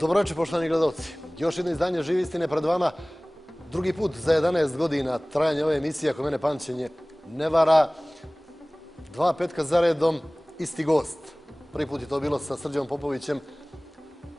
Dobroveče, poštovani gledalci. Još jedno izdanje Živi istine pred vama. Drugi put za 11 godina trajanja ove emisije, ako mene pamćenje ne vara, dva petka za redom, isti gost. Prvi put je to bilo sa Srđom Popovićem,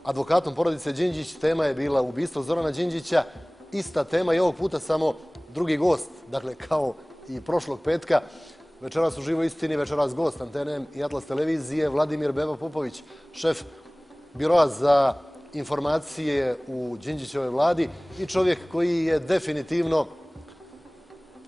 advokatom porodice Đinđić. Tema je bila ubistvo Zorana Đinđića. Ista tema i ovog puta samo drugi gost. Dakle, kao i prošlog petka, večeras u Živo istini, večeras gost Antene i Atlas televizije, Vladimir Beba Popović, šef biroa za informacije u Đinđićevoj vladi i čovjek koji je definitivno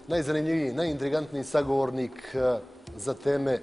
najzanimljiviji, najintrigantniji sagovornik eh, za teme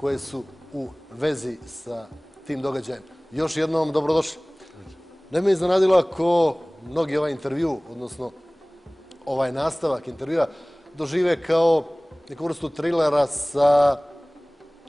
koje su u vezi sa tim događajem. Još jednom dobrodošli. Ne me iznenadilo ako mnogi ovaj intervju, odnosno ovaj nastavak intervjua, dožive kao neku vrstu trilera sa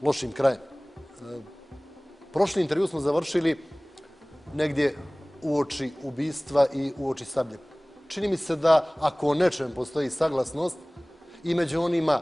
lošim krajem. Eh, prošli intervju smo završili negdje uoči ubistva i uoči sablje. Čini mi se da ako o nečem postoji saglasnost i među onima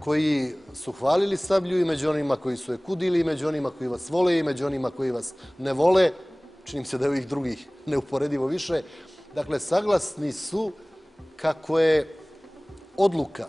koji su hvalili sablju i među onima koji su je kudili i među onima koji vas vole i među onima koji vas ne vole, čini mi se da je ovih drugih neuporedivo više, dakle, saglasni su kako je odluka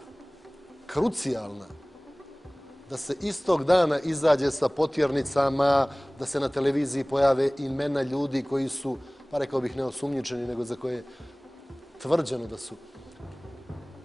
krucijalna da se istog dana izađe sa potjernicama, da se na televiziji pojave imena ljudi koji su, pa rekao bih, neosumnjičeni, nego za koje je tvrđeno da su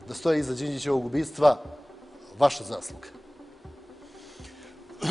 da stoje iza Đinđićevog ubistva, vaša zasluga.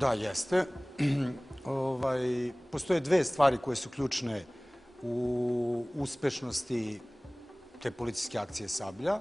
Da, jeste. ovaj, postoje dve stvari koje su ključne u uspešnosti te policijske akcije Sablja.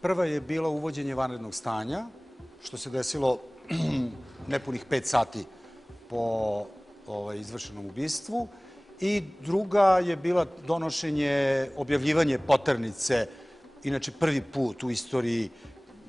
Prva je bila uvođenje vanrednog stanja, što se desilo nepunih pet sati po ovaj, izvršenom ubistvu. I druga je bila donošenje, objavljivanje poternice, inače prvi put u istoriji,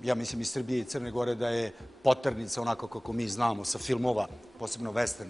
ja mislim i Srbije i Crne Gore, da je poternica onako kako mi znamo sa filmova, posebno western,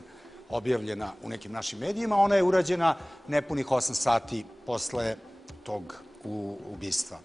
objavljena u nekim našim medijima. Ona je urađena nepunih 8 sati posle tog ubistva.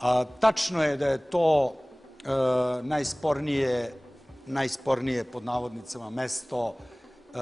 A, tačno je da je to najspornije, najspornije pod navodnicama mesto, e,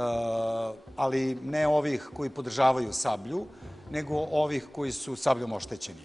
ali ne ovih koji podržavaju sablju, nego ovih koji su sabljom oštećeni.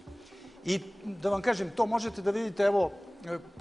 I da vam kažem, to možete da vidite, evo,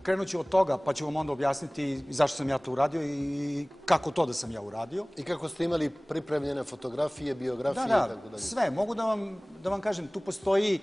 krenut ću od toga, pa ću vam onda objasniti zašto sam ja to uradio i kako to da sam ja uradio. I kako ste imali pripremljene fotografije, biografije da, i tako Da, sve. Mogu da vam, da vam kažem, tu postoji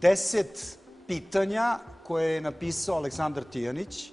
deset pitanja koje je napisao Aleksandar Tijanić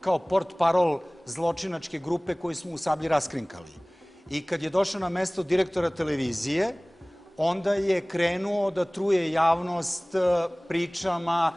kao port parol zločinačke grupe koju smo u Sablji raskrinkali. I kad je došao na mesto direktora televizije, onda je krenuo da truje javnost e, pričama,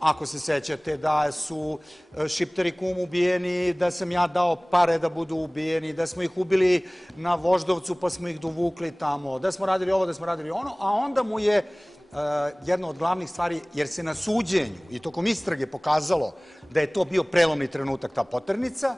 ako se sećate, da su e, Šiptari kum ubijeni, da sam ja dao pare da budu ubijeni, da smo ih ubili na Voždovcu pa smo ih dovukli tamo, da smo radili ovo, da smo radili ono, a onda mu je uh, jedna od glavnih stvari, jer se na suđenju i tokom istrage pokazalo da je to bio prelomni trenutak, ta poternica,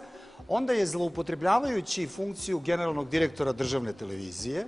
onda je zloupotrebljavajući funkciju generalnog direktora državne televizije,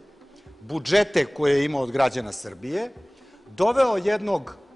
budžete koje je imao od građana Srbije, doveo jednog e,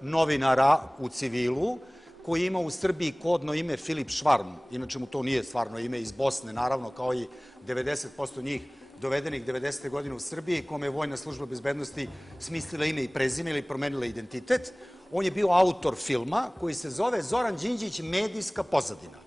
novinara u civilu, koji ima u Srbiji kodno ime Filip Švarm, inače mu to nije stvarno ime iz Bosne, naravno, kao i 90% njih dovedenih 90. godine u Srbiji, kome je Vojna služba bezbednosti smislila ime i prezime ili promenila identitet. On je bio autor filma koji se zove Zoran Đinđić, medijska pozadina.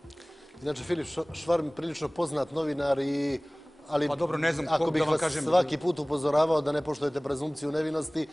Znači, Filip Švarm prilično poznat novinar i ali pa dobro, ne znam, ako bih da vam vas kažem, svaki put upozoravao da ne poštojete prezumciju nevinosti,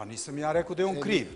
Pa nisam ja rekao da je on kriv.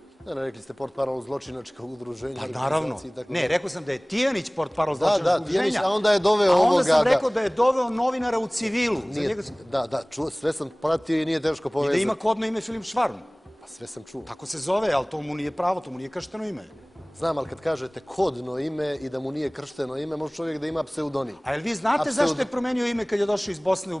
Ne, ne, rekli ste port parol zločinačkog udruženja. Pa naravno. Ne, da. rekao sam da je Tijanić port parol Da, zločinačkog da, udruženja. Tijanić, a onda je doveo A onda ovoga, sam da. rekao da je doveo novinara u civilu. Nije, njega da, da, čuo, sve sam pratio i nije teško I povezati. da ima kodno ime Filip Švarm. Pa sve sam čuo. Tako se zove, ali to mu nije pravo, to mu nije kršteno ime. Znam, ali kad kažete kodno ime i da mu nije kršteno ime, može čovjek da ima pseudonim. A jel vi znate A zašto je promenio ime kad je došao iz Bosne u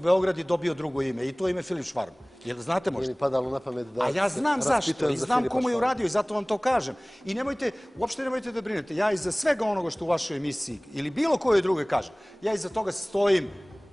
Beograd i dobio drugo ime? I to ime Filip Švarm. Jel znate Nije možda? mi padalo na pamet da A ja znam zašto i znam komu je uradio i zato vam to kažem. I nemojte, uopšte nemojte da brinete. Ja iza svega onoga što u vašoj emisiji ili bilo kojoj drugoj kažem, ja iza toga stojim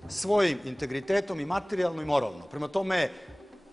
svojim integritetom i materijalno i moralno. Prema tome,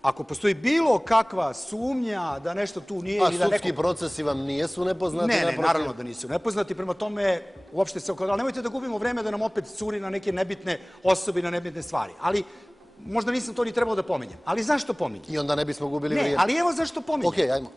ako postoji bilo kakva sumnja da nešto tu nije... A ili da sudski neko... procesi vam nijesu nepoznati? Ne, ne, naravno da nisu nepoznati, prema tome uopšte se oko... Ali nemojte da gubimo vreme da nam opet curi na neke nebitne osobe i na nebitne stvari. Ali možda nisam to ni trebao da pominjem. Ali zašto pominjem? I onda ne bismo gubili Ne, vrijeme. ali evo zašto pominjem. Okej, ajmo.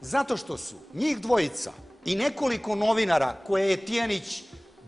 Zato što su njih dvojica i nekoliko novinara koje je Tijanić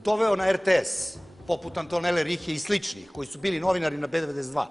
doveo na RTS, poput Antonele Rihe i sličnih, koji su bili novinari na B92,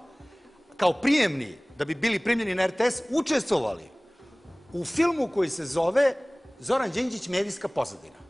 kao prijemni, da bi bili primljeni na RTS, učestvovali u filmu koji se zove Zoran Đinđić medijska pozadina.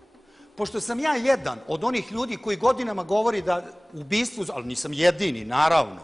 Pošto sam ja jedan od onih ljudi koji godinama govori da ubistvu, ali nisam jedini, naravno,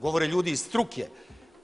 govore ljudi iz struke,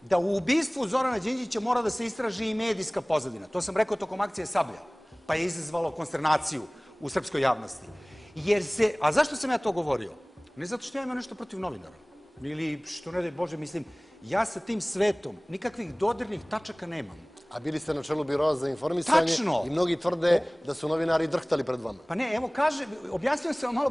da u ubistvu Zorana Đinđića mora da se istraži i medijska pozadina. To sam rekao tokom akcije Sablja, pa je izazvalo konsternaciju u srpskoj javnosti. Jer se, a zašto sam ja to govorio? Ne zato što ja imam nešto protiv novinara. Ili što ne daj Bože, mislim, ja sa tim svetom nikakvih dodirnih tačaka nemam. A bili ste na čelu biroa za informisanje Tačno. i mnogi tvrde da su novinari drhtali pred vama. Pa ne, evo kaže, objasnio sam vam malo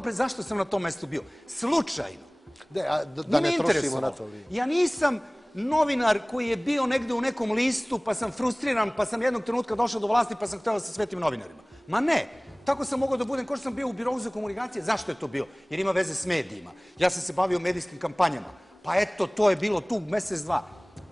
pre zašto sam na tom mestu bio. Slučajno. De, a, da, da ne trošimo na to. Ja nisam novinar koji je bio negde u nekom listu, pa sam frustriran, pa sam jednog trenutka došao do vlasti, pa sam hteo da se svetim novinarima. Ma ne, tako sam mogao da budem, kao što sam bio u birovu za komunikacije. Zašto je to bilo? Jer ima veze s medijima. Ja sam se bavio medijskim kampanjama. Pa eto, to je bilo tu mesec, dva.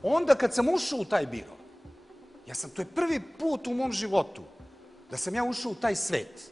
Onda kad sam ušao u taj biro, ja sam, to je prvi put u mom životu da sam ja ušao u taj svet.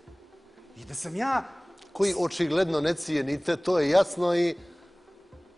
I da sam ja Koji očigledno ne cijenite, to je jasno i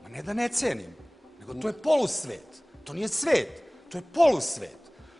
Ma ne da ne cenim, nego to je polusvet. To nije svet, to je polusvet.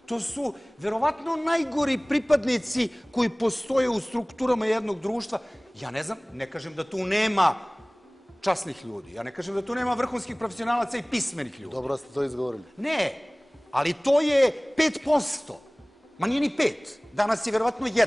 To su verovatno najgori pripadnici koji postoje u strukturama jednog društva. Ja ne znam, ne kažem da tu nema časnih ljudi. Ja ne kažem da tu nema vrhunskih profesionalaca i pismenih ljudi. dobro ste to izgovorili. Ne, ali to je 5%. Ma nije ni 5. Danas je verovatno 1.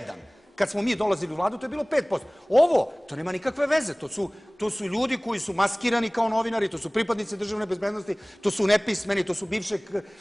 Kad smo mi dolazili u vladu, to je bilo 5%. Ovo, to nema nikakve veze. To su, to su ljudi koji su maskirani kao novinari, to su pripadnici državne bezbednosti, to su nepismeni, to su bivše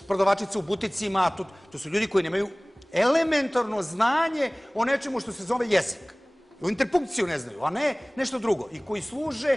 prodavačice u buticima, to, to su ljudi koji nemaju elementarno znanje o nečemu što se zove jezik. U interpunkciju ne znaju, a ne nešto drugo. I koji služe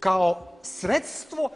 kao sredstvo.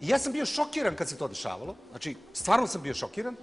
I ja sam bio šokiran kad se to dešavalo. Znači, stvarno sam bio šokiran.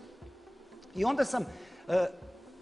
I onda sam e,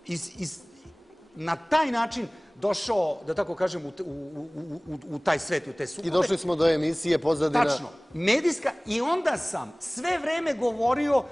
iz, iz, na taj način došao, da tako kažem, u, te- u, u, u, u taj svet, u te sukobe. I došli smo do emisije Pozadina. Tačno. Medijska. I onda sam sve vreme govorio,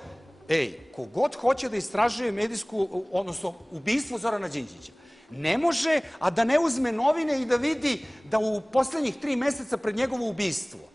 ej, kogod hoće da istražuje medijsku, odnosno ubistvo Zorana Đinđića, ne može, a da ne uzme novine i da vidi da u poslednjih tri meseca pred njegovo ubistvo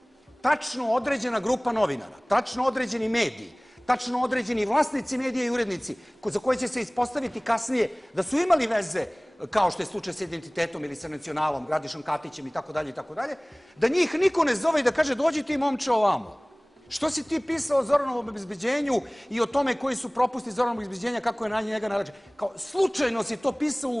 tačno određena grupa novinara, tačno određeni mediji, tačno određeni vlasnici medija i urednici, za koje će se ispostaviti kasnije da su imali veze kao što je slučaj sa identitetom ili sa nacionalom, Gradišom Katićem i tako dalje i tako dalje, da njih niko ne zove i da kaže dođi ti momče ovamo. Što si ti pisao o Zoranovom obezbeđenju i o tome koji su propusti Zoranovog obezbeđenja, kako je na njega narađen? Kao, slučajno si to pisao u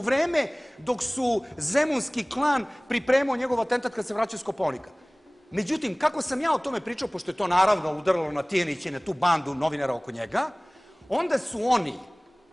vreme dok su Zemunski klan pripremao njegov atentat kad se vraćao iz Koponika. Međutim, kako sam ja o tome pričao, pošto je to naravno udaralo na Tijenića i na tu bandu novinara oko njega, onda su oni,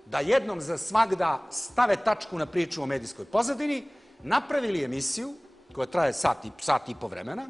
da jednom za svagda stave tačku na priču o medijskoj pozadini, napravili emisiju koja traje sat i, sat i po vremena,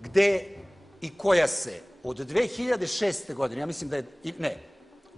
gde i koja se od 2006. godine, ja mislim da je, ne,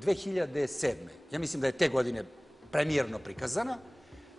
2007. Ja mislim da je te godine premijerno prikazana,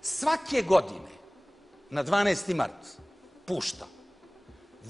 svake godine na 12. mart pušta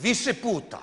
više puta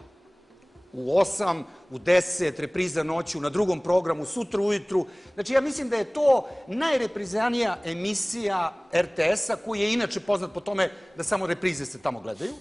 u 8, u 10, repriza noću, na drugom programu, sutra ujutru. Znači, ja mislim da je to najreprizanija emisija RTS-a, koji je inače poznat po tome da samo reprize se tamo gledaju.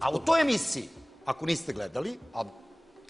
A u toj emisiji, ako niste gledali, a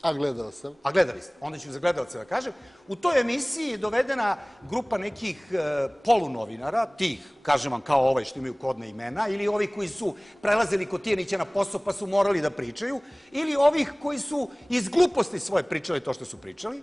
A gledao sam. a gledali ste, onda ću za gledalce da kažem, u toj emisiji je dovedena grupa nekih e, polunovinara, tih, kažem vam, kao ovaj što imaju kodne imena, ili ovi koji su prelazili kod Tijanića na posao pa su morali da pričaju, ili ovih koji su iz gluposti svoje pričali to što su pričali.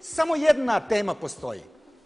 Samo jedna tema postoji.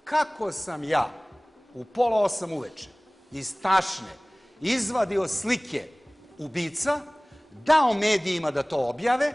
Kako sam ja u pola osam uveče iz tašne izvadio slike ubica, dao medijima da to objave,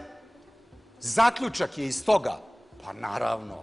Zaključak je iz toga, pa naravno,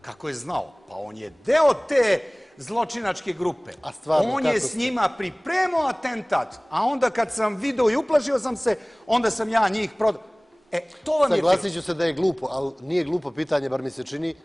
kako je znao? Pa on je deo te zločinačke grupe. A stvarno, on je s njima pripremao atentat, a onda kad sam video i uplašio sam se, onda sam ja njih prodao. E, to vam je... Saglasit ću se da je glupo, ali nije glupo pitanje, bar mi se čini,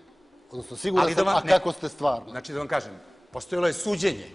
odnosno siguran Ali da sam, vam- a kako ste stvarno? Znači, da vam kažem, postojalo je suđenje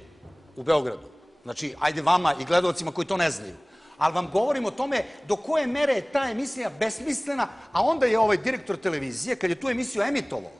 u Beogradu. Znači, ajde vama i gledalcima koji to ne znaju. Ali vam govorim o tome do koje mere je ta emisija besmislena, a onda je ovaj direktor televizije, kad je tu emisiju emitovao,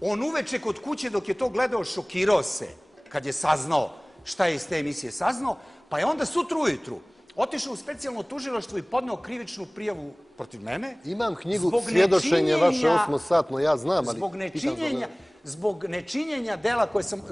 on uveče kod kuće dok je to gledao šokirao se kad je saznao šta je iz te emisije saznao, pa je onda sutra ujutru otišao u specijalno tužilaštvo i podneo krivičnu prijavu protiv mene. Imam knjigu svjedočenje vaše osmosatno, ja znam, ali... Zbog nečinjenja. Zbog nečinjenja dela koje sam,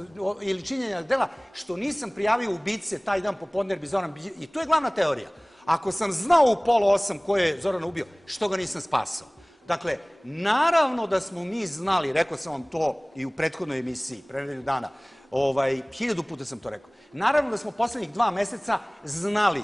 ili činjenja dela što nisam prijavio ubice taj dan popodne jer bi Zoran I to je glavna teorija. Ako sam znao u pola osam ko je Zorana ubio, što ga nisam spasao? Dakle, naravno da smo mi znali, rekao sam vam to i u prethodnoj emisiji, pre nedelju dana, ovaj, hiljadu puta sam to rekao, naravno da smo poslednjih dva meseca znali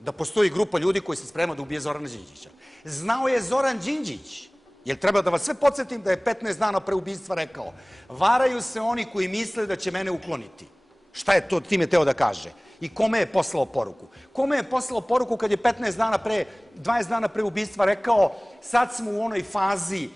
da postoji grupa ljudi koji se sprema da ubije Zorana Đinđića. Znao je Zoran Đinđić, jer treba da vas sve podsjetim da je 15 dana pre ubistva rekao varaju se oni koji misle da će mene ukloniti. Šta je to time teo da kaže? I kome je poslao poruku? Kome je poslao poruku kad je 15 dana pre, 20 dana pre ubistva rekao sad smo u onoj fazi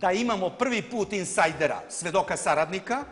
da imamo prvi put insajdera, svedoka saradnika,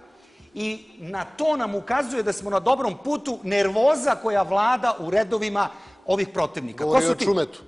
i na to nam ukazuje da smo na dobrom putu nervoza koja vlada u redovima ovih protivnika. Govori su o ti? čumetu.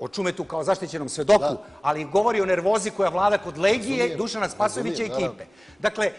O Čumetu kao zaštićenom svedoku, Da. ali govori o nervozi koja vlada kod Legije, Razumijem, Dušana Spasojevića i ekipe. Dakle,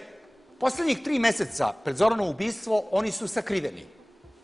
poslednjih tri meseca pred Zoranovo ubistvo oni su sakriveni.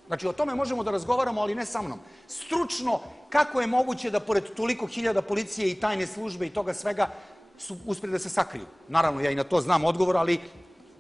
Znači, o tome možemo da razgovaramo, ali ne sa mnom. Stručno, kako je moguće da pored toliko hiljada policije i tajne službe i toga svega su uspeli da se sakriju? Naravno, ja i na to znam odgovor, ali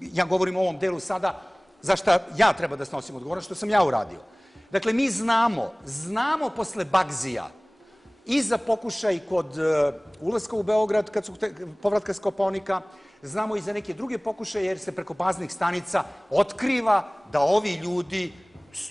ja govorim o ovom delu sada zašta ja treba da snosim odgovor, što sam ja uradio. Dakle, mi znamo, znamo posle Bagzija, i za pokušaj kod uh, ulaska u Beograd, kad su povratka s Koponika, znamo i za neke druge pokušaje, jer se preko baznih stanica otkriva da ovi ljudi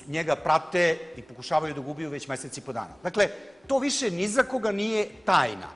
njega prate i pokušavaju da ga ubiju već meseci po dana. Dakle, to više ni za koga nije tajna.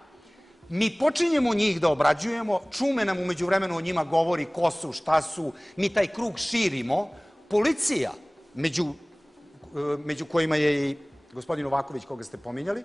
Mi počinjemo njih da obrađujemo, Čume nam umeđu vremenu o njima govori ko su, šta su, mi taj krug širimo. Policija, među, e, među kojima je i gospodin Novaković, koga ste pominjali,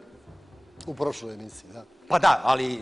U prošloj emisiji, da. Pa da, ali e,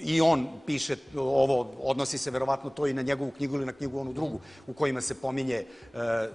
i on piše ovo, odnosi se verovatno to i na njegovu knjigu ili na knjigu onu drugu u kojima se pominje e,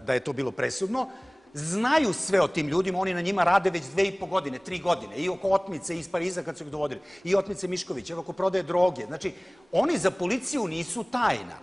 da je to bilo presudno. Znaju sve o tim ljudima, oni na njima rade već dve i po godine, tri godine, i oko Otmice iz Pariza kad su ih dovodili, i Otmice Mišković, evo oko prodaje droge. Znači, oni za policiju nisu tajna.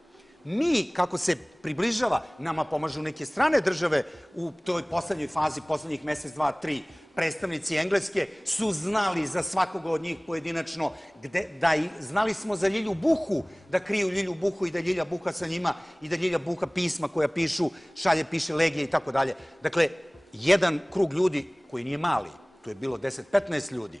Mi, kako se približava, nama pomažu neke strane države u toj poslednjoj fazi, poslednjih mesec, dva, tri, predstavnici Engleske su znali za svakoga od njih pojedinačno, gde, da i, znali smo za Ljilju Buhu, da kriju Ljilju Buhu i da Ljilja Buha sa njima i da Ljilja Buha pisma koja pišu, šalje, piše legije i tako dalje. Dakle, jedan krug ljudi, koji nije mali, tu je bilo 10-15 ljudi,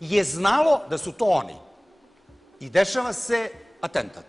je znalo da su to oni. I dešava se atentat.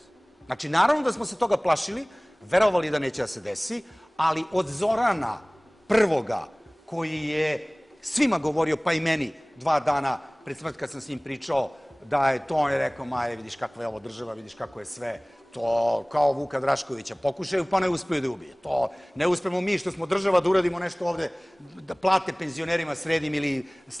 Znači, naravno da smo se toga plašili, verovali da neće da se desi, ali od Zorana prvoga, koji je svima govorio, pa i meni, dva dana pred smrt kad sam s njim pričao, da je to, on je rekao, Maje, vidiš kakva je ovo država, vidiš kako je sve, to kao Vuka Draškovića, pokušaju pa ne uspeju da je ubije. To ne uspemo mi što smo država da uradimo nešto ovde, da plate penzionerima sredim ili s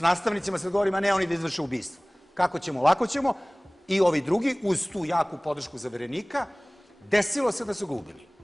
nastavnicima se govorimo, a ne oni da izvrše ubistvo. Kako ćemo? Lako ćemo. I ovi drugi, uz tu jaku podršku zaverenika, desilo se da su ga ubili.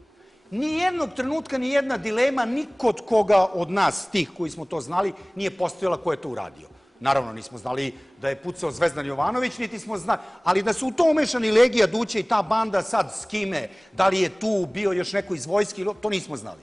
Nijednog trenutka, ni jedna dilema, ni kod koga od nas, tih koji smo to znali, nije postojala ko je to uradio. Naravno, nismo znali da je pucao Zvezdan Jovanović, niti smo znali, ali da su u to umešani Legija Duće i ta banda sad s kime, da li je tu bio još neko iz vojske, to nismo znali.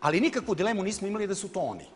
Ali nikakvu dilemu nismo imali da su to oni.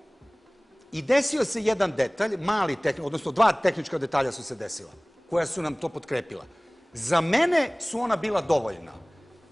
I desio se jedan detalj, mali tehni, odnosno dva tehnička detalja su se desila, koja su nam to potkrepila. Za mene su ona bila dovoljna.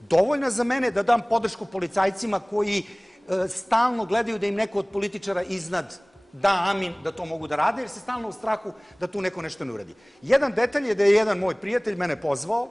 Dovoljna za mene da dam podršku policajcima koji e, stalno gledaju da im neko od političara iznad da amin da to mogu da rade, jer se stalno u strahu da tu neko nešto ne uradi. Jedan detalj je da je jedan moj prijatelj mene pozvao,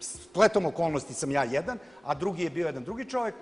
spletom okolnosti sam ja jedan, a drugi je bio jedan drugi čovek,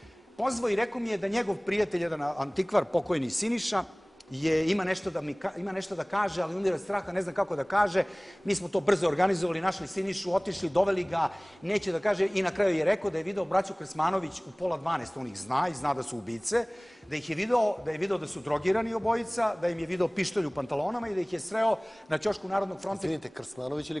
pozvao i rekao mi je da njegov prijatelj, jedan antikvar, pokojni Siniša, je, ima, nešto da mi, ima nešto da kaže, ali umire od straha, ne znam kako da kaže. Mi smo to brzo organizovali, našli Sinišu, otišli, doveli ga, neće da kaže i na kraju je rekao da je video braću Krsmanović u pola 12, on ih zna i zna da su ubice, da ih je video, da je video da su drogirani obojica, da im je video pištolj u pantalonama i da ih je sreo na ćošku Narodnog fronta Izvinite, Krsmanović ili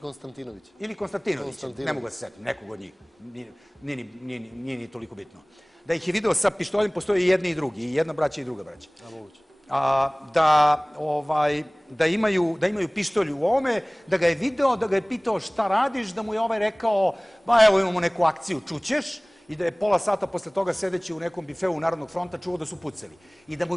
Konstantinović? ili Konstantinović, Konstantinović. ne mogu da se setim, nekog od njih, nije, nije, ni- nije, ni- nije ni toliko bitno. Da ih je video sa pištoljem, postoje i jedni i drugi, i jedna braća i druga braća. A moguće. A, da, ovaj, da, imaju, da imaju pištolj u ovome, da ga je video, da ga je pitao šta radiš, da mu je ovaj rekao, ba evo imamo neku akciju, čućeš, i da je pola sata posle toga sedeći u nekom bifeu Narodnog fronta čuo da su pucali. I da mu,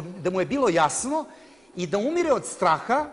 da mu je bilo jasno i da umire od straha,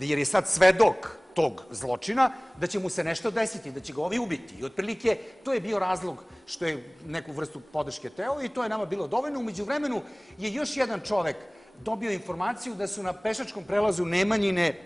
jer je sad svedok tog zločina, da će mu se nešto desiti, da će ga ovi ubiti. I otprilike to je bio razlog što je neku vrstu podrške teo i to je nama bilo dovoljno. Umeđu vremenu je još jedan čovek dobio informaciju da su na pešačkom prelazu Nemanjine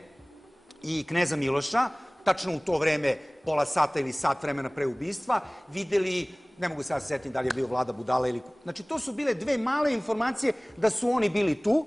i kneza Miloša, tačno u to vreme, pola sata ili sat vremena pre ubistva, videli, ne mogu sad se setim da li je bio Vlada Budala ili... Znači, to su bile dve male informacije da su oni bili tu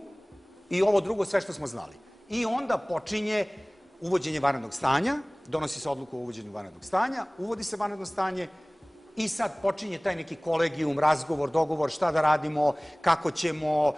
i ovo drugo sve što smo znali. I onda počinje uvođenje vanrednog stanja, donosi se odluka o uvođenju vanrednog stanja, uvodi se vanredno stanje i sad počinje taj neki kolegijum, razgovor, dogovor, šta da radimo, kako ćemo,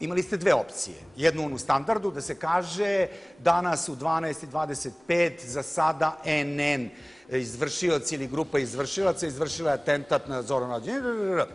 Imali ste dve opcije. Jednu onu standardu da se kaže danas u 12.25 za sada NN izvršioci ili grupa izvršilaca izvršila je atentat na Zorana Đinđića.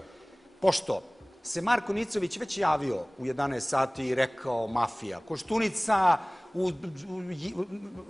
Pošto se Marko Nicović već javio u 11 sati i rekao mafija, Koštunica, u,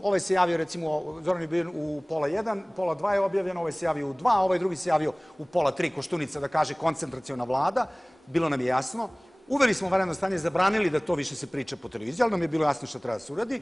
ovaj se javio recimo, Zoran je bio u pola 1, pola 2 je objavljeno, ovaj se javio u 2, ovaj drugi se javio u pola 3, Koštunica da kaže koncentraciona vlada, bilo nam je jasno. Uveli smo vanredno stanje, zabranili da to više se priča po televiziji, ali nam je bilo jasno šta treba da se uradi.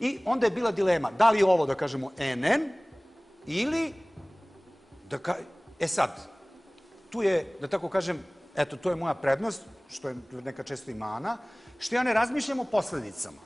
I onda je bila dilema, da li ovo, da kažemo, NN, ili da ka... E sad, tu je, da tako kažem, eto, to je moja prednost, što je neka često i mana, što ja ne razmišljam o posledicama.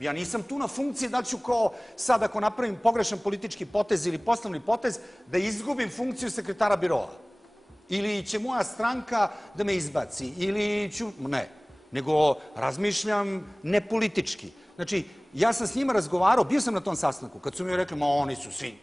Ja nisam tu na funkciji da ću kao sad ako napravim pogrešan politički potez ili poslovni potez, da izgubim funkciju sekretara biroa. Ili će moja stranka da me izbaci, ili ću... Ne, nego razmišljam ne politički. Znači, ja sam s njima razgovarao, bio sam na tom sastanku, kad su mi rekli, ma oni su svi,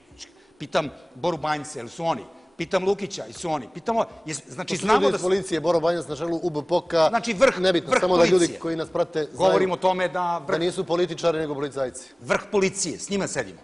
pitam Boru Banjce, ili su oni, pitam Lukića, ili su oni, pitamo, je, znači To su znamo ljudi da su... policije, Boro Banjac na čelu UBPOK-a. Znači, vrh- Nebitno, vrh samo da ljudi policije. koji nas prate znaju Govorimo o tome da da vrh, nisu političari, nego policajci. vrh policije, s njima sedimo.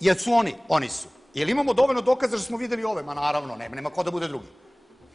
Jel su oni? Oni su. Jel imamo dovoljno dokaza što smo videli ove? Ma naravno, nema, nema ko da bude drugi.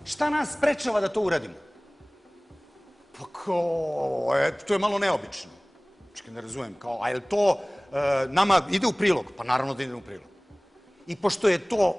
Šta nas sprečava da to uradimo? Pa kao, e, to je malo neobično. Čekaj, ne razumem, kao, a jel to e, nama ide u prilog? Pa naravno da ide u prilog. I pošto je to,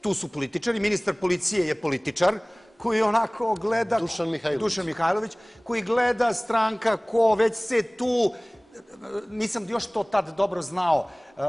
tu su političari, ministar policije je političar, koji onako gleda... Dušan Mihajlović. Dušan Mihajlović, koji gleda stranka ko već se tu... Nisam još to tad dobro znao. E,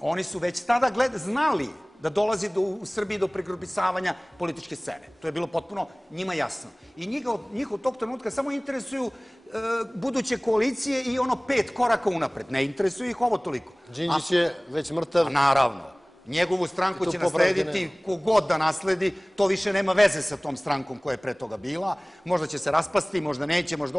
oni su već tada gled, znali da dolazi do, u Srbiji do pregrupisavanja političke scene. To je bilo potpuno njima jasno. I njih, njih od tog trenutka samo interesuju e, buduće koalicije i ono pet koraka unapred. Ne interesuju ih ovo toliko. Đinđić je već mrtav. A naravno. Njegovu stranku će naslediti kogod da nasledi, to više nema veze sa tom strankom koja je pre toga bila. Možda će se raspasti, možda neće, možda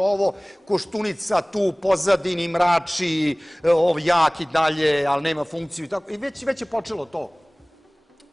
ovo. Koštunica tu pozadini mrači, e, ov jak i dalje, ali nema funkciju i tako. I već, već je počelo to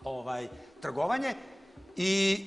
ovaj, trgovanje i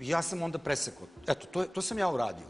ja sam onda presekao. Eto, to, to sam ja uradio.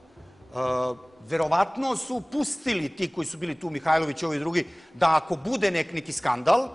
Uh, verovatno su pustili ti koji su bili tu, Mihajlović i ovi drugi, da ako bude nek, neki skandal,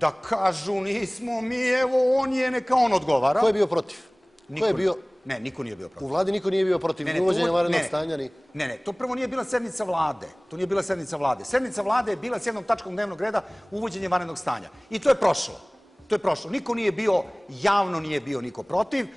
da kažu nismo mi, evo on je, neka on odgovara. Ko je bio protiv? Ko je bio... Ne, niko nije bio protiv. U vladi niko nije bio protiv Ne, ne, uvođenja ne. stanja, ni... Ne, ne, to prvo nije bila sednica vlade. To nije bila sednica vlade. Sednica vlade je bila s jednom tačkom dnevnog reda uvođenje vanrednog stanja. I to je prošlo. To je prošlo. Niko nije bio, javno nije bio niko protiv. E,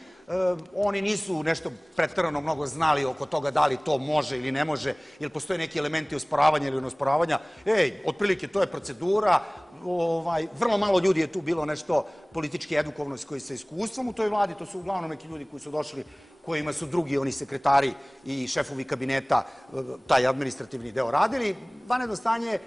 oni nisu nešto preterano mnogo znali oko toga da li to može ili ne može, jer postoje neki elementi osporavanja ili neosporavanja. Ej, otprilike to je procedura, ovaj, vrlo malo ljudi je tu bilo nešto politički edukovno s koji sa iskustvom u toj vladi, to su uglavnom neki ljudi koji su došli kojima su drugi oni sekretari i šefovi kabineta e, taj administrativni deo radili. Vanredno stanje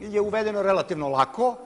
je uvedeno relativno lako,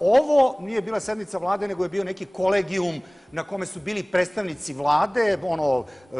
ovo nije bila sednica vlade, nego je bio neki kolegijum na kome su bili predstavnici vlade, ono, e,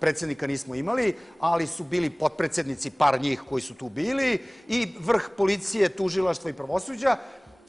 predsednika nismo imali, ali su bili potpredsednici, par njih koji su tu bili, i vrh policije, tužilaštva i pravosuđa,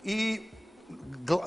i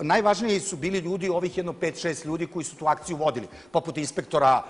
najvažniji su bili ljudi, ovih jedno 5-6 ljudi koji su tu akciju vodili, poput inspektora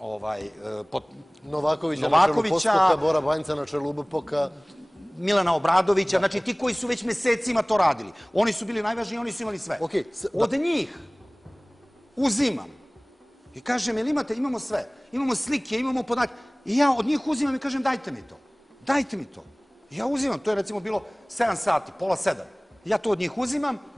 ovaj, e, pot, Novakovića, na čelu Novakovića. Bora Banjca na čelu UBPOK-a. Milana Obradovića, znači ti koji su već mesecima to radili. Oni su bili najvažniji, oni su imali sve. S- Od njih uzimam i kažem, jel imate, imamo sve. Imamo slike, imamo podatke. I ja od njih uzimam i kažem, dajte mi to. Dajte mi to. I ja uzimam, to je recimo bilo 7 sati, pola 7. Ja to od njih uzimam,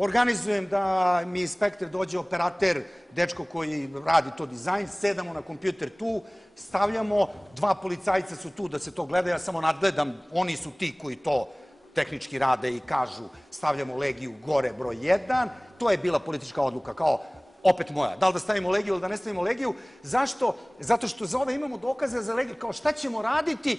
organizujem da mi inspektor dođe operater, dečko koji radi to dizajn, sedamo na kompjuter tu, stavljamo, dva policajca su tu da se to gleda, ja samo nadgledam, oni su ti koji to tehnički rade i kažu stavljamo legiju gore broj 1, to je bila politička odluka, kao opet moja, da li da stavimo legiju ili da ne stavimo legiju. Zašto? Zato što za ove imamo dokaze za legiju, kao šta ćemo raditi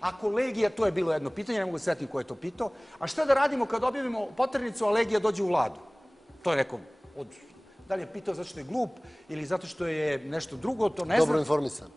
ako legija, to je bilo jedno pitanje, ne mogu se setiti ko je to pitao, a šta da radimo kad objavimo poternicu, a legija dođe u vladu? To je rekao, od, da li je pitao zato što je glup ili zato što je nešto drugo, to ne Dobro znam. informisan.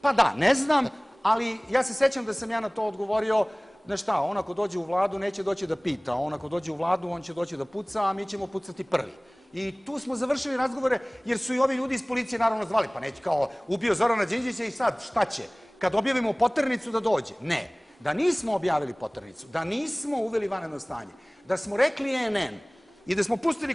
Pa da, ne znam, ali ja se sećam da sam ja na to odgovorio, znaš šta, on ako dođe u vladu neće doći da pita, on ako dođe u vladu on će doći da puca, a mi ćemo pucati prvi. I tu smo završili razgovore, jer su i ovi ljudi iz policije naravno zvali, pa neće kao ubio Zorana Đinđića i sad šta će? Kad objavimo poternicu da dođe? Ne. Da nismo objavili poternicu, da nismo uveli vanredno stanje, da smo rekli NN, I da smo pustili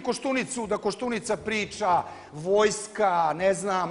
Koštunicu, da Koštunica priča, vojska, ne znam,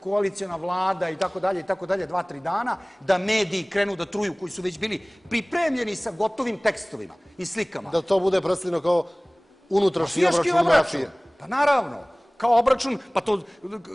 koalicijona vlada i tako dalje i tako dalje, dva, tri dana, da mediji krenu da truju, koji su već bili pripremljeni sa gotovim tekstovima i slikama. Da to bude predstavljeno kao unutrašnji obračun mafije. Pa naravno, kao obračun, pa to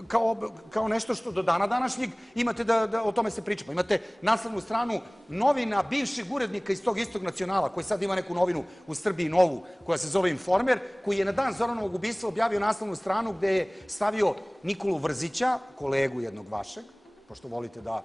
kao, kao nešto što do dana današnjeg imate da, da o tome se priča. Pa imate naslovnu stranu novina bivšeg urednika iz tog istog nacionala, koji sad ima neku novinu u Srbiji novu, koja se zove Informer, koji je na dan Zoranovog ubistva objavio naslovnu stranu gde je stavio Nikolu Vrzića, kolegu jednog vašeg, pošto volite da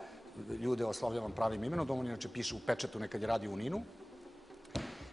ljude oslavljavam pravim imenom, da on inače piše u pečetu nekad je radio u Ninu,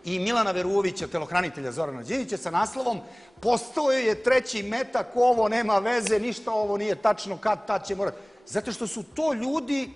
i Milana Veruovića, telohranitelja Zorana Đinđića, sa naslovom Postao je treći metak, ovo nema veze, ništa ovo nije tačno, kad tad će morati. Zato što su to ljudi,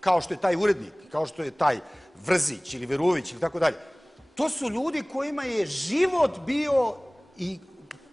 kao što je taj urednik, kao što je taj Vrzić ili Veruović ili tako dalje, to su ljudi kojima je život bio i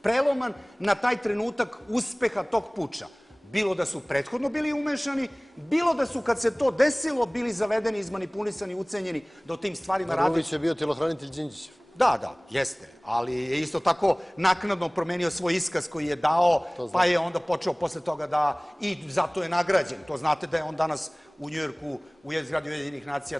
preloman na taj trenutak uspeha tog puča. Bilo da su prethodno bili umešani, bilo da su kad se to desilo bili zavedeni, izmanipulisani, ucenjeni da o tim stvarima rade Verović je bio telohranitelj Đinđićev. Da, da, jeste, ali je isto tako naknadno promenio svoj iskaz koji je dao, pa je onda počeo posle toga da, i zato je nagrađen. To znate da je on danas u Njujorku, u zgradi Ujedinjenih nacija,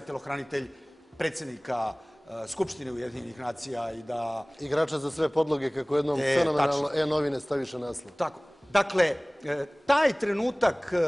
telohranitelj predsednika uh, Skupštine Ujedinjenih nacija i da Igrača za sve podloge, kako jednom E, fenomenalno e-novine staviše naslov. Tako. Dakle, e, taj trenutak e, e,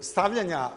stavljanja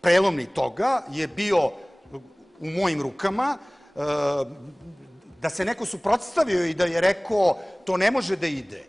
prelomni toga je bio u mojim rukama, da se neko suprotstavio i da je rekao to ne može da ide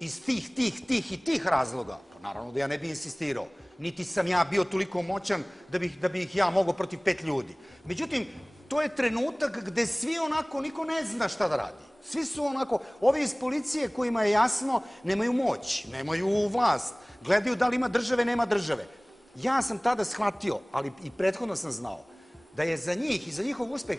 iz tih, tih, tih i tih razloga, to naravno da ja ne bih insistirao. Niti sam ja bio toliko moćan da bih, da bih ja mogao protiv pet ljudi. Međutim, to je trenutak gde svi onako, niko ne zna šta da radi. Svi su onako, ovi iz policije kojima je jasno, nemaju moć, nemaju vlast, gledaju da li ima države, nema države. Ja sam tada shvatio, ali i prethodno sam znao, da je za njih i za njihov uspeh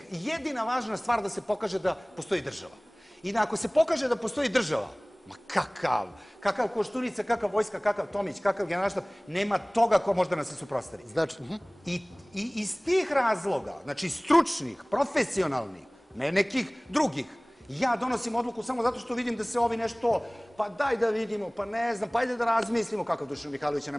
jedina važna stvar da se pokaže da postoji država. I da ako se pokaže da postoji država, ma kakav, kakav Koštunica, kakav vojska, kakav Tomić, kakav generalštab, nema toga ko može da nas se suprostavi. Znači, mhm. I, I iz tih razloga, znači stručnih, profesionalnih, ne nekih drugih, ja donosim odluku samo zato što vidim da se ovi nešto, pa daj da vidimo, pa ne znam, pa ajde da razmislimo kakav Dušan Mihajlovića, ne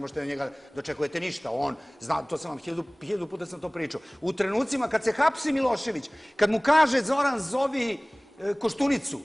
možete od njega da očekujete ništa, on, zna, to sam vam hiljadu, hiljadu puta sam to pričao. U trenucima kad se hapsi Milošević, kad mu kaže Zoran zovi e, Koštunicu,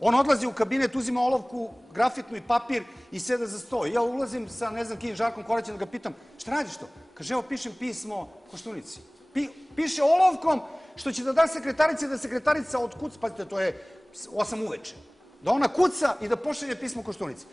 On odlazi u kabinet, uzima olovku, grafitnu i papir i seda za sto. Ja ulazim sa, ne znam, kim Žarkom Koraćem da ga pitam, šta radiš to? Kaže, evo pišem pismo Koštunici. Pi, piše olovkom što će da da sekretarici, da sekretarica od kuca, pazite, to je 8 uveče. Da ona kuca i da pošalje pismo Koštunici.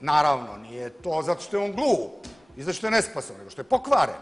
Naravno, nije to zato što je on glup i zato što je nespasan, nego što je pokvaren.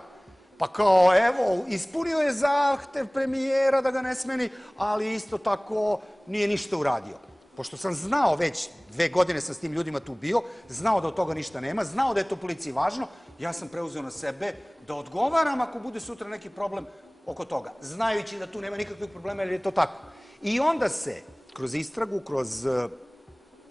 Pa kao, evo, ispunio je zahtev premijera da ga ne smeni, ali isto tako nije ništa uradio. Pošto sam znao već, dve godine sam s tim ljudima tu bio, znao da od toga ništa nema, znao da je to policiji važno, ja sam preuzeo na sebe da odgovaram ako bude sutra neki problem oko toga, znajući da tu nema nikakvih problema jer je to tako. I onda se, kroz istragu, kroz uh,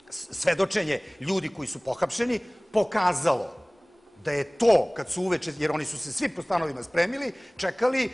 svedočenje ljudi koji su pohapšeni, pokazalo da je to, kad su uveče, jer oni su se svi po stanovima spremili, čekali,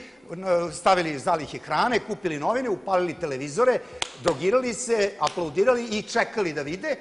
stavili zalihe hrane, kupili novine, upalili televizore, drogirali se, aplaudirali i čekali da vide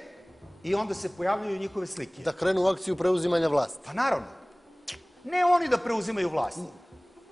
i onda se pojavljaju njihove slike. Da krenu u akciju preuzimanja vlasti. Pa naravno. Ne oni da preuzimaju vlast.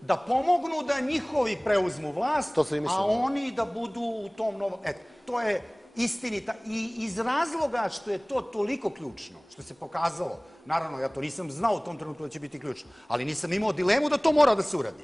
Da pomognu da njihovi preuzmu vlast, a oni da budu u tom novom... Eto, to je istinita. I iz razloga što je to toliko ključno, što se pokazalo, naravno, ja to nisam znao u tom trenutku da će biti ključno, ali nisam imao dilemu da to mora da se uradi.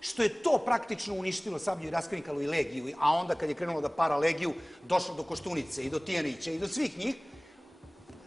Što je to praktično uništilo Sablju i raskrinkalo i Legiju, a onda kad je krenulo da para Legiju, došlo do Koštunice i do Tijanića i do svih njih,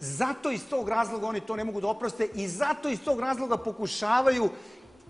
Zato iz tog razloga oni to ne mogu da oproste i zato iz tog razloga pokušavaju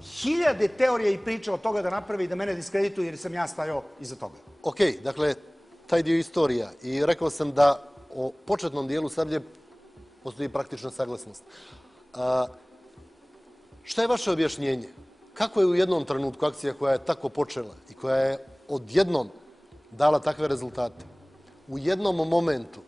hiljade teorija i priča od toga da naprave i da mene diskredituju jer sam ja stajao iza toga. Ok, dakle, taj dio istorija. I rekao sam da o početnom dijelu Sablje postoji praktična saglasnost. A, šta je vaše objašnjenje? Kako je u jednom trenutku akcija koja je tako počela i koja je odjednom dala takve rezultate, u jednom momentu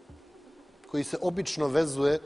koji se obično vezuje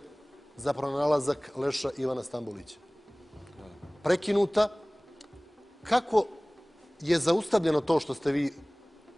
za pronalazak Leša Ivana Stambulića, prekinuta, kako je zaustavljeno to što ste vi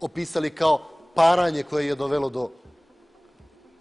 opisali kao paranje koje je dovelo do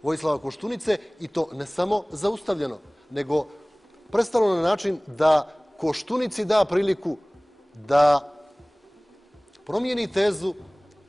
Vojislava Koštunice i to ne samo zaustavljeno, nego prestalo na način da Koštunici da priliku da promijeni tezu,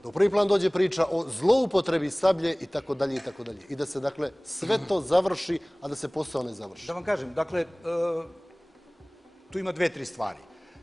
da u prvi plan dođe priča o zloupotrebi sablje i tako dalje i tako dalje. I da se, dakle, sve to završi, a da se posao ne završi. Da vam kažem, dakle, e, tu ima dve, tri stvari.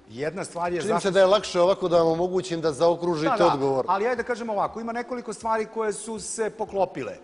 Jedna stvar je... Čini mi zašto se da je lakše ovako da vam omogućim da zaokružite Da, da, odgovor. ali ajde da kažemo ovako, ima nekoliko stvari koje su se poklopile.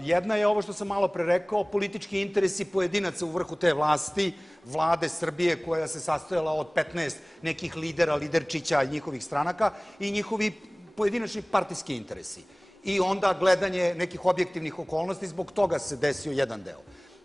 Jedna je ovo što sam malo pre rekao, politički interesi pojedinaca u vrhu te vlasti, vlade Srbije koja se sastojala od 15 nekih lidera, liderčića i njihovih stranaka i njihovi pojedinačni partijski interesi. I onda gledanje nekih objektivnih okolnosti, zbog toga se desio jedan deo.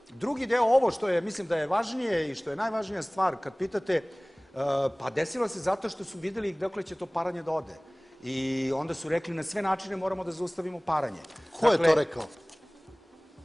Drugi deo, ovo što je, mislim da je važnije i što je najvažnija stvar, kad pitate, uh, pa desilo se zato što su videli dokle će to paranje da ode. I onda su rekli na sve načine moramo da zaustavimo paranje. Ko je to rekao?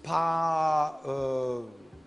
Pa, e,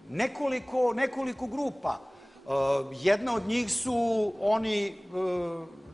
nekoliko, nekoliko grupa. E, jedna od njih su oni, e,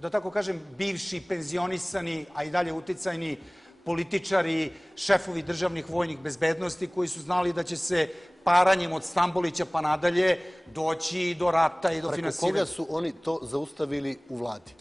da tako kažem, bivši penzionisani, a i dalje uticajni političari, šefovi državnih vojnih bezbednosti koji su znali da će se paranjem od Stambolića pa nadalje doći do rata i do Preko finansiranja. koga su oni to zaustavili u vladi?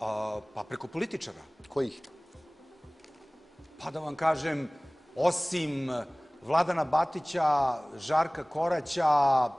A, pa preko političara. Kojih? Pa da vam kažem, osim Vladana Batića, Žarka Koraća,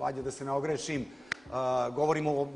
ajde da se ne ogrešim, a, govorimo o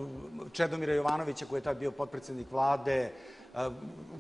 Čedomira Jovanovića koji je tad bio potpredsednik vlade, a,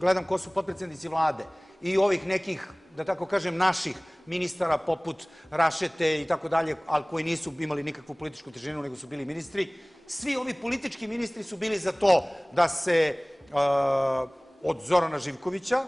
gledam ko su potpredsednici vlade i ovih nekih, da tako kažem, naših ministara poput Rašete i tako dalje, ali koji nisu imali nikakvu političku težinu, nego su bili ministri. Svi ovi politički ministri su bili za to da se a, od Zorana Živkovića,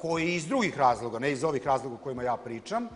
koji iz drugih razloga, ne iz ovih razloga o kojima ja pričam,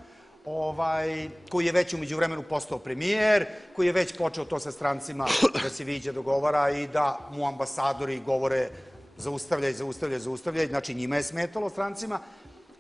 ovaj, koji je već umeđu vremenu postao premijer, koji je već počeo to sa strancima da se viđa, dogovara i da mu ambasadori govore zaustavljaj, zaustavljaj, zaustavljaj, znači njima je smetalo strancima.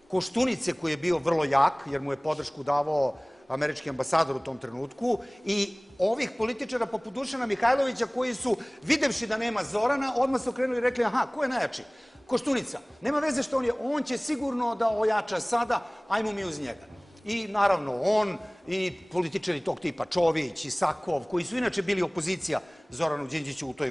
Koštunice koji je bio vrlo jak, jer mu je podršku davao američki ambasador u tom trenutku i ovih političara poput Dušana Mihajlovića koji su, videvši da nema Zorana, odmah su krenuli i rekli, aha, ko je najjači? Koštunica. Nema veze što on je, on će sigurno da ojača sada, ajmo mi uz njega. I naravno on i političari tog tipa Čović, Isakov, koji su inače bili opozicija Zoranu Đinđiću u toj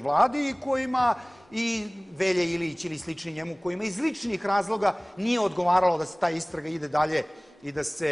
vladi i kojima i Velje Ilić ili slični njemu, kojima iz ličnih razloga nije odgovaralo da se ta istraga ide dalje i da se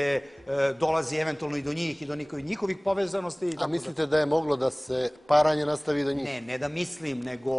e, dolazi eventualno i do njih i do njihovih, njihovih povezanosti. I A tako da- mislite da je moglo da se paranje nastavi do njih? Ne, ne da mislim, nego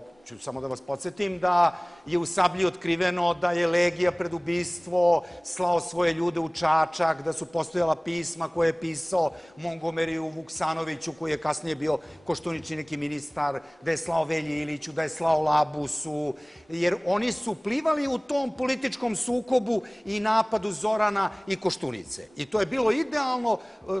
ću samo da vas podsjetim da je u Sablji otkriveno da je Legija pred ubistvo slao svoje ljude u Čačak, da su postojala pisma koje je pisao Mongomeriju Vuksanoviću, koji je kasnije bio Koštunični neki ministar, da je slao Velji Iliću, da je slao Labusu, jer oni su plivali u tom političkom sukobu i napadu Zorana i Koštunice. I to je bilo idealno e,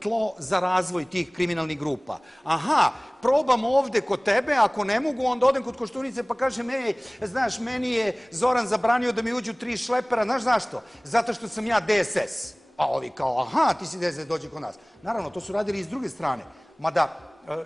tlo za razvoj tih kriminalnih grupa. Aha, probam ovde kod tebe, ako ne mogu, onda odem kod Koštunice pa kažem, ej, znaš, meni je Zoran zabranio da mi uđu tri šlepera, znaš zašto? Zato što sam ja DSS. A ovi kao, aha, ti si DSS, dođi kod nas. Naravno, to su radili i s druge strane. Mada, e,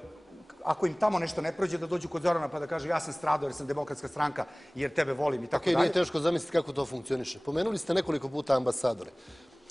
ako im tamo nešto ne prođe, da dođu kod Zorana pa da kaže ja sam stradao jer sam demokratska stranka, jer tebe volim i tako Ok, dalje. nije teško zamisliti kako to funkcioniše. Pomenuli ste nekoliko puta ambasadore.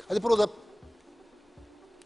Ajde prvo da,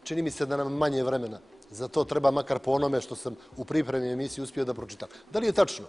čini mi se da nam manje vremena. Za to treba makar po onome što sam u pripremi emisiji uspio da pročitam. Da li je tačno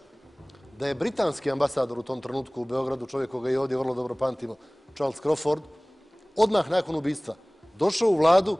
da je britanski ambasador u tom trenutku u Beogradu, čovjek koga i ovdje vrlo dobro pamtimo, Charles Crawford, odmah nakon ubistva došao u vladu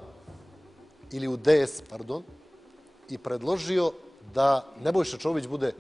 ili u DS, pardon, i predložio da Nebojša Čović bude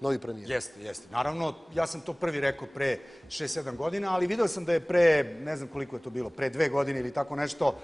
novi premijer. Jeste, jeste. Naravno, ja sam to prvi rekao pre 6-7 godina, ali video sam da je pre, ne znam koliko je to bilo, pre dve godine ili tako nešto,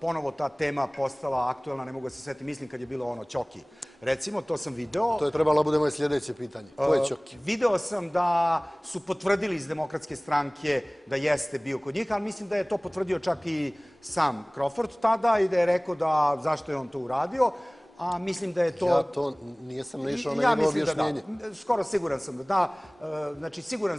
ponovo ta tema postala aktuelna, ne mogu da se setim, mislim kad je bilo ono Ćoki. Recimo, to sam video. To je trebalo da bude moje sljedeće pitanje. Ko je Uh, Ćoki? Video sam da su potvrdili iz demokratske stranke da jeste bio kod njih, ali mislim da je to potvrdio čak i sam Crawford tada i da je rekao da zašto je on to uradio, a mislim da je to... Ja to nijesam naišao na Ja njegovo mislim da objašnjenje. da. Skoro siguran sam da da. E, Znači, siguran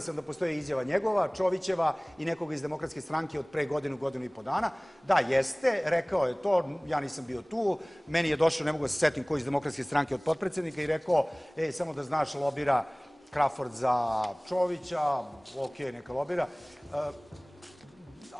sam da postoje izjava njegova, Čovićeva i nekoga iz demokratske stranke od pre godinu, godinu i po dana. Da, jeste, rekao je to, ja nisam bio tu, meni je došao, ne mogu da se setim ko iz demokratske stranke od potpredsednika i rekao, ej, samo da znaš, lobira Crawford za Čovića, ok, neka lobira.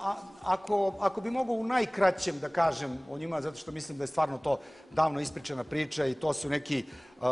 A, ako, ako bi mogao u najkraćem da kažem o njima, zato što mislim da je stvarno to davno ispričana priča i to su neki uh,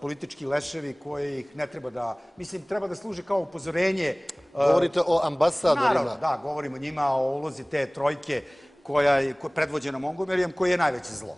politički leševi koje ih ne treba da, mislim, treba da služe kao upozorenje. uh, Govorite o ambasadorima. Naravno, da, govorimo o njima, o ulozi te trojke koja je predvođena Montgomeryjem, koji je najveće zlo.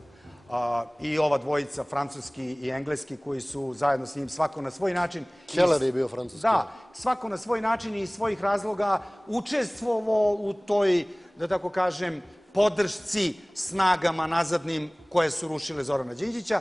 I ova dvojica, francuski i engleski, koji su zajedno s njim svako na svoj način... Keller je bio francuski. Da, svako na svoj način i iz svojih razloga učestvovao u toj, da tako kažem, podršci snagama nazadnim koje su rušile Zorana Đinđića.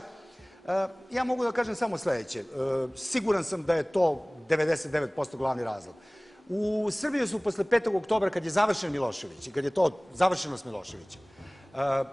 E, ja mogu da kažem samo sledeće. E, siguran sam da je to 99% glavni razlog. U Srbiji su posle 5. oktobra, kad je završen Milošević i kad je to završeno s Miloševićem, e,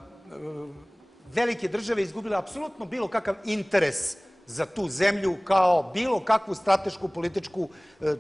velike države izgubile apsolutno bilo kakav interes za tu zemlju kao bilo kakvu stratešku političku e, e,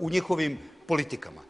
u njihovim politikama.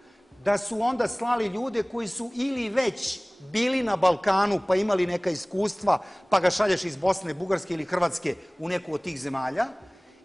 Da su onda slali ljude koji su ili već bili na Balkanu pa imali neka iskustva pa ga šalješ iz Bosne, Bugarske ili Hrvatske u neku od tih zemalja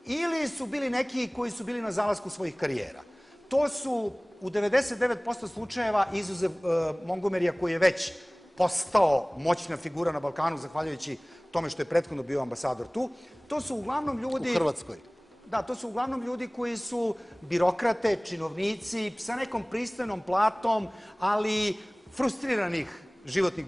ili su bili neki koji su bili na zalasku svojih karijera. To su u 99% slučajeva izuzev e, Montgomerya koji je već postao moćna figura na Balkanu zahvaljujući tome što je prethodno bio ambasador tu. To su uglavnom ljudi... U Hrvatskoj. Da, to su uglavnom ljudi koji su birokrate, činovnici, sa nekom pristojnom platom, ali frustriranih životnih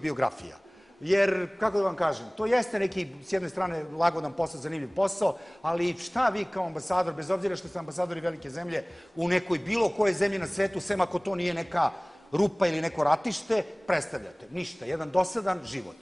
biografija. Jer, kako da vam kažem, to jeste neki, s jedne strane, lagodan posao, zanimljiv posao, ali šta vi kao ambasador, bez obzira što ste ambasadori velike zemlje, u nekoj bilo koje zemlji na svetu, sem ako to nije neka rupa ili neko ratište, predstavljate? Ništa, jedan dosadan život.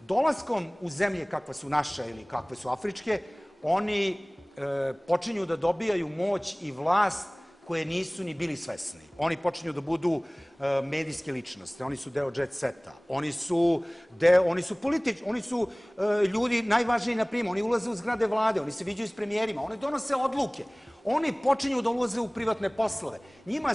Dolaskom u zemlje kakva su naša ili kakve su afričke, oni e, počinju da dobijaju moć i vlast koje nisu ni bili svesni. Oni počinju da budu e, medijske ličnosti, oni su deo jet seta, oni su, deo, oni su politič, oni su e, ljudi najvažniji na primu, oni ulaze u zgrade vlade, oni se viđaju s premijerima, oni donose odluke, oni počinju da ulaze u privatne poslove. Njima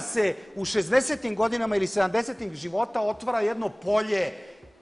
se u 60. godinama ili 70. života otvara jedno polje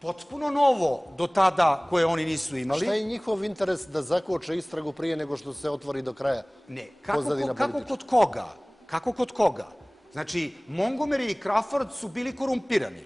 potpuno novo do tada koje oni nisu imali. Šta je njihov interes da zakoče istragu prije nego što se otvori do kraja? Ne, kako, ko, kako kod koga? Kako kod koga? Znači, Montgomery i Crawford su bili korumpirani.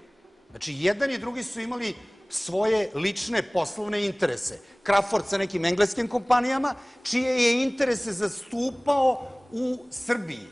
Znači, jedan i drugi su imali svoje lične poslovne interese. Crawford sa nekim engleskim kompanijama, čije je interese zastupao u Srbiji.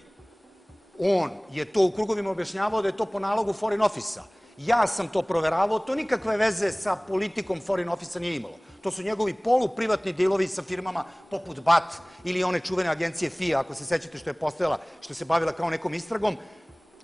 On je to u krugovima objašnjavao da je to po nalogu Foreign Office-a. Ja sam to proveravao, to nikakve veze sa politikom foreign office nije imalo. To su njegovi poluprivatni dilovi sa firmama poput BAT ili one čuvene agencije FIA, ako se sećate što je postojala, što se bavila kao nekom istragom,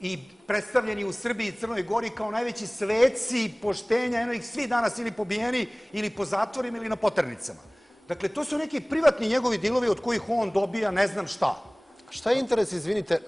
i predstavljeni u Srbiji i Crnoj Gori kao najveći sveci poštenja, eno ih svi danas ili pobijeni, ili po zatvorima, ili na poternicama. Dakle, to su neki privatni njegovi dilovi od kojih on dobija ne znam šta. Šta je interes, izvinite,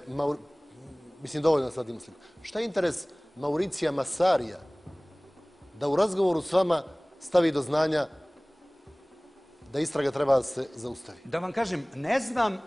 mislim dovoljno sad imam sliku, šta je interes Mauricija Masarija da u razgovoru s vama stavi do znanja da istraga treba da se zaustavi? Da vam kažem, ne znam, uh,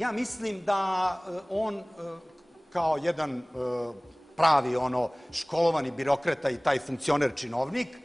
ja mislim da uh, on uh, kao jedan pravi ono školovani birokrata i taj funkcioner činovnik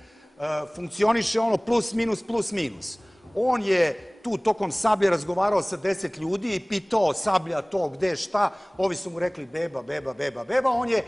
funkcioniše ono plus minus plus minus. On je tu tokom Sablje razgovarao sa deset ljudi i pitao Sablja to gde šta, ovi su mu rekli beba, beba, beba, beba, on je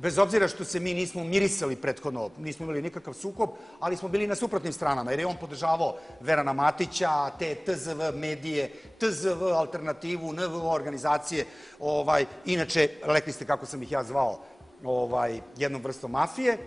bez obzira što se mi nismo mirisali prethodno, nismo imali nikakav sukob, ali smo bili na suprotnim stranama, jer je on podržavao Verana Matića, te TZV medije, TZV alternativu, NVO organizacije, ovaj, inače, rekli ste kako sam ih ja zvao, ovaj, jednom vrstom mafije,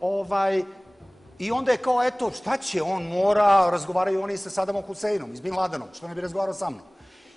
ovaj, I onda je kao, eto, šta će, on mora, razgovaraju oni sa Sadamom Huseinom, iz Bin Ladenom, što ne bi razgovarao sa mnom.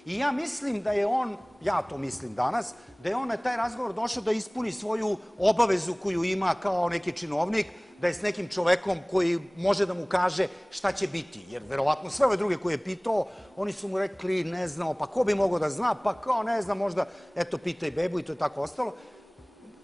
I ja mislim da je on, ja to mislim danas, da je on na taj razgovor došao da ispuni svoju obavezu koju ima kao neki činovnik, da je s nekim čovekom koji može da mu kaže šta će biti. Jer verovatno sve ove druge koje je pitao, oni su mu rekli ne znamo, pa ko bi mogao da zna, pa kao ne znam, možda eto pitaj bebu i to je tako ostalo.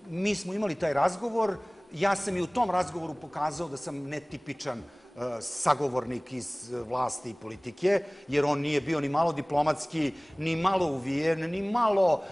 Mi smo imali taj razgovor, ja sam i u tom razgovoru pokazao da sam netipičan uh, sagovornik iz vlasti i politike, jer on nije bio ni malo diplomatski, ni malo uvijen, ni malo,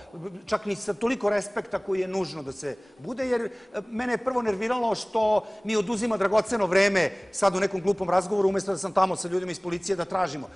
čak ni sa toliko respekta koji je nužno da se bude, jer uh, mene je prvo nerviralo što mi oduzima dragoceno vreme sad u nekom glupom razgovoru, umesto da sam tamo sa ljudima iz policije da tražimo.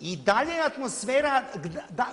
I dalje je atmosfera, da,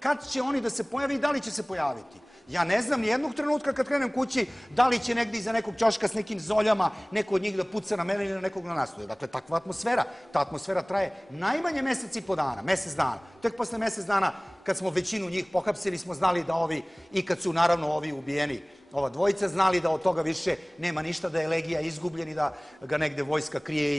kad će oni da se pojavi i da li će se pojaviti. Ja ne znam ni jednog trenutka kad krenem kući da li će negde iza nekog ćoška s nekim zoljama neko od njih da puca na mene ili na nekog na nastoje. Dakle, takva atmosfera. Ta atmosfera traje najmanje mesec i po dana, mesec dana. Tek posle mesec dana, kad smo većinu njih pohapsili, smo znali da ovi, i kad su naravno ovi ubijeni, ova dvojica, znali da od toga više nema ništa, da je Legija izgubljen i da ga negde vojska krije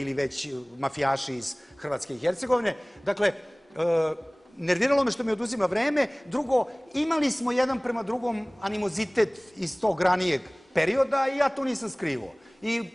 ili već mafijaši iz Hrvatske i Hercegovine. Dakle, e, nerviralo me što mi oduzima vreme. Drugo, imali smo jedan prema drugom animozitet iz tog ranijeg perioda i ja to nisam skrivo. I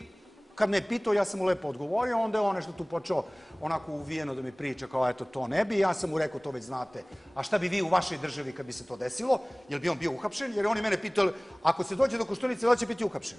kad me je pitao, ja sam mu lepo odgovorio, onda je on nešto tu počeo onako uvijeno da mi priča kao eto to ne bi, ja sam mu rekao to već znate. A šta bi vi u vašoj državi kad bi se to desilo? Jel bi on bio uhapšen? Jer oni mene pitali, ako se dođe do Koštunice, da će biti uhapšen?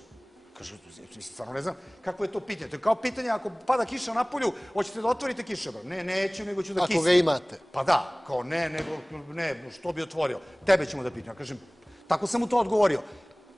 Kaže, mislim, stvarno ne znam kako je to pitanje. To je kao pitanje, ako pada kiša na polju, hoćete da otvorite kišobran? Ne, neću, nego ću da kisnem. Ako ga imate. Pa da, kao ne, nego, ne, što bi otvorio? Tebe ćemo da pitam. Kažem, tako sam mu to odgovorio.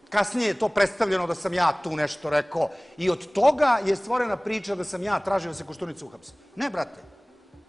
Kasnije je to predstavljeno da sam ja tu nešto rekao i od toga je stvorena priča da sam ja tražio da se Koštunica uhapsi. Ne, brate.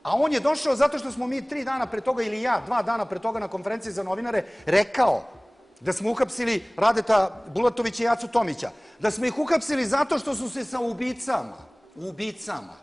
A on je došao zato što smo mi tri dana pre toga, ili ja, dva dana pre toga na konferenciji za novinare, rekao da smo uhapsili Radeta Bulatovića i Jacu Tomića, da smo ih uhapsili zato što su se sa ubicama, ubicama,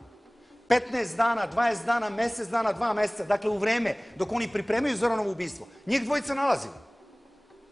15 dana, 20 dana, mesec dana, dva meseca, dakle u vreme dok oni pripremaju Zoranovo ubistvo, njih dvojica nalazili.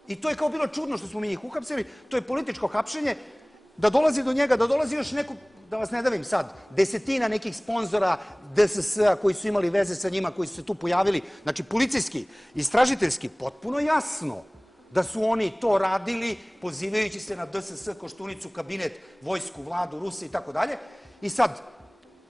I to je kao bilo čudno što smo mi njih uhapsili, to je političko hapšenje, da dolazi do njega, da dolazi još neku, da vas ne davim sad, desetina nekih sponzora DSS-a koji su imali veze sa njima, koji su se tu pojavili, znači policijski, istražiteljski, potpuno jasno da su oni to radili pozivajući se na DSS, Koštunicu, kabinet, vojsku, vladu, Ruse i tako dalje. I sad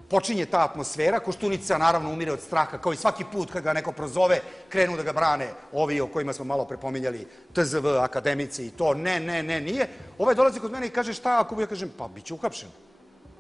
počinje ta atmosfera, Koštunica naravno umire od straha, kao i svaki put kad ga neko prozove, krenu da ga brane ovi o kojima smo malo prepominjali, TZV, akademici i to, ne, ne, ne, nije. Ovaj dolazi kod mene i kaže šta ako ja kažem, pa bit će uhapšen.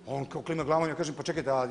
On kao klima glavom, ja kažem, pa čekaj, da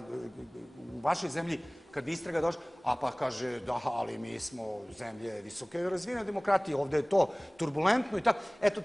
u vašoj zemlji, kad bi istraga došla, a pa kaže, da, ali mi smo zemlje visoke razvijene demokratije, ovde je to turbulentno i tako. Eto,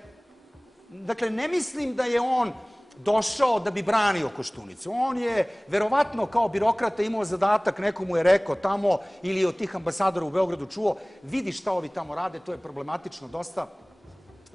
dakle, ne mislim da je on došao da bi branio Koštunicu. On je, verovatno, kao birokrata imao zadatak, nekomu je rekao tamo ili od tih ambasadora u Beogradu čuo, vidi šta ovi tamo rade, to je problematično dosta,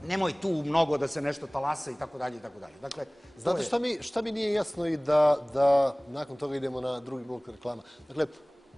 nemoj tu mnogo da se nešto talasa i tako dalje i tako dalje. Dakle, Znate šta mi, šta mi nije jasno i da, da nakon toga idemo na drugi blok reklama. Dakle,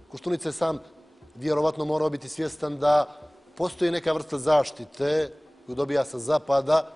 Koštunica je sam vjerovatno morao biti svjestan da postoji neka vrsta zaštite koju dobija sa zapada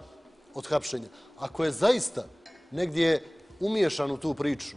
od hapšenja. Ako je zaista negdje umiješan u tu priču,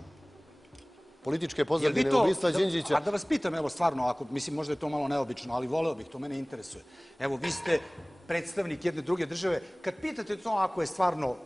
političke pozadine ubistva da- Đinđića, A da vas pitam, evo stvarno, ako, mislim možda je to malo neobično, ali voleo bih, to mene interesuje. Evo, vi ste predstavnik jedne druge države. Kad pitate to ako je stvarno,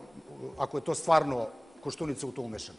ako je to stvarno Koštunica u to umešan,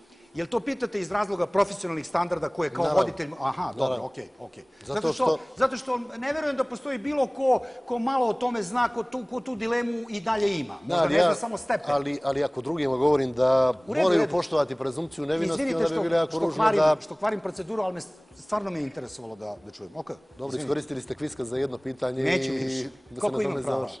jel to pitate iz razloga profesionalnih standarda koje kao Naravno. voditelj... Aha, dobro, okej, okej. Zato Zato što, zato što ne verujem da postoji bilo ko, ko malo o tome zna, ko tu, ko tu dilemu i dalje ima. Da, Možda ne ja- zna samo stepen. Ali, ali ako drugima govorim da redu, moraju redu. poštovati prezumciju nevinosti, Izvinite onda bi bilo jako ružno kvarim, da... što kvarim proceduru, ali me stvarno me je interesovalo da, da čujem. Okay. Dobro, iskoristili ste kviska za jedno pitanje Neću i više. da se Koliko na imam tome prava? završi.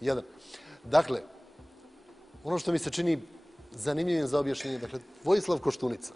Jedan. Dakle, ono što mi se čini zanimljivim za objašnjenje, dakle, Vojislav Koštunica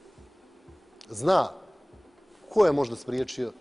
zna ko je možda spriječio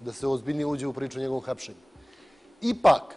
da se ozbiljnije uđe u priču njegovom hapšenju. Ipak,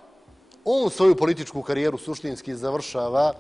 on svoju političku karijeru suštinski završava,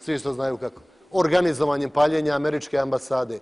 svi što znaju kako, organizovanjem paljenja američke ambasade.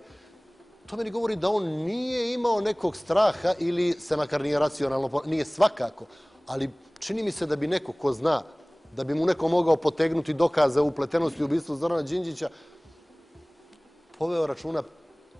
To meni govori da on nije imao nekog straha ili se makar nije racionalno, nije svakako, ali čini mi se da bi neko ko zna, da bi mu neko mogao potegnuti dokaze o upletenosti u ubistvu Zorana Đinđića, poveo računa,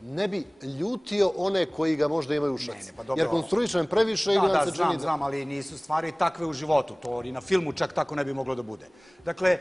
ne bi ljutio one koji ga možda imaju u šaci. pa. Jer konstruišem previše ili Da, vam da, se čini znam, da... znam, ali nisu stvari takve u životu. To i na filmu čak tako ne bi moglo da bude. Dakle, e,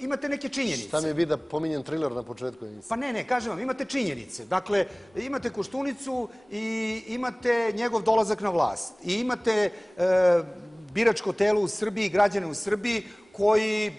imate neke činjenice. Šta mi bi da pominjem thriller na početku? Pa ne, ne, kažem vam, imate činjenice. Dakle, imate Koštunicu i imate njegov dolazak na vlast. I imate e, biračko telo u Srbiji, građane u Srbiji koji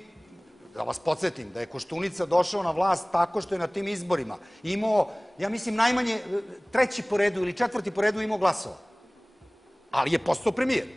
da vas podsjetim, da je Koštunica došao na vlast tako što je na tim izborima imao, ja mislim, najmanje e, treći po redu ili četvrti po redu imao glasova. Ali je postao premijer.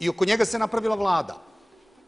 I oko njega se napravila vlada.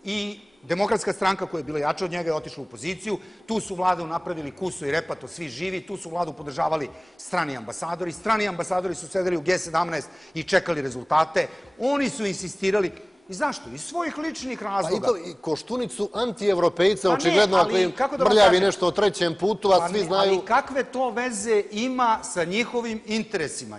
I demokratska stranka koja je bila jača od njega je otišla u opoziciju. Tu su vladu napravili Kuso i Repato, svi živi. Tu su vladu podržavali strani ambasadori. Strani ambasadori su sedeli u G17 i čekali rezultate. Oni su insistirali. I zašto? Iz svojih ličnih Pa i razloga. to, i Koštunicu anti-evropejca, Pa očigledno ako im da mrljavi nešto o trećem putu, a Pa svi ne, znaju... Ali kakve to veze ima sa njihovim interesima?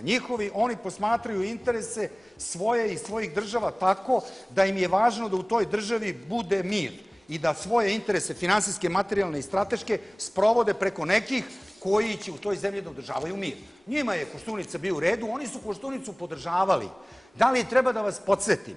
Njihovi, oni posmatraju interese svoje i svojih država tako da im je važno da u toj državi bude mir i da svoje interese finansijske, materijalne i strateške sprovode preko nekih koji će u toj zemlji da održavaju mir. Njima je Koštunica bio u redu, oni su Koštunicu podržavali. Da li treba da vas podsjetim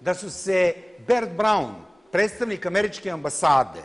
da su se Bert Brown, predstavnik američke ambasade,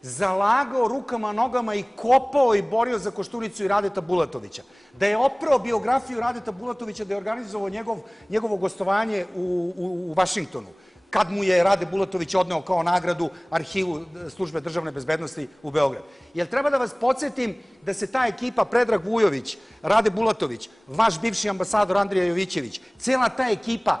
zalagao rukama, nogama i kopao i borio za Koštunicu i Radeta Bulatovića. Da je oprao biografiju Radeta Bulatovića, da je organizovao njegov, njegovo gostovanje u, u, u Vašingtonu kad mu je Rade Bulatović odneo kao nagradu arhivu službe državne bezbednosti u Beograd. Jel treba da vas podsjetim da se ta ekipa Predrag Vujović, Rade Bulatović, vaš bivši ambasador Andrija Jovićević, cela ta ekipa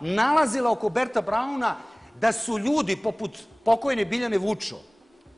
nalazila oko Berta Brauna da su ljudi poput pokojne Biljane Vučo,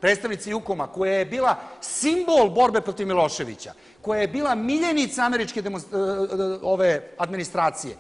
predstavnici Jukoma, koja je bila simbol borbe protiv Miloševića, koja je bila miljenica američke demonst- e, ove administracije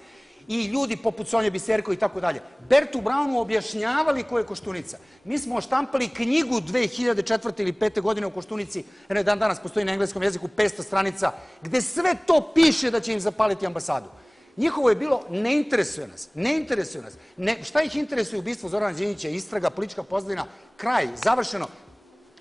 i ljudi poput Sonje Biserko i tako dalje, Bertu Brownu objašnjavali ko je Koštunica. Mi smo oštampali knjigu 2004. ili 5. godine u Koštunici, jer dan danas postoji na engleskom jeziku 500 stranica, gde sve to piše da će im zapaliti ambasadu. Njihovo je bilo, ne interesuje nas, ne interesuje nas. Šta ih interesuje ubistvo Zorana Đinjića, istraga, politička pozdina, kraj, završeno.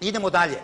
Idemo dalje.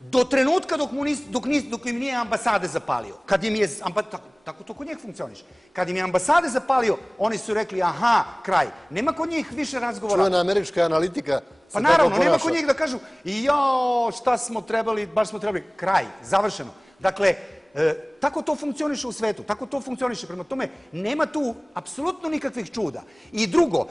Do trenutka dok, mu nis, dok, nis, dok im nije ambasade zapalio, kad im je, amba, tako, tako to kod njih funkcioniše, kad im je ambasade zapalio, oni su rekli, aha, kraj. Nema kod njih više razgovora. Čuvena američka analitika Pa naravno, nema kod njih da kažu, jao, šta smo trebali, baš smo trebali, kraj, završeno. Dakle, e, tako to funkcioniše u svetu, tako to funkcioniše. Prema tome, nema tu apsolutno nikakvih čuda. I drugo,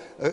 e, e,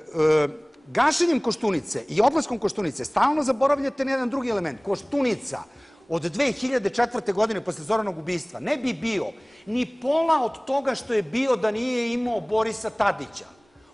gašenjem Koštunice i odlaskom Koštunice stalno zaboravljate na jedan drugi element. Koštunica od 2004. godine posle Zoranog ubistva ne bi bio ni pola od toga što je bio da nije imao Borisa Tadića.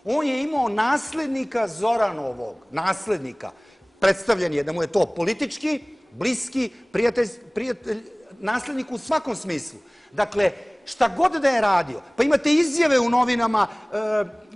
On je imao naslednika Zoranovog, naslednika. Predstavljen je da mu je to politički, bliski, prijatelj, prijatelj, naslednik u svakom smislu. Dakle, šta god da je radio, pa imate izjave u novinama, e,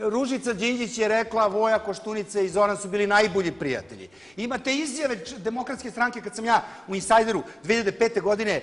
Ružica Đinđić je rekla Voja Koštunica i Zoran su bili najbolji prijatelji. Imate izjave demokratske stranke kad sam ja u Insajderu 2005. godine e,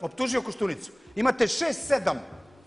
optužio Koštunicu. Imate šest, sedam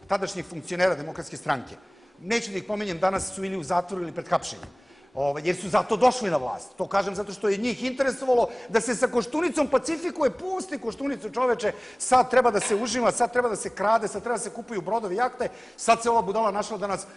tadašnjih funkcionera demokratske stranke. Neću da ih pomenjem, danas su ili u zatvoru ili pred hapšenjem. Ovaj, jer su zato došli na vlast. To kažem zato što je njih interesovalo da se sa Koštunicom pacifikuje, pusti Koštunicu čoveče, sad treba da se užima, sad treba da se krade, sad treba da se kupuju brodovi, jahte, sad se ova budala našla da nas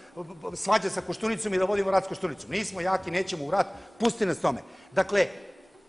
svađa sa Koštunicom i da vodimo rat s Koštunicom. Nismo jaki, nećemo u rat, pusti nas tome. Dakle,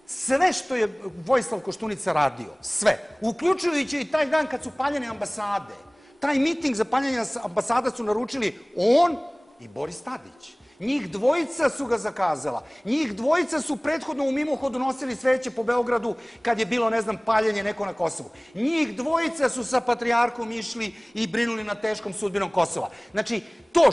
sve što je Vojislav Koštunica radio, sve, uključujući i taj dan kad su paljene ambasade, taj miting za paljanje ambasada su naručili on i Boris Tadić. Njih dvojica su ga zakazala. Njih dvojica su prethodno u mimohodu nosili sveće po Beogradu kad je bilo, ne znam, paljenje neko na Kosovu. Njih dvojica su sa patrijarkom išli i brinuli na teškom sudbinom Kosova. Znači, to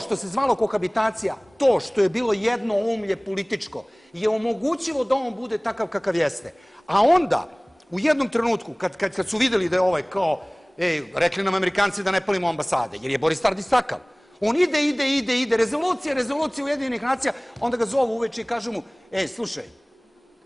što se zvalo kohabitacija, to što je bilo jedno umlje političko, je omogućilo da on bude takav kakav jeste. A onda, u jednom trenutku, kad, kad, kad su videli da je ovaj kao, ej, rekli nam Amerikanci da ne palimo ambasade, jer je Boris Tardis takav. On ide, ide, ide, ide, rezolucija, rezolucija Ujedinjenih nacija, onda ga zovu uveče i kažu mu, ej, slušaj,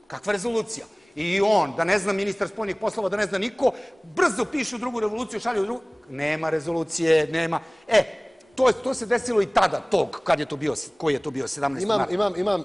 kakva rezolucija? I on, da ne zna ministar spoljnih poslova, da ne zna niko, brzo piše u drugu revoluciju, šalje u drugu, nema rezolucije, nema. E, to, to se desilo i tada, tog, kad je to bio, koji je to bio, 17. Imam, marta. imam, imam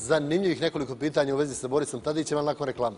zanimljivih nekoliko pitanja u vezi sa Borisom Tadićem, ali nakon reklama.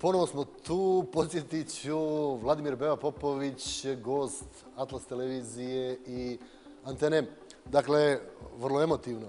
Ponovo smo tu, podsjetit ću, Vladimir Beva Popović, gost Atlas televizije i Antene. Dakle, vrlo emotivno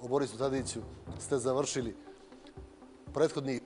o Borisu Tadiću ste završili prethodni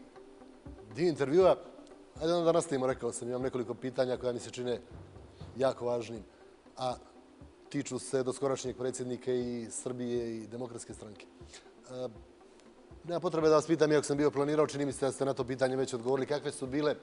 dio intervjua. Ajde onda da nastavimo, rekao sam, imam nekoliko pitanja koja mi se čine jako važnim, a tiču se doskorašnjeg predsjednika i Srbije i demokratske stranke. Nema potrebe da vas pitam, iako sam bio planirao, čini mi se da ste na to pitanje već odgovorili, kakve su bile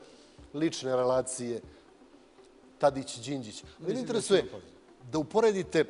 lične relacije Tadić-Đinđić. Mene interesuje da uporedite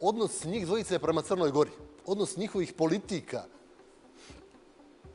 odnos njih dvojice prema Crnoj Gori, odnos njihovih politika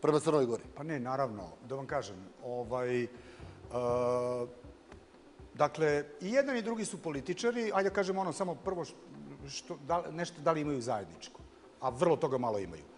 prema Crnoj Gori. Pa ne, naravno, da vam kažem, ovaj, uh, dakle, i jedan i drugi su političari, ajde da kažem ono samo prvo što, da, nešto da li imaju zajedničko, a vrlo toga malo imaju.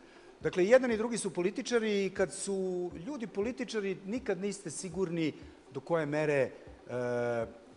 Dakle, jedan i drugi su političari i kad su ljudi političari, nikad niste sigurni do koje mere e,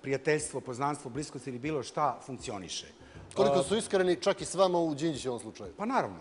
prijateljstvo, poznanstvo, bliskost ili bilo šta funkcioniše. Koliko su iskreni čak i s vama u Đinđićevom slučaju? Pa naravno.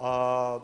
A,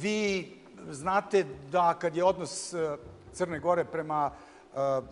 vi znate da kad je odnos e, Crne Gore prema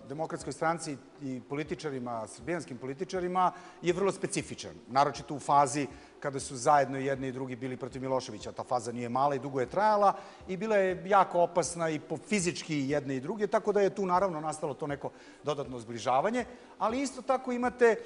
demokratskoj stranci i političarima, srbijanskim političarima, je vrlo specifičan. Naročito u fazi kada su zajedno jedni i drugi bili protiv Miloševića. Ta faza nije mala i dugo je trajala i bila je jako opasna i po fizički jedne i druge, tako da je tu naravno nastalo to neko dodatno zbližavanje, ali isto tako imate e,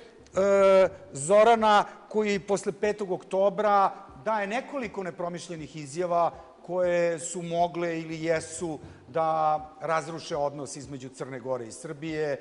Zorana koji posle 5. oktobra daje nekoliko nepromišljenih izjava koje su mogle ili jesu da razruše odnos između Crne Gore i Srbije, e,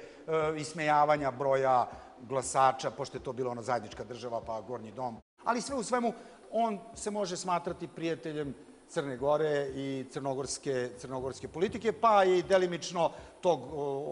ismejavanja broja glasača, pošto je to bila ona zajednička država, pa Gornji dom ali sve u svemu on se može smatrati prijateljem Crne Gore i crnogorske, crnogorske politike, pa i delimično tog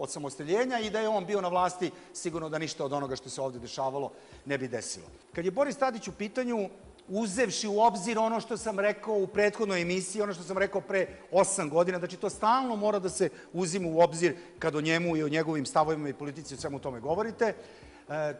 osamosteljenja i da je on bio na vlasti, sigurno da ništa od onoga što se ovde dešavalo ne bi desilo. Kad je Boris Tadić u pitanju, uzevši u obzir ono što sam rekao u prethodnoj emisiji, ono što sam rekao pre osam godina, znači to stalno mora da se uzima u obzir kad o njemu i o njegovim stavovima i politici o svemu tome govorite, e,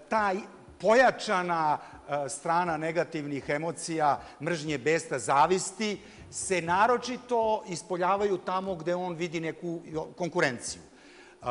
taj pojačana e, strana negativnih emocija, mržnje, besta, zavisti, se naročito ispoljavaju tamo gde on vidi neku konkurenciju. E,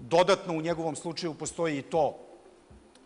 dodatno u njegovom slučaju postoji i to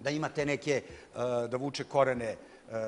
da imate neke, e, da vuče korene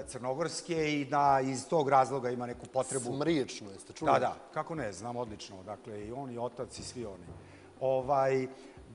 crnogorske i da iz tog razloga ima neku potrebu... Smriječno, jeste čuli? Da, da, kako ne, znam odlično. Dakle, i on i otac i svi oni. Ovaj,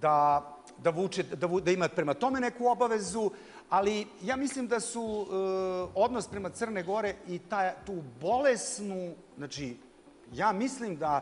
da da, vuče, da, da ima prema tome neku obavezu, ali ja mislim da su e, odnos prema Crne Gore i ta, tu bolesnu, znači, ja mislim da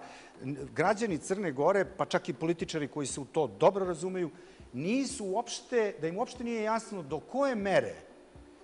građani Crne Gore, pa čak i političari koji se u to dobro razumeju, nisu uopšte, da im uopšte nije jasno do koje mere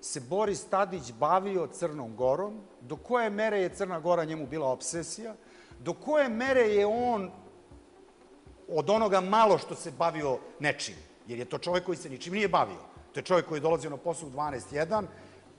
se Boris Tadić bavio Crnom Gorom, do koje mere je Crna Gora njemu bila obsesija, do koje mere je on od onoga malo što se bavio nečim. Jer je to čovek koji se ničim nije bavio. To je čovek koji je dolazio na posao u 12.1,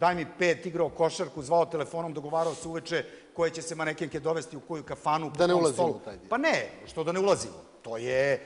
daj mi pet, igrao košarku, zvao telefonom, dogovarao se uveče koje će se manekenke dovesti u koju kafanu. Da ne ulazimo u taj dio. Pa ne, što da ne ulazimo. To je e,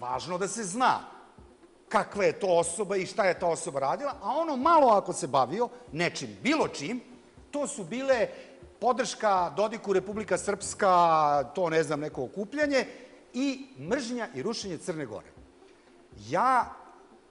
važno da se zna kakva je to osoba i šta je ta osoba radila, a ono malo ako se bavio nečim, bilo čim, to su bile podrška Dodiku Republika Srpska, to ne znam, neko okupljanje i mržnja i rušenje Crne Gore. Ja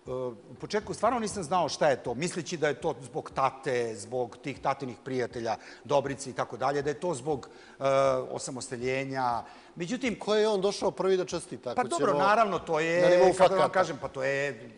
u početku stvarno nisam znao šta je to, misleći da je to zbog tate, zbog tih tatinih prijatelja, Dobrice i tako dalje, da je to zbog uh, osamostaljenja. Međutim, Ko je on došao prvi da čestita? pa dobro, naravno, to na je, nivou kako da vam kažem, pa to je,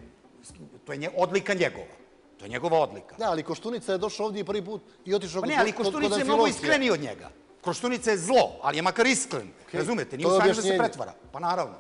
to je nje, odlika njegova. To je njegova odlika. Da, ali Koštunica je došao ovdje prvi put i otišao Pa ne, kod- ali kod- kod Koštunica je mnogo iskreniji od njega. Koštunica je zlo, ali je makar iskren. Razumete, nije u stanju da se pretvara. Pa naravno.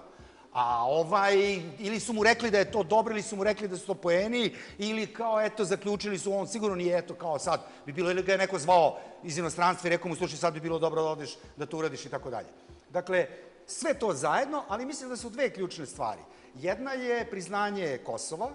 A ovaj, ili su mu rekli da je to dobro, ili su mu rekli da su to poeni, ili kao, eto, zaključili su, on sigurno nije, eto, kao sad bi bilo, ili ga je neko zvao iz inostranstva i rekao mu, slušaj, sad bi bilo dobro da odeš, da to uradiš i tako dalje. Dakle, sve to zajedno, ali mislim da su dve ključne stvari. Jedna je priznanje Kosova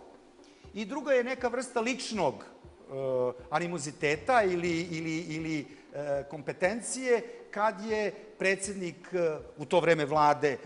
i druga je neka vrsta ličnog uh, animoziteta ili, ili, ili e, kompetencije kad je predsednik e, u to vreme vlade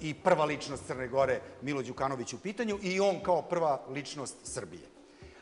i prva ličnost Crne Gore Milo Đukanović u pitanju i on kao prva ličnost Srbije.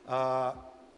A,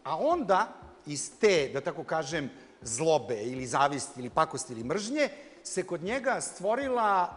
a onda iz te, da tako kažem, zlobe ili zavisti ili pakosti ili mržnje se kod njega stvorila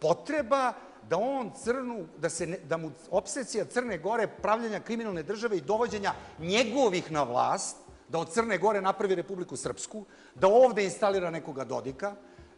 potreba da on crnu, da, se da mu obsesija Crne Gore pravljanja kriminalne države i dovođenja njegovih na vlast, da od Crne Gore napravi Republiku Srpsku, da ovde instalira nekoga Dodika,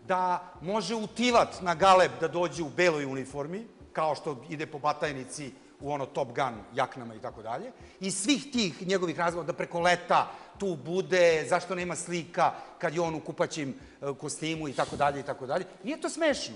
da može utivat na Galeb da dođe u beloj uniformi, kao što ide po batajnici u ono Top Gun jaknama i tako dalje, i svih tih njegovih razloga da preko leta tu bude, zašto nema slika kad je on u kupaćim e, kostimu i tako dalje i tako dalje. Nije to smešno.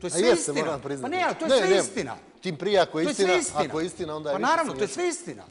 To je sve jeste, istina. Pa ne, ali to je Ne, sve ne, istina. tim prije ako je istina, sve istina. ako je istina, onda je Pa naravno, to je smiješno. sve istina.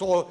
To,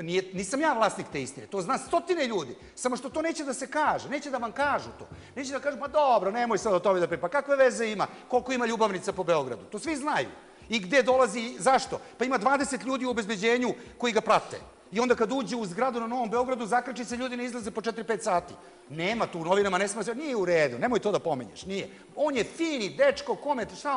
nije, nisam ja vlasnik te istine, to zna stotine ljudi. Samo što to neće da se kaže, neće da vam kažu to. Neće da kažu, pa dobro, nemoj sad o tome da pri... Pa kakve veze ima? Koliko ima ljubavnica po Beogradu? To svi znaju. I gde dolazi, zašto? Pa ima 20 ljudi u obezbeđenju koji ga prate. I onda kad uđe u zgradu na Novom Beogradu, zakrči se ljudi ne izlaze po 4-5 sati. Nema tu u novinama, ne se, nije u redu, nemoj to da pomenješ, nije. On je fini dečko, kome, šta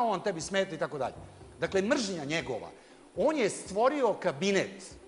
on tebi smeta i tako dalje. Dakle, mržnja njegova. On je stvorio kabinet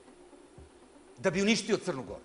da bi uništio Crnu Goru.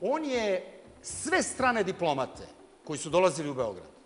On je sve strane diplomate koji su dolazili u Beograd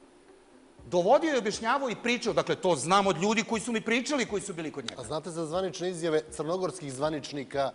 dovodio i objašnjavao i pričao, dakle to znam od ljudi koji su mi pričali, koji su bili kod njega. A znate za zvanične izjave crnogorskih zvaničnika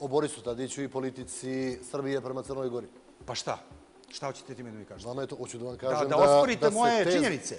o Borisu Tadiću i politici Srbije prema Crnoj Gori? Pa šta? Šta hoćete time da mi kažete? Vama je to, hoću da vam Da, kažem da osporite se moje činjenice.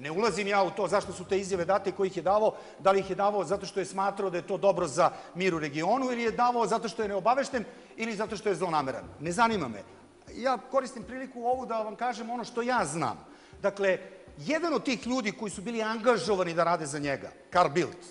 Ne ulazim ja u to zašto su te izjave date i ko ih je davao, da li ih je davao zato što je smatrao da je to dobro za mir u regionu ili je davao zato što je neobavešten ili zato što je zlonameran. Ne zanima me. Ja koristim priliku ovu da vam kažem ono što ja znam. Dakle, jedan od tih ljudi koji su bili angažovani da rade za njega, Karl Bildt,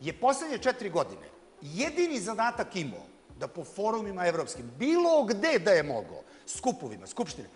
je poslednje četiri godine jedini zadatak imao da po forumima evropskim, bilo gde da je mogao, skupovima, skupštine,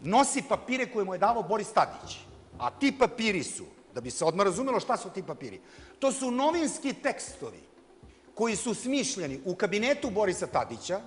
nosi papire koje mu je davao Boris Tadić. A ti papiri su, da bi se odmah razumelo šta su ti papiri, to su novinski tekstovi koji su smišljeni u kabinetu Borisa Tadića,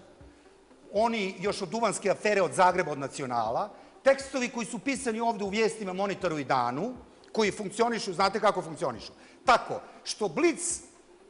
oni još od Duvanske afere od Zagreba od nacionala, tekstovi koji su pisani ovde u vijestima, monitoru i danu, koji funkcionišu, znate kako funkcionišu? Tako, što Blic,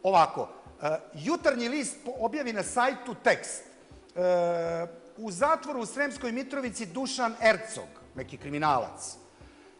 ovako, e, jutarnji list objavi na sajtu tekst, e, u zatvoru u Sremskoj Mitrovici Dušan Ercog, neki kriminalac,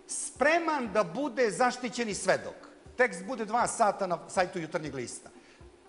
spreman da bude zaštićeni svedok. Tekst bude dva sata na sajtu jutarnjeg lista.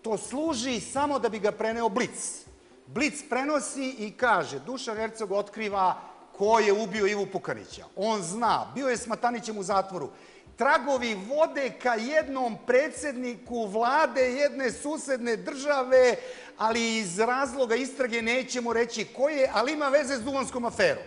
To služi samo da bi ga preneo Blic. Blic prenosi i kaže, Dušan Hercog otkriva ko je ubio Ivu Pukanića. On zna, bio je s Matanićem u zatvoru. Tragovi vode ka jednom predsedniku vlade jedne susedne države, ali iz razloga istrage nećemo reći ko je, ali ima veze s Duvanskom aferom.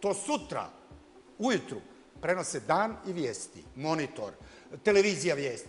To sutra, ujutru, prenose dan i vijesti, monitor, televizija vijesti.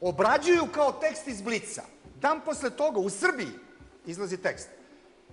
Obrađuju kao tekst iz Blica. Dan posle toga u Srbiji izlazi tekst.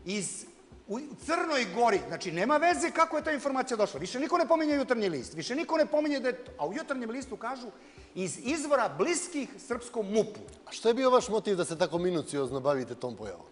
Iz u Crnoj Gori, znači nema veze kako je ta informacija došla. Više niko ne pominje jutarnji list, više niko ne pominje da je, a u jutarnjem listu kažu iz izvora bliskih srpskom MUP-u. A što je bio vaš motiv da se tako minuciozno bavite tom pojavom?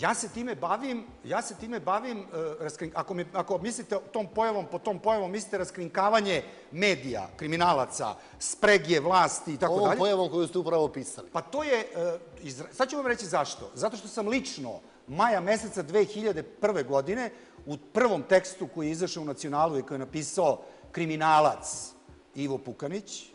Ja se time bavim, ja se time bavim, raskrin, ako, mi, ako mislite tom pojavom, po tom pojavom mislite raskrinkavanje medija, kriminalaca, spregije, vlasti i tako Ovom dalje. pojavom koju ste upravo opisali. Pa to je, uh, izra... sad ću vam reći zašto. Zato što sam lično maja meseca 2001. godine u prvom tekstu koji je izašao u Nacionalu i koji je napisao kriminalac Ivo Pukanić,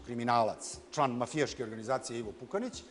kriminalac, član mafijaške organizacije Ivo Pukanić,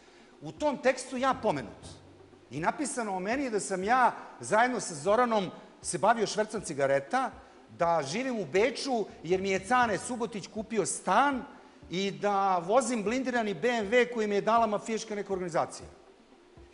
u tom tekstu ja pomenut. I napisano o meni je da sam ja zajedno sa Zoranom se bavio švercom cigareta, da živim u Beču jer mi je Cane Subotić kupio stan i da vozim blindirani BMW koji mi je dala mafijaška neka organizacija.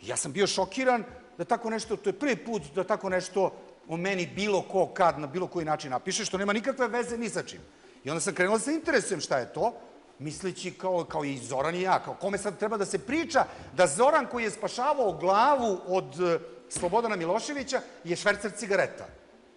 Ja sam bio šokiran da tako nešto, to je prvi put da tako nešto o meni bilo ko kad na bilo koji način napiše, što nema nikakve veze ni sa čim. I onda sam krenuo da se interesujem šta je to, misleći kao, kao i Zoran i ja, kao kome sad treba da se priča da Zoran koji je spašavao glavu od uh, Slobodana Miloševića je švercer cigareta.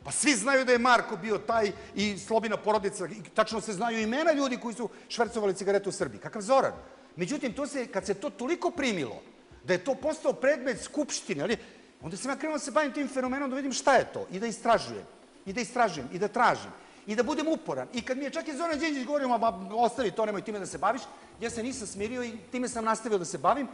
Pa svi znaju da je Marko bio taj i Slobina porodica, i tačno se znaju imena ljudi koji su švercovali cigaretu u Srbiji. Kakav Zoran? Međutim, to se, kad se to toliko primilo, da je to postao predmet skupštine, ali, onda sam ja krenuo da se bavim tim fenomenom da vidim šta je to i da istražujem, i da istražujem, i da tražim, i da budem uporan. I kad mi je čak i Zoran Đinđić govorio, ma ostavi to, nemoj time da se baviš, ja se nisam smirio i time sam nastavio da se bavim.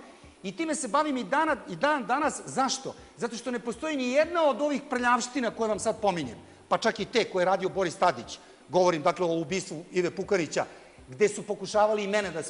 I time se bavim i, dana, i dan danas. Zašto? Zato što ne postoji ni jedna od ovih prljavština koje vam sad pominjem, pa čak i te koje je radio Boris Tadić, govorim dakle o ubistvu Ive Pukarića, gde su pokušavali i mene da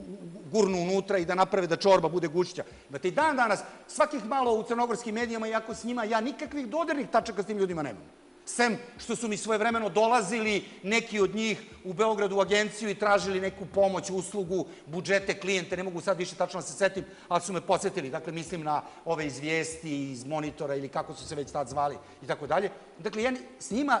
gurnu unutra i da naprave da čorba bude gušća. Imate i dan danas, svakih malo u crnogorskim medijama, iako s njima ja nikakvih dodirnih tačaka s tim ljudima nemam. Sem što su mi svojevremeno dolazili neki od njih u Beogradu u agenciju i tražili neku pomoć, uslugu, budžete, klijente, ne mogu sad više tačno da se setim, ali su me posetili. Dakle, mislim na ove izvijesti iz monitora ili kako su se već tad zvali i tako dalje. Dakle, ja s njima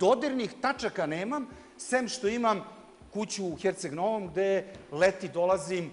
dodirnih tačaka nemam, sem što imam kuću u Herceg Novom gde leti dolazim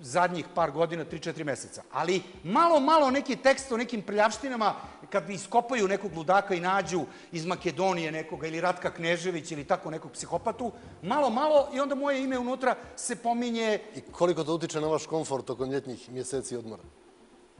zadnjih par godina, 3-4 meseca. Ali malo, malo neki tekst o nekim prljavštinama, kad iskopaju nekog ludaka i nađu iz Makedonije nekoga, ili Ratka Knežević, ili tako nekog psihopatu, malo, malo, i onda moje ime unutra se pominje... I koliko to utiče na vaš komfort tokom ljetnih mjeseci odmora?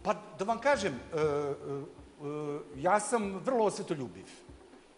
Pa, da vam kažem, e, e, e, ja sam vrlo osvetoljubiv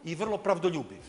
i vrlo pravdoljubiv.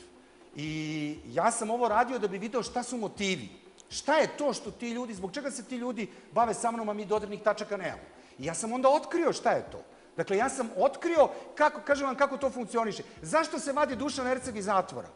I ja sam ovo radio da bi video šta su motivi Šta je to što ti ljudi, zbog čega se ti ljudi bave sa mnom, a mi dodirnih tačaka nemamo? I ja sam onda otkrio šta je to. Dakle, ja sam otkrio, kako, kažem vam, kako to funkcioniše. Zašto se vadi Dušan Erceg iz zatvora?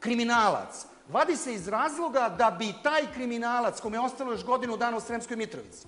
Kriminalac. Vadi se iz razloga da bi taj kriminalac, kome je ostalo još godinu dana u Sremskoj Mitrovici,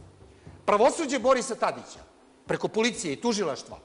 pravosuđe Borisa Tadića, preko policije i tužilaštva,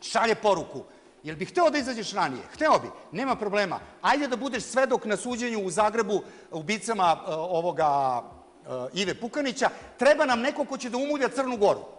šalje poruku Jel bi hteo da izađeš ranije? Hteo bi, nema problema. Ajde da budeš svedok na suđenju u Zagrebu ubicama uh, ovoga uh, Ive Pukanića. Treba nam neko ko će da umulja Crnu Goru,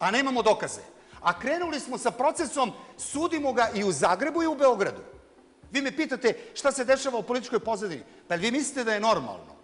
a nemamo dokaze. A krenuli smo sa procesom, sudimo ga i u Zagrebu i u Beogradu. Vi me pitate šta se dešava u političkoj pozadini. Pa vi mislite da je normalno?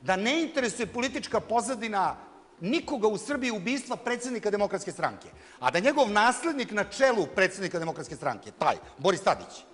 Da ne interesuje politička pozadina nikoga u Srbiji ubistva predsednika demokratske stranke, a da njegov naslednik na čelu predsednika demokratske stranke, taj, Boris Tadić,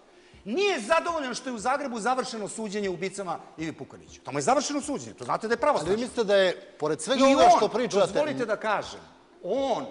nije zadovoljan što je u Zagrebu završeno suđenje ubicama Ivi Pukaniću. Tamo je završeno suđenje, to znate da je pravo Ali vi mislite da je, pored svega I ovoga on, što pričate... dozvolite da kažem, on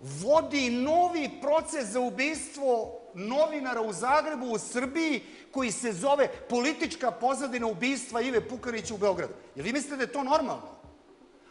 vodi novi proces za ubistvo novinara u Zagrebu, u Srbiji, koji se zove politička pozadina ubistva Ive Pukanića u Beogradu. Jel vi mislite da je to normalno?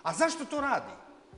A zašto to radi?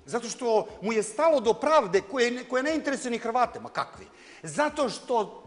Zato što mu je stalo do pravde koje, koje ne interesuje ni Hrvate, ma kakvi. Zato što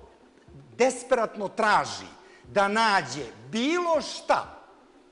desperatno traži da nađe bilo šta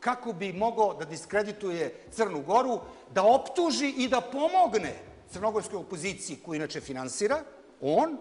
kako bi mogao da diskredituje Crnu Goru, da optuži i da pomogne crnogorskoj opoziciji koju inače finansira, on,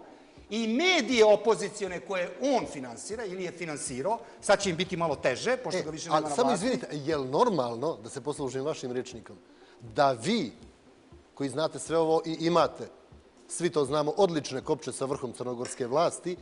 i medije opozicione koje on finansira ili je finansirao, sad će im biti malo teže, pošto e, ga više nema na vlasti. Samo izvinite, je li normalno, da se poslužim vašim rečnikom, da vi, koji znate sve ovo i imate, svi to znamo, odlične kopče sa vrhom crnogorske vlasti,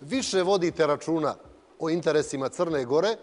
više vodite računa o interesima Crne Gore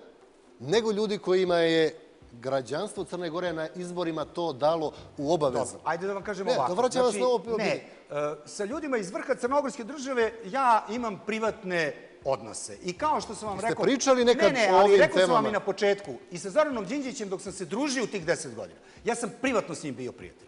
nego ljudi kojima je građanstvo Crne Gore na izborima to dalo u obavezu. Dobro, ajde da vam kažem ne, ovako. Ne, vraćam znači, vas na ovo. Ne, uh, sa ljudima iz vrha Crnogorske države ja imam privatne odnose. I kao što sam vam Ste rekao... Ste pričali nekad ne, ne, o ovim ali rekao sam vam temama. i na početku. I sa Zoranom Đinđićem, dok sam se družio u tih deset godina, ja sam privatno s njim bio prijatelj.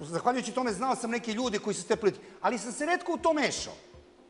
Zahvaljujući tome znao sam neke ljude koji su te politike, ali sam se redko u to mešao.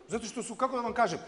Zato što su, kako da vam kažem,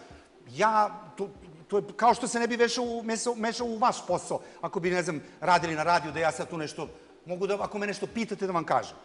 ja, to, to je kao što se ne bi vešao u, mešao, mešao u vaš posao, ako bi, ne znam, radili na radiju, da ja sad tu nešto, mogu da, ako me nešto pitate, da vam kažem.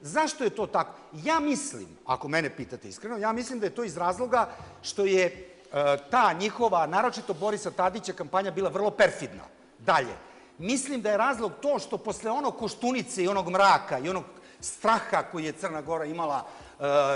Zašto je to tako? Ja mislim, ako mene pitate iskreno, ja mislim da je to iz razloga što je e, ta njihova, naročito Borisa Tadića, kampanja bila vrlo perfidna. Dalje, mislim da je razlog to što posle onog koštunice i onog mraka i onog straha koji je Crna Gora imala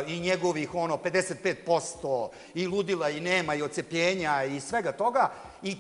i njegovih ono 55% i ludila i nema i ocepljenja i svega toga. I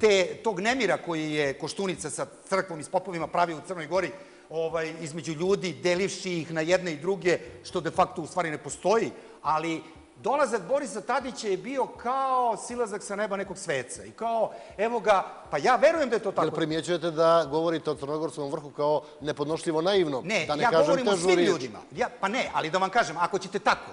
te, tog nemira koji je Koštunica sa crkvom i s popovima pravi u Crnoj Gori ovaj, između ljudi, delivši ih na jedne i druge, što de facto u stvari ne postoji, ali dolazak Borisa Tadića je bio kao silazak sa neba nekog sveca. I kao, evo ga, pa ja verujem da je to tako. Jel primjećujete da govorite o Crnogorskom vrhu kao nepodnošljivo naivno? Ne, da ne ja govorim o svim ljudima. Ja, pa ne, ali da vam kažem, ako ćete tako,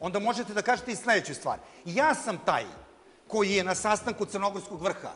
onda možete da kažete i sledeću stvar. Ja sam taj koji je na sastanku Crnogorskog vrha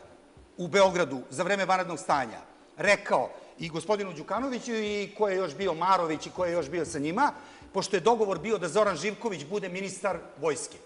u Beogradu za vreme vanrednog stanja rekao i gospodinu Đukanoviću i ko je još bio Marović i ko je još bio sa njima, pošto je dogovor bio da Zoran Živković bude ministar vojske.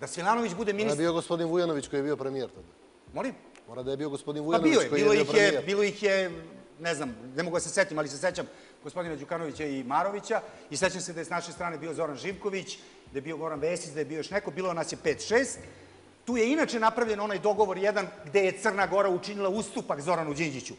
Da Svilanović bude Mora je ministar... bio gospodin Vujanović koji je bio premijer tada. Molim? Mora da je bio gospodin Pa Vujanović bio je, koji bilo je bio ih je, premijer. bilo ih je, ne znam, ne mogu da se setim, ali se sećam gospodina Đukanovića i Marovića i sećam se da je s naše strane bio Zoran Živković, da je bio Goran Vesić, da je bio još neko, bilo nas je 5-6. Tu je inače napravljen onaj dogovor jedan gde je Crna Gora učinila ustupak Zoranu Đinđiću.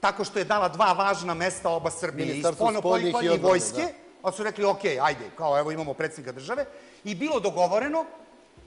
Tako što je dala dva važna mesta oba Srbije, Ministarstvo spoljno spoljnih i vojske, ali su rekli, ok, ajde, kao evo imamo predsjednika države, i bilo dogovoreno,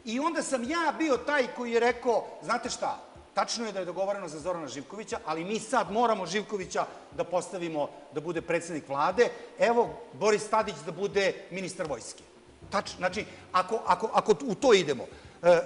i onda sam ja bio taj koji je rekao, znate šta, tačno je da je dogovoreno za Zorana Živkovića, ali mi sad moramo Živkovića da postavimo da bude predsednik vlade, evo Boris Tadić da bude ministar vojske. Tačno, znači, ako, ako, ako u to idemo, e,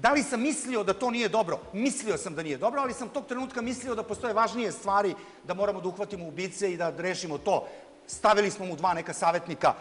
Da li sam mislio da to nije dobro? Mislio sam da nije dobro, ali sam tog trenutka mislio da postoje važnije stvari, da moramo da uhvatimo ubice i da rešimo to. Stavili smo mu dva neka savetnika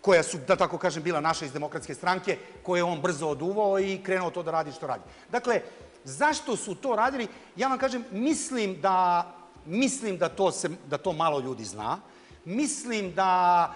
koja su, da tako kažem, bila naša iz demokratske stranke, koje je on brzo oduvao i krenuo to da radi što radi. Dakle, zašto su to radili? Ja vam kažem, mislim da, mislim da to, se, da to malo ljudi zna. Mislim da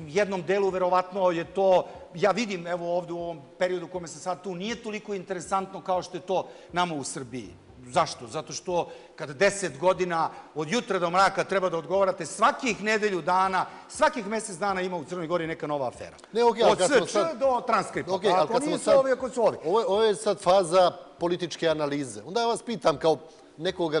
jednom delu verovatno je to, ja vidim evo ovde u ovom periodu u kome sam sad tu, nije toliko interesantno kao što je to nama u Srbiji. Zašto? Zato što kad deset godina od jutra do mraka treba da odgovarate svakih nedelju dana, svakih mesec dana ima u Crnoj Gori neka nova afera. Ne, ali od SČ sad- do transkripta. Ok, Pa ako nisu sad... ovi, ako su ovi. Ovo, je- ovo je sad faza političke analize. Onda ja vas pitam kao nekoga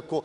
ko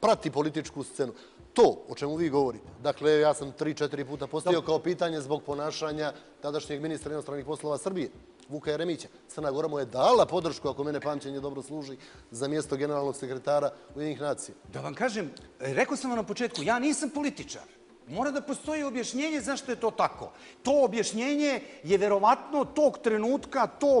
prati političku scenu. To o čemu vi govorite, dakle, ja sam tri, četiri puta postavio kao pitanje zbog ponašanja tadašnjeg ministra inostranih poslova Srbije, Vuka Jeremića. Crna Gora mu je dala podršku, ako mene pamćenje dobro služi, za mjesto generalnog sekretara Ujedinih nacija. Da vam kažem, rekao sam vam na početku, ja nisam političar. Mora da postoji objašnjenje zašto je to tako. To objašnjenje je verovatno tog trenutka to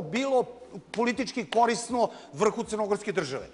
bilo politički korisno vrhu Crnogorske države.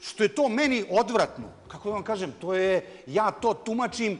Što je to meni odvratno, kako da vam kažem, to je, ja to tumačim e,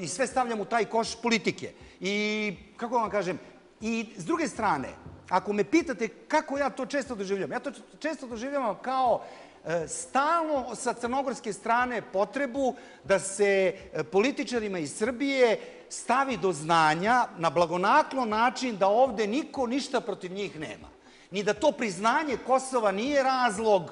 i sve stavljam u taj koš politike. I, kako da vam kažem, i s druge strane, ako me pitate kako ja to često doživljavam, ja to često doživljavam kao e, stalno sa crnogorske strane potrebu da se e, političarima iz Srbije stavi do znanja na blagonaklon način da ovde niko ništa protiv njih nema. Ni da to priznanje Kosova nije razlog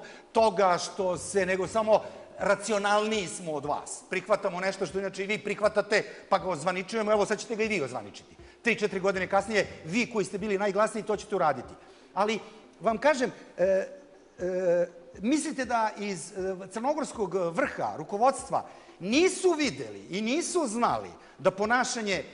toga što se, nego samo racionalniji smo od vas. Prihvatamo nešto što inače i vi prihvatate, pa ga ozvaničujemo, evo sad ćete ga i vi ozvaničiti. Tri, četiri godine kasnije, vi koji ste bili najglasniji, to ćete uraditi. Ali, vam kažem, e, e, mislite da iz e, crnogorskog vrha, rukovodstva, nisu videli i nisu znali da ponašanje e,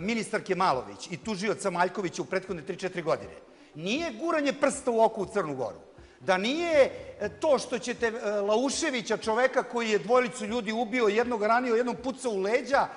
ministarke Malović i tužioca Maljkovića u prethodne 3-4 godine nije guranje prsta u oko u Crnu Goru, da nije e, to što ćete Lauševića, čoveka koji je dvojicu ljudi ubio, jednog ranio, jednom pucao u leđa,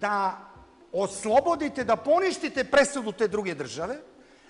da oslobodite, da poništite presudu te druge države,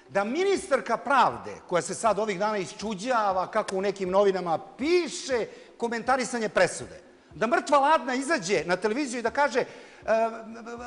da ministarka pravde, koja se sad ovih dana isčuđava, kako u nekim novinama piše, komentarisanje presude, da mrtva ladna izađe na televiziju i da kaže e,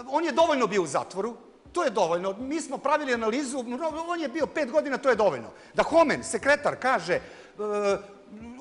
on je dovoljno bio u zatvoru, to je dovoljno. Mi smo pravili analizu, on je bio pet godina, to je dovoljno. Da Homen, sekretar, kaže e,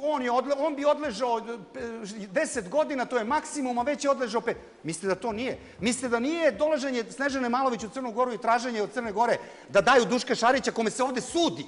on, je odle, on bi odležao e, 10 godina, to je maksimum, a već je odležao pet. Mislite da to nije? Mislite da nije dolaženje Snežane Malović u Crnu Goru i traženje od Crne Gore da daju Duška Šarića kome se ovde sudi?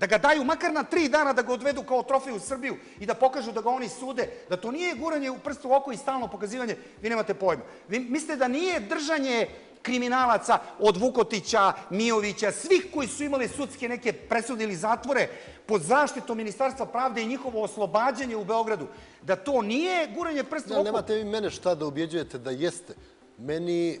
Da ga daju makar na tri dana da ga odvedu kao trofej u Srbiju i da pokažu da ga oni sude, da to nije guranje u prstu oko i stalno pokazivanje, vi nemate pojma. Vi mislite da nije držanje kriminalaca od Vukotića, Mijovića, svih koji su imali sudske neke presude ili zatvore pod zaštitom Ministarstva pravde i njihovo oslobađanje u Beogradu, da to nije guranje Ne, oko. nemate vi mene šta da ubjeđujete da jeste. Meni,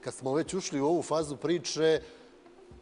kad smo već ušli u ovu fazu priče,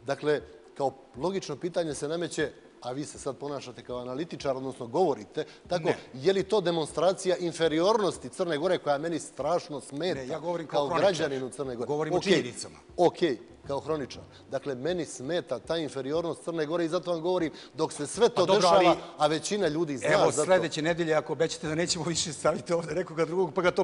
dakle, kao logično pitanje se nameće, a vi se sad ponašate kao analitičar, odnosno govorite, tako, Ne. je li to demonstracija inferiornosti Crne Gore koja meni strašno smeta Ne, ja govorim kao kao hroničar. građaninu Crne Gore? Govorim o činjenicama. Okej, kao hroničar. Dakle, meni smeta ta inferiornost Crne Gore i zato vam govorim, dok se sve to Pa dobro, dešava, ali- a većina ljudi zna Evo, za to. sledeće nedelje, ako obećate da nećemo više staviti ovde nekoga drugog, pa ga to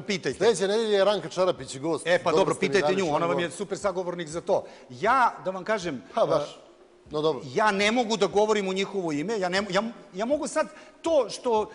pitajte. Sledeće nedelje je Ranka Čarapić gost. E, pa dobro, mi pitajte nju, ona vam je super sagovornik za to. Ja, da vam kažem, Pa baš. No dobro. ja ne mogu da govorim u njihovo ime, ja, ne, ja, ja mogu sad to što e,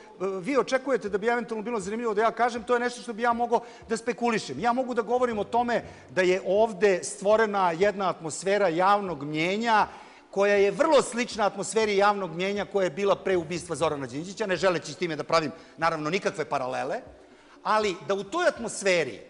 vi očekujete da bi eventualno bilo zanimljivo da ja kažem, to je nešto što bi ja mogao da spekulišem. Ja mogu da govorim o tome da je ovde stvorena jedna atmosfera javnog mnjenja koja je vrlo slična atmosferi javnog mnjenja koja je bila pre ubistva Zorana Đinđića, ne želeći s time da pravim naravno nikakve paralele, ali da u toj atmosferi,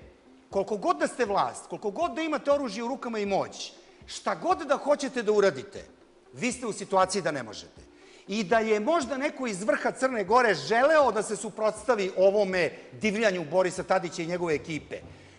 koliko god da ste vlast, koliko god da imate oružje u rukama i moć, šta god da hoćete da uradite, vi ste u situaciji da ne možete. I da je možda neko iz vrha Crne Gore želeo da se suprotstavi ovome divljanju Borisa Tadića i njegove ekipe,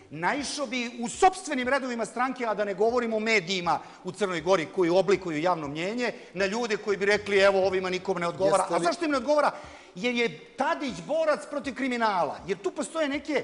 naišao bi u sobstvenim redovima stranke, a da ne govorimo o medijima u Crnoj Gori koji oblikuju javno mnjenje, na ljude koji bi rekli evo ovima nikom ne odgovara. Jeste A li- zašto im ne odgovara? Jer je Tadić borac protiv kriminala. Jer tu postoje neke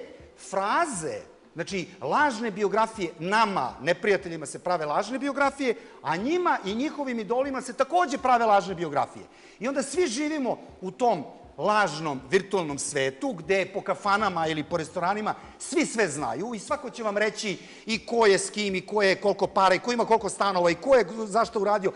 fraze, znači lažne biografije, nama, neprijateljima se prave lažne biografije, a njima i njihovim idolima se takođe prave lažne biografije. I onda svi živimo u tom lažnom virtualnom svetu gde po kafanama ili po restoranima svi sve znaju i svako će vam reći i ko je s kim i ko je koliko para i ko ima koliko stanova i ko je zašto uradio.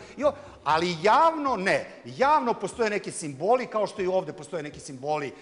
Ali javno ne. Javno postoje neki simboli kao što i ovde postoje neki simboli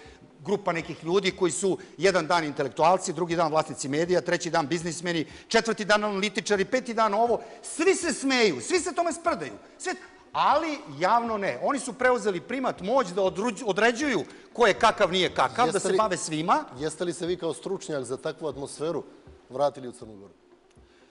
grupa nekih ljudi koji su jedan dan intelektualci, drugi dan vlasnici medija, treći dan biznismeni, četvrti dan analitičari, peti dan ovo. Svi se smeju, svi se tome sprdaju. Sve, ali javno ne. Oni su preuzeli primat, moć da određuju ko je kakav, nije kakav, da se li- bave svima. Jeste li se vi kao stručnjak za takvu atmosferu vratili u Crnu Goru?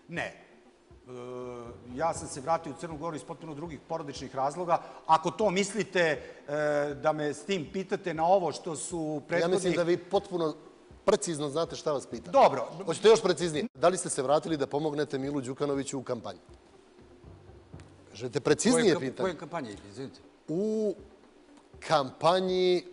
Ne. E, ja sam se vratio u Crnu Goru iz potpuno drugih porodičnih razloga. Ako to mislite e, da me s tim pitate na ovo što su Ja prethodni... mislim da vi potpuno precizno znate šta vas pitam. Dobro. Hoćete još preciznije? Da li ste se vratili da pomognete Milu Đukanoviću u kampanji? Želite preciznije pitanje? koje kampanje, izvinite? U kampanji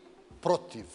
protiv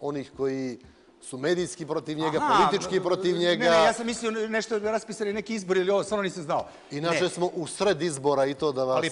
onih koji su medijski protiv njega, Aha, politički protiv njega. Ne, ne, ja sam mislio nešto da raspisali neki izbor ili ovo, stvarno nisam znao. Inače Ne. smo u sred izbora i to da vas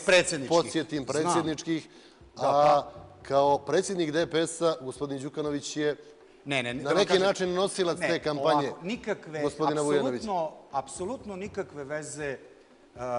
podsjetim, predsjedničkih. Da, A kao predsjednik DPS-a, gospodin Đukanović je Ne, ne, na da neki kažem- način nosilac Ne, te kampanje ovako, nikakve, gospodina Vujanovića. apsolutno, nikakve veze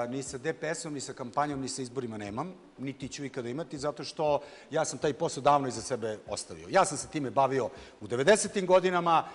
ni sa DPS-om, ni sa kampanjom, ni sa izborima nemam, niti ću ikada imati, zato što ja sam taj posao davno iza sebe ostavio. Ja sam se time bavio u 90. godinama,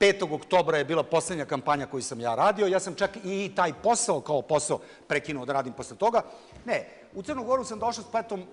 5. oktobra je bila poslednja kampanja koju sam ja radio, ja sam čak i taj posao kao posao prekinuo da radim posle toga. Ne, u Crnu Goru sam došao s pletom e,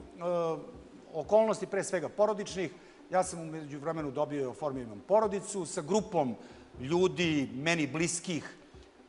okolnosti, pre svega porodičnih, Ja sam umeđu vremenu dobio i oformio imam porodicu sa grupom ljudi, meni bliskih,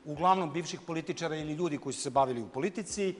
uglavnom bivših političara ili ljudi koji su se bavili u politici,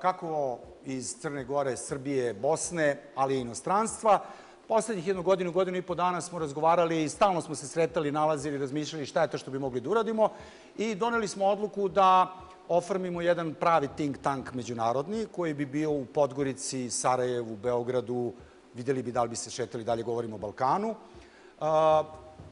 kako iz Crne Gore, Srbije, Bosne, ali i inostranstva. Poslednjih jednu godinu, godinu i po dana smo razgovarali i stalno smo se sretali, nalazili, razmišljali šta je to što bi mogli da uradimo i doneli smo odluku da oformimo jedan pravi think tank međunarodni koji bi bio u Podgorici, Sarajevu, Beogradu, videli bi da li bi se šetali, dalje govorimo o Balkanu.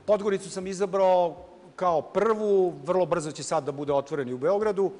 Podgoricu sam izabrao kao prvu, vrlo brzo će sad da bude otvoren i u Beogradu,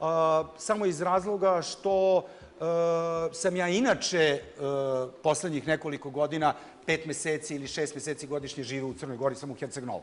a, samo iz razloga što a, sam ja inače a, poslednjih nekoliko godina, pet meseci ili šest meseci godišnje žive u Crnoj Gori, sam u Herceg Novu.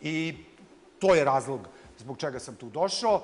I to je razlog zbog čega sam tu došao.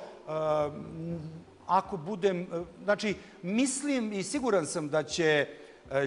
Ako budem, znači, mislim i siguran sam da će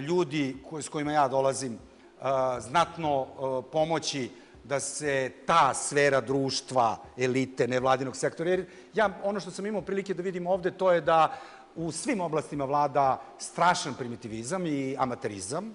ljudi s kojima ja dolazim znatno pomoći da se ta sfera društva, elite, nevladinog sektora, jer ja ono što sam imao prilike da vidim ovde, to je da u svim oblastima vlada strašan primitivizam i amaterizam.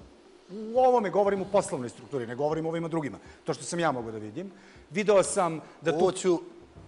U ovome govorim u poslovnoj strukturi, ne govorim o ovima drugima. To što sam ja mogao da vidim. Video sam da tu... Ovo ću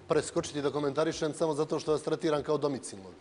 preskočiti da komentarišem samo zato što vas tretiram kao domicilnog.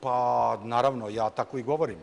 Pa, naravno, ja tako i govorim.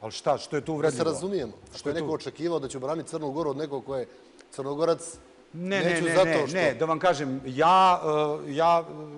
Ali šta, što je tu Da uvredljivo? se razumijemo. Što je tu? neko očekivao da ću braniti Crnu Goru od nekog ko je crnogorac, Ne, ne, ne, ne, što... ne, da vam kažem, ja, uh, ja uh,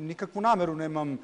nikakvu nameru nemam uh,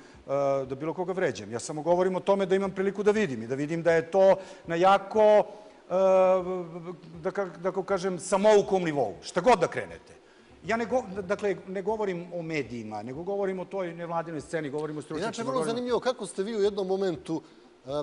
da bilo koga vređam. Ja samo govorim o tome da imam priliku da vidim i da vidim da je to na jako, da, da kažem, samoukom nivou, šta god da krenete. Ja ne, go, dakle, ne govorim o medijima, nego govorim o toj nevladinoj sceni, govorim o stručnicima. Inače, vrlo govorim zanimljivo kako ste vi u jednom momentu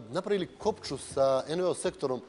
napravili kopču sa NVO sektorom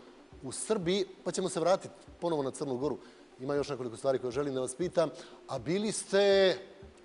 u Srbiji, pa ćemo se vratiti ponovo na Crnu Goru. Ima još nekoliko stvari koje želim da vas pitam. A bili ste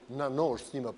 na nož s njima.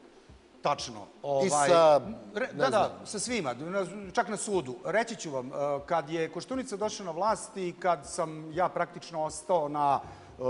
Tačno. I sa, Re, ne da, da, sa svima, na- čak na sudu. Reći ću vam, e, kad je Koštunica došao na vlast i kad sam ja praktično ostao na e,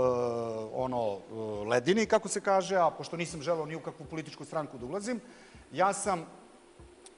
ono e, ledini, kako se kaže, a pošto nisam želeo ni u kakvu političku stranku da ulazim, ja sam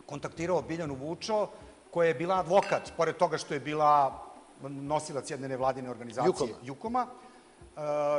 kontaktirao Biljanu Vučo, koja je bila advokat, pored toga što je bila nosilac jedne nevladine organizacije Jukoma. Jukoma.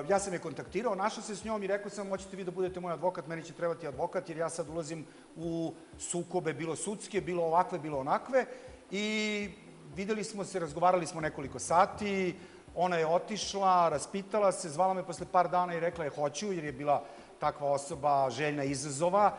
Ja sam je kontaktirao, našao se s njom i rekao sam, hoćete vi da budete moj advokat, meni će trebati advokat, jer ja sad ulazim u sukobe, bilo sudske, bilo ovakve, bilo onakve. I videli smo se, razgovarali smo nekoliko sati, ona je otišla, raspitala se, zvala me posle par dana i rekla je hoću, jer je bila takva osoba željna izazova.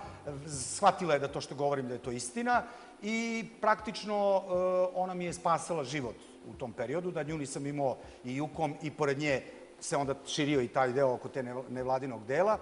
Shvatila je da to što govorim da je to istina i praktično uh, ona mi je spasala život u tom periodu, da nju nisam imao i jukom i pored nje se onda širio i taj deo oko te nev- nevladinog dela.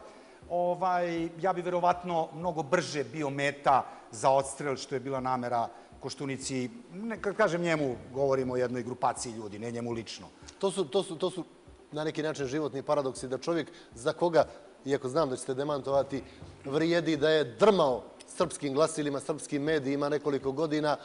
Ovaj, ja bi verovatno mnogo brže bio meta za odstrel, što je bila namera Koštunici. Ne, kad kažem njemu, govorimo o jednoj grupaciji ljudi, ne njemu lično. To su, to su, to su na neki način životni paradoksi da čovjek za koga, iako znam da ćete demantovati, vrijedi da je drmao srpskim glasilima, srpskim medijima nekoliko godina,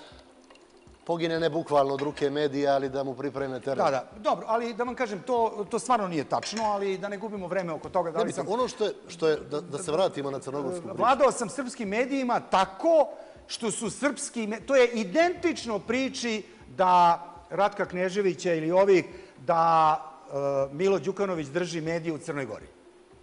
pogine ne bukvalno od ruke medija, ali da mu pripreme teren. Da, da, dobro, ali da vam kažem, to, to stvarno nije tačno, ali da ne gubimo vreme oko toga. Da li sam, ono što je, što je da, da se vratimo na crnogorsku priču. Vladao sam srpskim medijima tako što su srpski... To je identično priči da Ratka Kneževića ili ovih da e, Milo Đukanović drži medije u Crnoj Gori.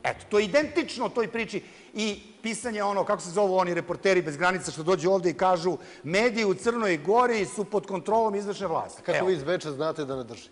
Eto, to je identično toj priči i pisanje ono, kako se zovu oni reporteri bez granica što dođu ovde i kažu mediji u Crnoj Gori su pod kontrolom izvršne vlasti. Kako Evo. vi iz Beča znate da ne drži?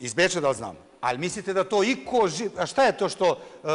Iz Beča da li znam. Ali mislite da to iko živ... A šta je to što uh,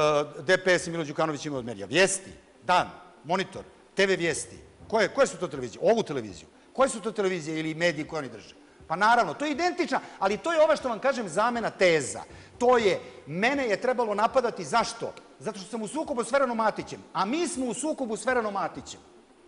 DPS i Milo Đukanović imaju od medija? Vijesti, Dan, Monitor, TV Vijesti. Koje, koje su to televizije? Ovu televiziju. Koje su to televizije ili mediji koje oni drže? Pa naravno, to je identična, ali to je ova što vam kažem zamena teza. To je, mene je trebalo napadati, zašto? Zato što sam u sukobu s Veranom Matićem, a mi smo u sukobu s Veranom Matićem.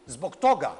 Zbog toga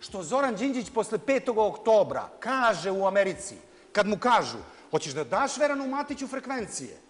što Zoran Đinđić posle 5. oktobra kaže u Americi, kad mu kažu, hoćeš da daš Veranu Matiću frekvencije,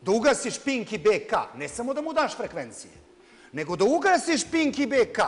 da ugasiš Pink i BK, ne samo da mu daš frekvencije, nego da ugasiš Pink i BK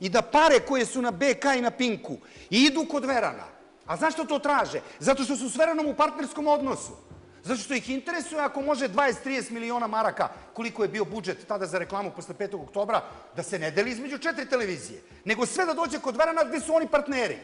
i da pare koje su na BK i na Pinku idu kod Verana. A zašto to traže? Zato što su s Veranom u partnerskom odnosu. Zato što ih interesuje ako može 20-30 miliona maraka, koliko je bio budžet tada za reklamu posle 5. oktobra, da se ne deli između četiri televizije, nego sve da dođe kod Verana gde su oni partneri.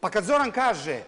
Pa kad Zoran kaže,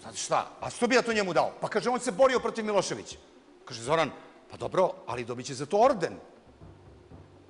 znate šta, a što bi ja to njemu dao? Pa kaže, on se borio protiv Miloševića. Kaže Zoran, pa dobro, ali dobit će za to orden.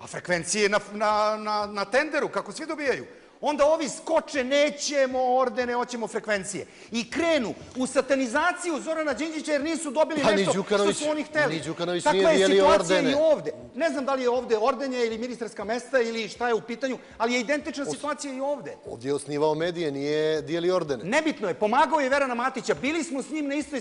A frekvencije na, na, na, na tenderu, kako svi dobijaju. Onda ovi skoče, nećemo ordene, hoćemo frekvencije. I krenu u satanizaciju Zorana Đinđića jer nisu dobili Pa nešto što su oni hteli. ni Đukanović Takva nije je situacija ordene. i ovde. Ne znam da li je ovde ordenje ili ministarska mesta ili šta je u pitanju, ali je identična situacija i ovde. Ovdje je osnivao medije, nije dijeli ordene. Nebitno je, pomagao je Verana Matića. Bili smo s njim na istoj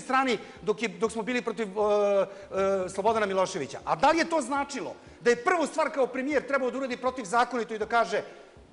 strani dok, je, dok smo bili protiv uh, uh, Slobodana Miloševića. A da li je to značilo da je prvu stvar kao premijer trebao da uradi protiv zakonito i da kaže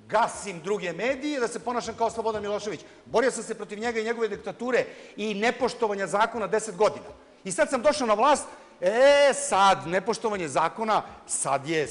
gasim druge medije, da se ponašam kao Slobodan Milošević. Borio sam se protiv njega i njegove diktature i nepoštovanja zakona 10 godina. I sad sam došao na vlast, e sad, nepoštovanje zakona, sad je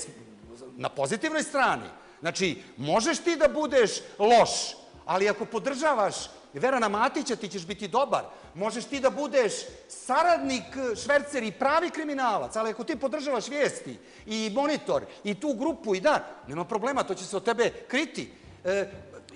na pozitivnoj strani. Znači, možeš ti da budeš loš, ali ako podržavaš Verana Matića, ti ćeš biti dobar. Možeš ti da budeš saradnik, švercer i pravi kriminalac, ali ako ti podržavaš vijesti i monitor i tu grupu i da, nema problema, to će se od tebe kriti. E,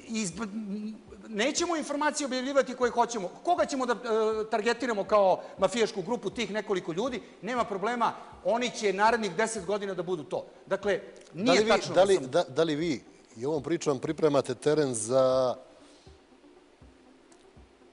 iz, nećemo informacije objavljivati koje hoćemo. Koga ćemo da e, targetiramo kao mafijašku grupu tih nekoliko ljudi? Nema problema, oni će narednih deset godina da budu to. Dakle, Da nije li, vi, tačno da, li, sam... da, da li vi i ovom pričom pripremate teren za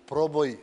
proboj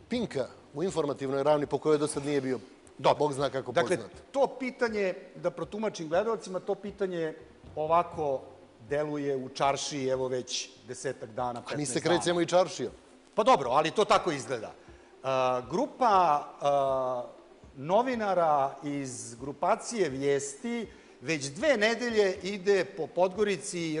Pinka u informativnoj ravni po kojoj do sad nije bio Dobro. Bog zna kako dakle, poznat. to pitanje, da protumačim gledalcima, to pitanje ovako deluje u čaršiji, evo već desetak dana, 15 A mi se dana. krećemo i čaršijom. Pa dobro, ali to tako izgleda. Uh, grupa uh, novinara iz grupacije Vijesti već dve nedelje ide po Podgorici i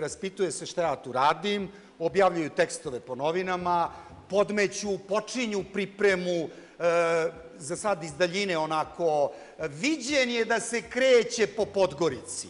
raspituje se šta ja tu radim, objavljuju tekstove po novinama, podmeću, počinju pripremu, uh, za sad iz daljine onako, viđen je da se kreće po Podgorici.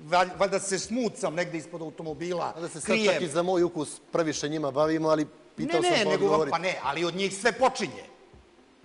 Valj- Valjda se smucam negde ispod automobila, A da se sad krijem. čak i za moj ukus previše njima bavimo, ali pitao ne, sam ne, pa vam- odgovorite. pa ne, ali od njih sve počinje.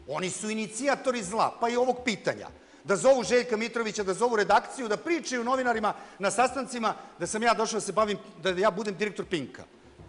Oni su inicijatori zla, pa i ovog pitanja. Da zovu Željka Mitrovića, da zovu redakciju, da pričaju novinarima na sastancima da sam ja došao da se bavim, da ja budem direktor Pinka.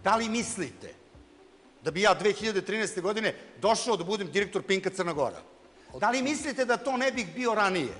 Da li mislite da bi ja 2013. godine došao da budem direktor Pinka Crna Gora? Da li mislite da to ne bih bio ranije?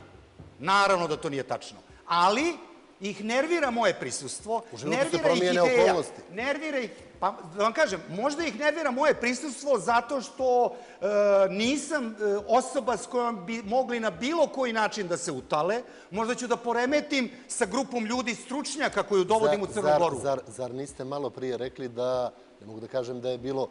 Naravno da to nije tačno. Ali ih nervira moje prisustvo, U nervira ih ideja, nervira ih, pa da vam kažem, možda ih nervira moje prisustvo zato što e, nisam e, osoba s kojom bi mogli na bilo koji način da se utale, možda ću da poremetim sa grupom ljudi stručnjaka koju dovodim u zar, Goru. Zar, zar niste malo prije rekli da, ne mogu da kažem da je bilo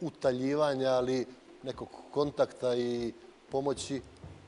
utaljivanja, ali nekog kontakta i pomoći?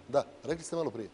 Da, rekli ste malo prije.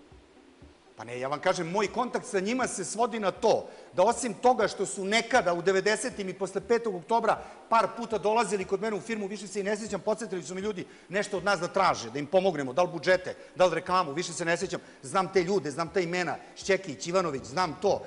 Pa ne, ja vam kažem, moj kontakt sa njima se svodi na to da osim toga što su nekada u 90. i posle 5. oktobra par puta dolazili kod mene u firmu, više se i ne sjećam, podsjetili su mi ljudi nešto od nas da traže, da im pomognemo, da li budžete, da li reklamu, više se ne sjećam, znam te ljude, znam ta imena, Šćekić, Ivanović, znam to.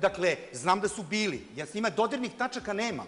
Dakle, znam da su bili, ja s njima dodirnih tačaka nemam.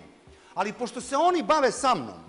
Ali pošto se oni bave sa mnom,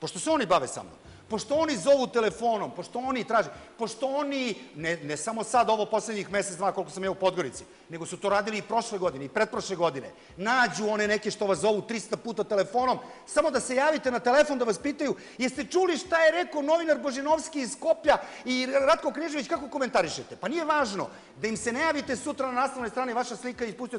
pošto se oni bave sa mnom, pošto oni zovu telefonom, pošto oni traže, pošto oni, ne, ne samo sad ovo poslednjih mesec, dva koliko sam ja u Podgorici, nego su to radili i prošle godine i pretprošle godine, nađu one neke što vas zovu 300 puta telefonom, samo da se javite na telefon da vas pitaju jeste čuli šta je rekao novinar Božinovski iz Skoplja i Ratko Knežević, kako komentarišete? Pa nije važno da im se ne javite sutra na naslovnoj strani vaša slika i ispustio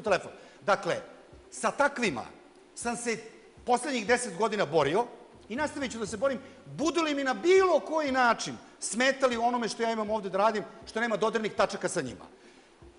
telefon. Dakle, sa takvima sam se poslednjih deset godina borio, i nastavit ću da se borim, budu li mi na bilo koji način smetali onome što ja imam ovde da radim, što nema dodirnih tačaka sa njima.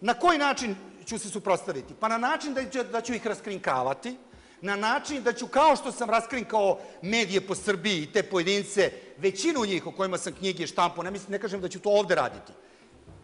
Na koji način ću se suprostaviti? Pa na način da ću, da ću ih raskrinkavati, na način da ću, kao što sam raskrinkao medije po Srbiji i te pojedince, većinu njih o kojima sam knjige štampo, ne, mislim, ne kažem da ću to ovde raditi.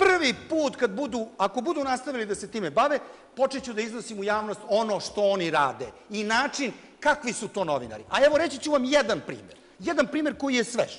Prvi put kad budu, ako budu nastavili da se time bave, počet ću da iznosim u javnost ono što oni rade i način kakvi su to novinari. A evo reći ću vam jedan primer. Jedan primer koji je svež.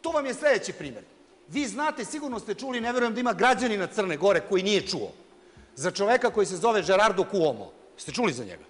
To vam je sledeći primer. Vi znate, sigurno ste čuli, ne verujem da ima građanina Crne Gore koji nije čuo. Za čoveka koji se zove Gerardo Cuomo. Ste čuli za njega?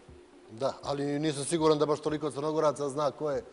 Da, ali nisam siguran da baš toliko crnogoraca zna ko je.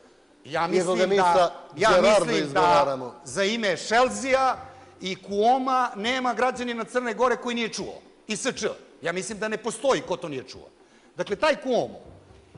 Ja mislim da, ja mislim da za ime Šelzija i Kuoma nema građanina Crne Gore koji nije čuo. I SČ. Ja mislim da ne postoji ko to nije čuo. Dakle, taj Kuomo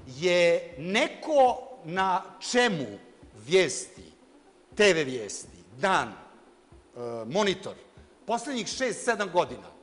je neko na čemu vijesti, TV vijesti, dan, e, monitor, poslednjih 6-7 godina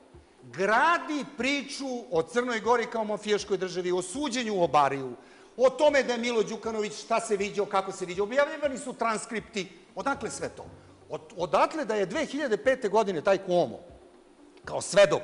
gradi priču o Crnoj Gori kao mafijaškoj državi, o suđenju u Bariju, o tome da je Milo Đukanović šta se viđao, kako se viđao, objavljivani su transkripti, odakle sve to? Od, odatle da je 2005. godine taj Cuomo, kao svedok,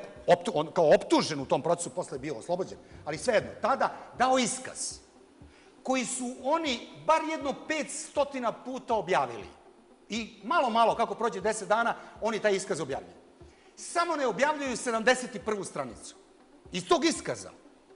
kao optužen u tom procesu, posle je bio oslobođen, ali svejedno, tada dao iskaz, koji su oni bar jedno 500 puta objavili. I malo, malo, kako prođe 10 dana, oni taj iskaz objavljaju. Samo ne objavljuju 71. stranicu. Iz tog iskaza,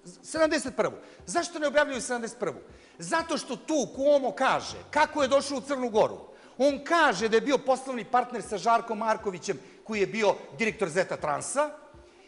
71. Zašto ne objavljuju 71. Zato što tu Kuomo kaže kako je došao u Crnu Goru. On kaže da je bio poslovni partner sa Žarkom Markovićem, koji je bio direktor Zeta Transa,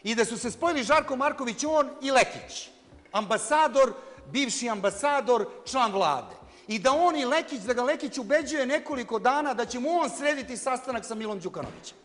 i da su se spojili Žarko Marković, on i Lekić, ambasador, bivši ambasador, član vlade. i da on i Lekić, da ga Lekić ubeđuje nekoliko dana da će mu on srediti sastanak sa Milom Đukanovićem.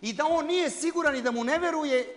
I da on nije siguran i da mu ne veruje,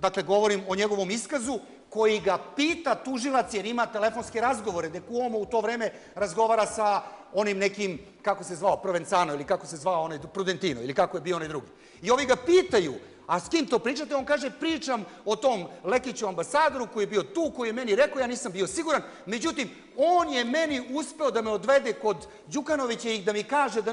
dakle govorim o njegovom iskazu, koji ga pita tužilac jer ima telefonske razgovore, gde Cuomo u to vreme razgovara sa onim nekim, kako se zvao, Provenzano ili kako se zvao onaj Prudentino ili kako je bio onaj drugi. I ovi ga pitaju, a s kim to pričate? On kaže, pričam o tom Lekiću ambasadoru koji je bio tu, koji je meni rekao, ja nisam bio siguran. Međutim, on je meni uspeo da me odvede kod Đukanovića i da mi kaže da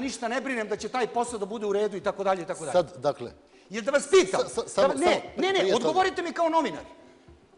ništa ne brinem, da će taj posao da bude u redu i tako dalje i tako dalje. Sad, dakle, Jel da vas pitam? Sa- sa- Da- ne, ne, ne, odgovorite mi kao novinar.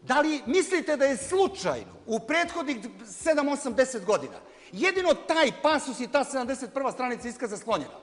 Da li mislite da je slučajno u prethodnih 7, 8, 10 godina jedino taj pasus i ta 71. stranica iskaza sklonjena?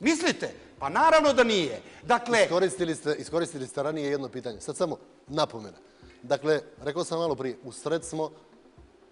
Mislite? Pa naravno da nije. Dakle, iskoristili ste, iskoristili ste ranije jedno pitanje. Sad samo napomena. Dakle, rekao sam malo prije, u sred smo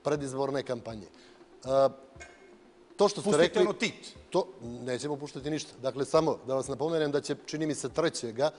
predizborne kampanje. E, to što ste Pustite rekli... ono tit. To nećemo puštati ništa. Dakle, samo da vas napomenem da će, čini mi se, 3.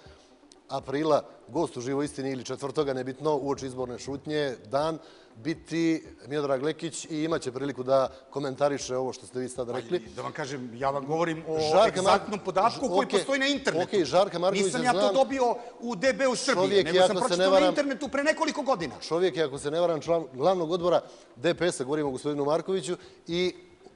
aprila gost u živoj istini ili četvrtoga, nebitno, uoči izborne šutnje, dan, biti Miodrag Lekić i imaće priliku da komentariše ovo što ste vi sad rekli. da vam kažem, ja vam govorim o Žarka egzaktnom podatku koji postoji na internetu. okej, Žarka Markovića Nisam ja to dobio u DB u Srbiji, nego sam pročitao na internetu pre nekoliko godina. Čovjek je, ako se ne varam, član glavnog odbora DPS-a, govorimo o gospodinu Markoviću, i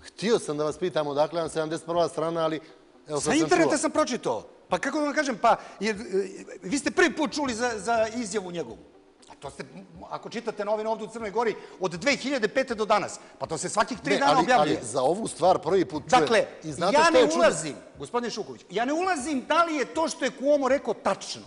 htio sam da vas pitam odakle vam 71. strana, ali evo Sa interneta sam pročitao. Pa kako da vam kažem, pa jer, e, vi ste prvi put čuli za, za izjavu njegovu. A to ste, ako čitate novine ovde u Crnoj Gori, od 2005. do danas, pa to se svakih tri Ne, dana ali, objavljuje. ali za ovu stvar prvi put čujem. Dakle, ja ne ulazim, gospodine Šuković, ja ne ulazim da li je to što je Cuomo rekao tačno.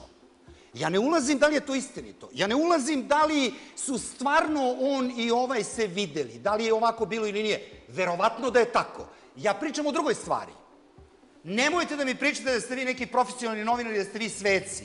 Ja ne ulazim da li je to istinito. Ja ne ulazim da li su stvarno on i ovaj se videli, da li je ovako bilo ili nije. Verovatno da je tako. Ja pričam o drugoj stvari. Nemojte da mi pričate da ste vi neki profesionalni novinari, da ste vi sveci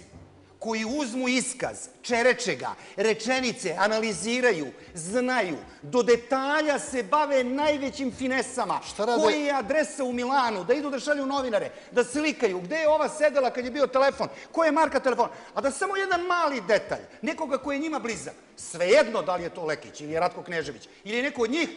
koji uzmu iskaz, čereče ga, rečenice, analiziraju, znaju, do detalja se bave najvećim finesama. Šta rade- Koji je adresa u Milanu, da idu da šalju novinare, da slikaju, gde je ova sedela kad je bio telefon, koja je marka telefona, a da samo jedan mali detalj, nekoga koji je njima blizak, svejedno da li je to Lekić ili je Ratko Knežević ili je neko od njih,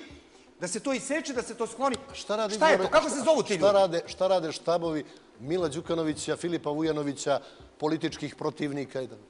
da se to iseče, da se to skloni. Šta, radi Šta je to? Kako se zovu ti šta ljudi? rade, šta rade štabovi Mila Đukanovića, Filipa Vujanovića, političkih protivnika i tako?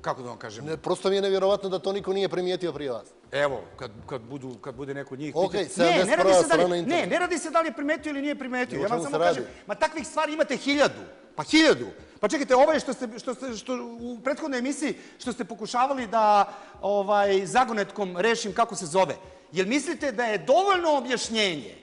Kako da vam kažem? Ne, prosto mi je nevjerovatno da to niko nije primijetio prije vas. Evo, kad, kad, budu, kad bude neko od njih... Ne, ne radi 71. se da strana li, ne, ne radi se da li je primetio ili nije primetio. Ja vam samo kažem, ma takvih stvari imate hiljadu. Pa hiljadu. Pa čekajte, ovo je što ste, što ste što u prethodnoj emisiji što ste pokušavali da ovaj, zagonetkom rešim kako se zove. Jel mislite da je dovoljno objašnjenje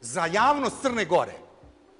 za javnost Crne Gore,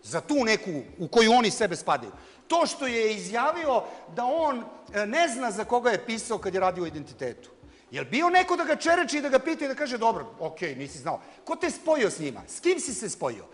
za tu neku u koju oni sebe spadaju, to što je izjavio da on e, ne zna za koga je pisao kad je radio o identitetu. Jel bio neko da ga čereči i da ga pita i da kaže, dobro, okej, nisi znao. Ko te spojio s njima? S kim si se spojio?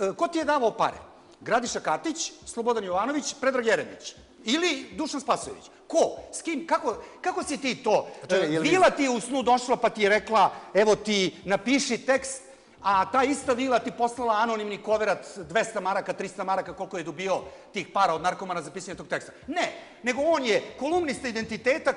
E, Ko ti je davao pare? Gradiša Katić, Slobodan Jovanović, Predrag Jeremić. Ili Dušan Spasojević. Ko? S kim? Kako, kako si ti to? čekaj, vi- Vila ti je u snu došla pa ti je rekla, evo ti napiši tekst, a ta ista vila ti poslala anonimni koverat 200 maraka, 300 maraka, koliko je dobio tih para od narkomana za pisanje tog teksta. Ne, nego on je kolumnista identiteta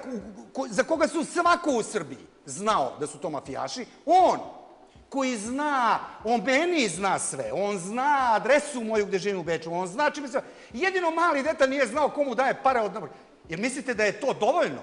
za koga su svako u Srbiji znao da su to mafijaši. On, koji zna, on meni zna sve, on zna adresu moju gde živim u Beču, on zna čime se... Jedino mali detalj nije znao komu daje pare od... Jer mislite da je to dovoljno?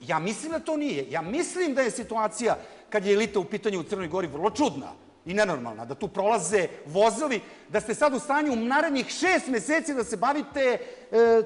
Ja mislim da to nije. Ja mislim da je situacija, kad je elita u pitanju u Crnoj Gori, vrlo čudna i nenormalna, da tu prolaze vozovi, da ste sad u stanju u narednih šest meseci da se bavite e,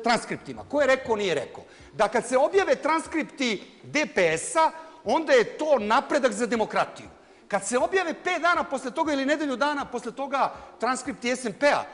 transkriptima. Ko je rekao, nije rekao. Da kad se objave transkripti DPS-a, onda je to napredak za demokratiju. Kad se objave pet dana posle toga ili nedelju dana posle toga transkripti SMP-a,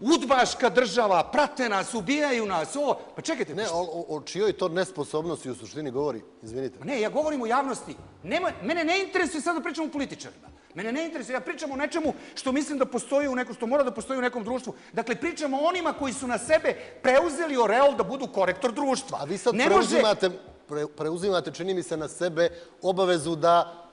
udbaška država, prate nas, ubijaju nas, ovo, pa čekajte, Ne, o, o, čijoj to nesposobnosti u suštini govori, izvinite. Ne, ja govorim o javnosti. Nema, mene ne interesuje sad da pričam o političarima. Mene ne interesuje, ja pričam o nečemu što mislim da postoji u nekom, što mora da postoji u nekom društvu. Dakle, pričamo o onima koji su na sebe preuzeli oreol da budu korektor društva. A vi sad ne može- preuzimate, pre, preuzimate, čini mi se, na sebe obavezu da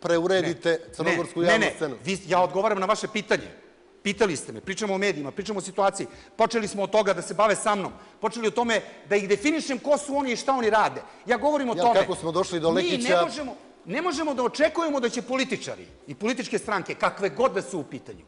preuredite crnogorsku ne, javnu ne, ne. scenu. Vi, ja odgovaram na vaše pitanje. Pitali ste me, pričamo o medijima, pričamo o situaciji. Počeli smo od toga da se bave sa mnom. Počeli o tome da ih definišem ko su oni i šta oni rade. Ja govorim o Ja, tome. kako smo došli do Mi Lekića? ne možemo... ne možemo da očekujemo da će političari i političke stranke, kakve god da su u pitanju,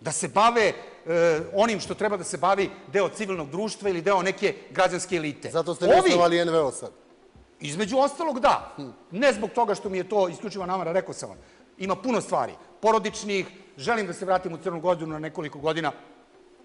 da se bave e, onim što treba da se bavi deo civilnog društva ili deo neke građanske elite. Zato ste mi osnovali NVO sad. Između ostalog, da. Ne zbog toga što mi je to isključiva namara, rekao sam vam. Ima puno stvari. Porodičnih, želim da se vratim u Crnu Goru na nekoliko godina.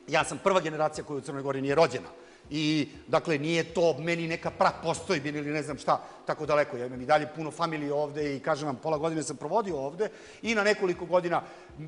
Ja sam prva generacija koja u Crnoj Gori nije rođena. I, dakle, nije to meni neka postojbina ili ne znam šta, tako daleko. Ja imam i dalje puno familije ovde i, kažem vam, pola godine sam provodio ovde i na nekoliko godina e,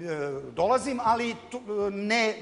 dolazim, ali to, ne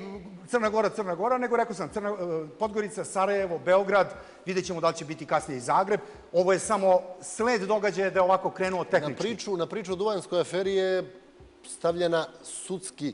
Crna Gora, Crna Gora, nego rekao sam Crna, e, Podgorica, Sarajevo, Beograd, vidjet ćemo da li će biti kasnije i Zagreb. Ovo je samo sled događaja da je ovako krenuo tehnički. Na priču, na priču o Duvanskoj aferi je stavljena sudski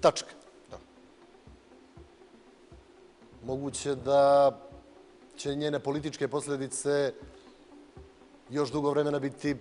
tačka. moguće da će njene političke posledice još dugo vremena biti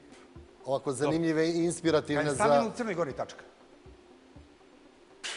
ovako zanimljive i inspirativne za... Kad je stavljeno u Crnoj Gori tačka?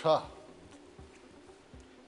Pa,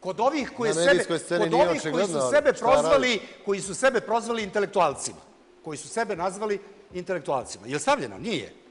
kod ovih koji sebe kod ovih koji su sebe prozvali koji su sebe prozvali intelektualcima. Koji su sebe nazvali intelektualcima. Je stavljeno? Nije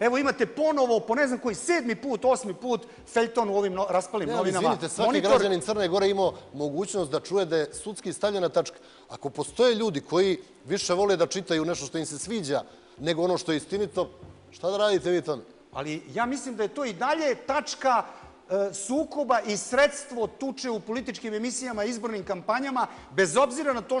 Evo imate ponovo, po ne znam koji, sedmi put, osmi put, Feljton u ovim no, raspalim ne, novinama. Izvinite, svaki Monitor... građanin Crne Gore imao mogućnost da čuje da je sudski stavljena tačka. Ako postoje ljudi koji više vole da čitaju nešto što im se sviđa nego ono što je istinito, šta da radite vi tome? Ali ja mislim da je to i dalje tačka e, sukoba i sredstvo tuče u političkim emisijama, izbornim kampanjama, bez obzira na to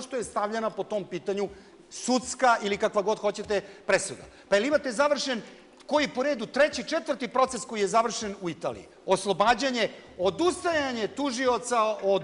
što je stavljena po tom pitanju sudska ili kakva god hoćete presuda. Pa ili imate završen koji po redu treći, četvrti proces koji je završen u Italiji. Oslobađanje, odustajanje tužioca od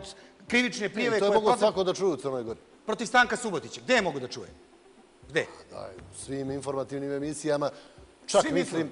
krivične prijeve... To je mogo svako da čuje u Crnoj Gori. Protiv Stanka Subotića. Gde je mogo da čuje? Gde? Da, svim informativnim emisijama. Čak mislim,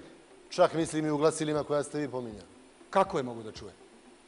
čak mislim i u glasilima koja ste vi pominjali. Kako je mogo da čuje?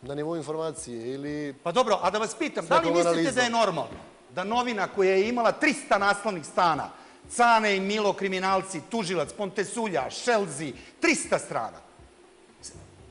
Na nivou informacije ili... Pa dobro, a da vas pitam, da li mislite da je normalno da novina koja je imala 300 naslovnih stana, Cane i Milo kriminalci, tužilac, Pontesulja, Šelzi, 300 strana.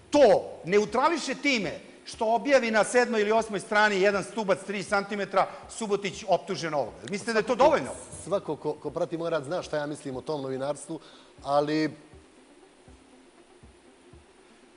To neutrališe time što objavi na sedmoj ili osmoj strani jedan stubac 3 cm, Subotić optužen ovoga. Mislite da je to dovoljno? Svako ko, ko prati moj rad zna šta ja mislim o tom novinarstvu, ali...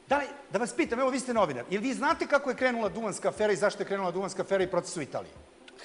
Da, li, da vas pitam, evo vi ste novinar, ili vi znate kako je krenula Duvanska afera i zašto je krenula Duvanska afera i proces u Italiji?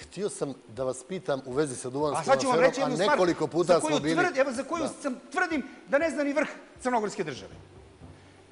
Htio sam da vas pitam u vezi sa Duvanskom aferom, a, nekoliko puta smo bili... Tvrd, evo, za koju da. sam tvrdim da ne zna ni vrh Crnogorske države.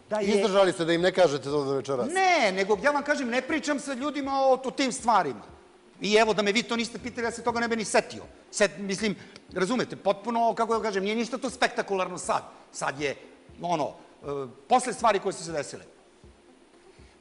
Da je... Izdržali ste da im ne kažete to do večeras? Ne, nego ja vam kažem, ne pričam sa ljudima o, o tim stvarima. I evo, da me vi to niste pitali, ja se toga ne bi ni setio. Set, mislim, razumete, potpuno, kako da kažem, nije ništa to spektakularno sad. Sad je, ono, e, posle stvari koje su se desile.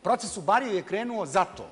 Proces u Bariju je krenuo zato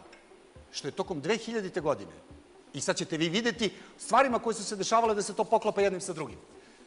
što je tokom 2000. godine I sad ćete vi videti stvarima koje su se dešavale da se to poklapa jednim sa drugim.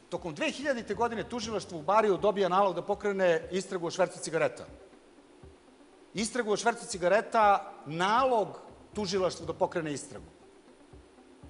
Tokom 2000. godine tužilaštvo u Bariju dobija nalog da pokrene istragu o švercu cigareta. Istragu o švercu cigareta, nalog tužilaštvu da pokrene istragu.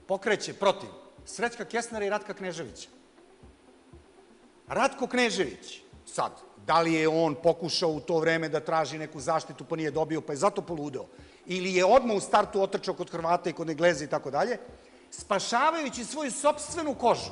Pokreće protiv Srećka Kesnera i Ratka Kneževića. Ratko Knežević, sad, da li je on pokušao u to vreme da traži neku zaštitu pa nije dobio, pa je zato poludeo ili je odmah u startu otrčao kod Hrvata i kod Engleza i tako dalje, spašavajući svoju sobstvenu kožu,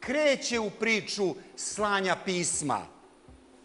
kreće u priču slanja pisma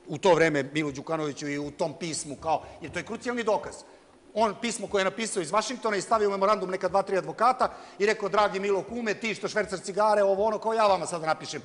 u to vreme Milu Đukanoviću i u tom pismu kao, jer to je krucijalni dokaz. On pismo koje je napisao iz Vašingtona i stavio memorandum neka dva, tri advokata i rekao, dragi Milo Kume, ti što švercar cigare, ovo ono, kao ja vama sad napišem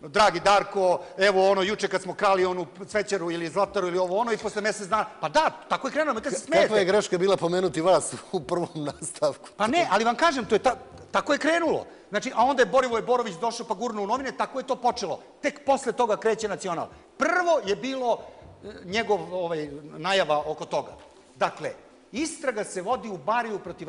dragi Darko, evo ono, juče kad smo krali onu cvećaru ili zlataru ili ovo ono i posle mesec dana, pa da, tako je krenuo, te se smijete. Kakva je greška bila pomenuti vas u prvom nastavku? Pa ne, ali vam kažem, to je ta, tako je krenulo. Znači, a onda je Borivoj Borović došao pa gurno u novine, tako je to počelo. Tek posle toga kreće nacional. Prvo je bilo e, njegov ovaj, najava oko toga. Dakle, istraga se vodi u Bariju protiv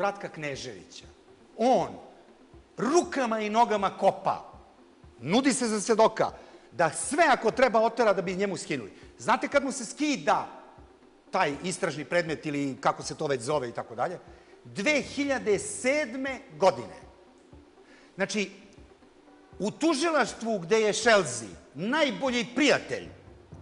Ratka Kneževića. On rukama i nogama kopa nudi se za svedoka, da sve ako treba otera da bi njemu skinuli. Znate kad mu se skida taj istražni predmet ili kako se to već zove i tako dalje? 2007. godine. Znači, u tužilaštvu gde je Šelzi najbolji prijatelj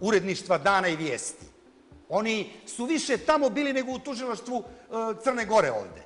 uredništva Dana i Vijesti, oni su više tamo bili nego u tužilaštvu e, Crne Gore ovde.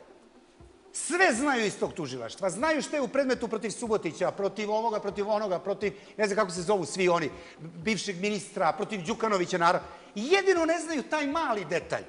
Sve znaju iz tog tužilaštva. Znaju što je u predmetu protiv Subotića, protiv ovoga, protiv onoga, protiv, ne znam kako se zovu svi oni, bivšeg ministra, protiv Đukanovića, naravno. Jedino ne znaju taj mali detalj.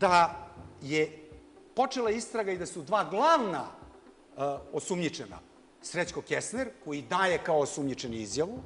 Da je počela istraga i da su dva glavna uh, osumnjičena, Srećko Kesner, koji daje kao osumnjičeni izjavu,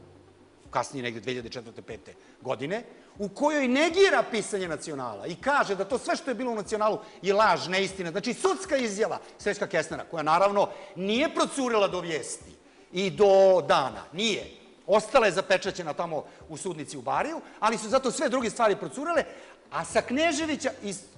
kasnije negde 2004. 5. godine, u kojoj negira pisanje nacionala i kaže da to sve što je bilo u nacionalu je laž, neistina. Znači, sudska izjava Srećka Kesnera, koja naravno nije procurila do vijesti i do dana, nije. Ostala je zapečaćena tamo u sudnici u Bariju, ali su zato sve druge stvari procurele, a sa Kneževića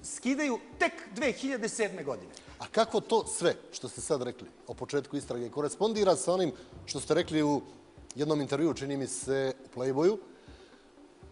skidaju tek 2007. godine. A kako to sve što ste sad rekli o početku istrage korespondira sa onim što ste rekli u jednom intervju, čini mi se, u Playboyu,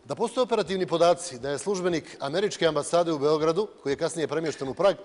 da postoje operativni podaci da je službenik američke ambasade u Beogradu, koji je kasnije premješten u Prag,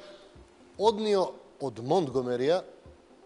odnio od Montgomerija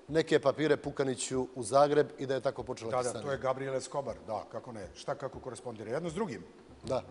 neke papire Pukaniću u Zagreb i da je tako počela da. Da, to je Gabriel Escobar, da, kako ne. Šta kako korespondira? Jedno s drugim? Da.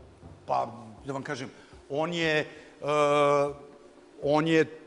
Pa, da vam kažem, on je, uh, on je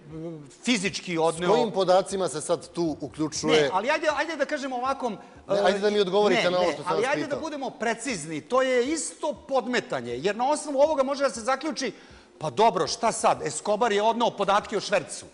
fizički odneo... S kojim podacima se sad tu uključuje... Ne, ali ajde, ajde da kažemo ovakvom... Ne, ajde da mi odgovorite ne, na ovo što sam vas pitao. ali ajde da budemo precizni. To je isto podmetanje, jer na osnovu ovoga može da se zaključi pa dobro, šta sad? Escobar je odneo podatke o švercu.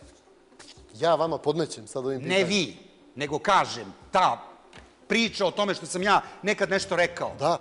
Ja vama podmećem sad ovim pitanjem. Ne vi, nego kažem, ta priča o tome što sam ja nekad nešto rekao. Da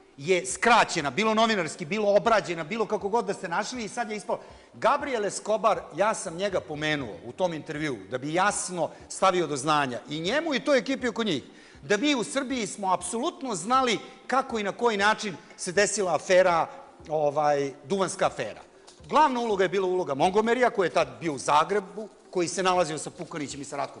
je skraćena, bilo novinarski, bilo obrađena, bilo kako god da ste našli i sad je ispalo. Gabriel Escobar, ja sam njega pomenuo u tom intervju da bi jasno stavio do znanja i njemu i toj ekipi oko njih, da mi u Srbiji smo apsolutno znali kako i na koji način se desila afera, ovaj, duvanska afera. Glavna uloga je bila uloga Mongomerija, koji je tad bio u Zagrebu, koji se nalazio sa Pukanićem i sa Ratko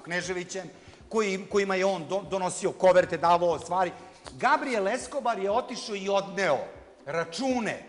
Kneževićem, koji, kojima je on donosio koverte, davao stvari. Gabriel Escobar je otišao i odneo račune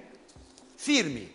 firmi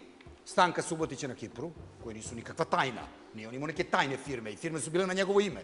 Stanka Subotića na Kipru, koje nisu nikakva tajna, nije on imao neke tajne firme i firme su bile na njegovo ime.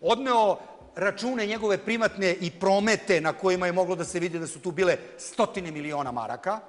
Odneo račune njegove privatne i promete na kojima je moglo da se vidi da su tu bile stotine miliona maraka,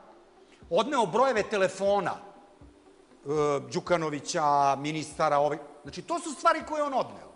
odneo brojeve telefona e, Đukanovića, ministara, ovaj, znači to su stvari koje on odneo.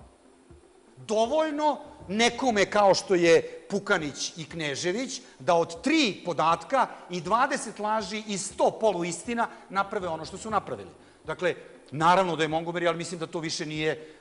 Dovoljno nekome kao što je Pukanić i Knežević, da od tri podatka i 20 laži i 100 poluistina naprave ono što su napravili. Dakle, naravno da je Montgomery, ali mislim da to više nije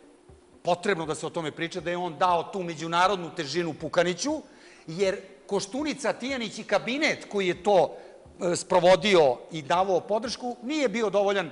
potrebno da se o tome priča, da je on dao tu međunarodnu težinu Pukaniću, jer Koštunica, Tijanić i kabinet koji je to e, sprovodio i davao podršku, nije bio dovoljan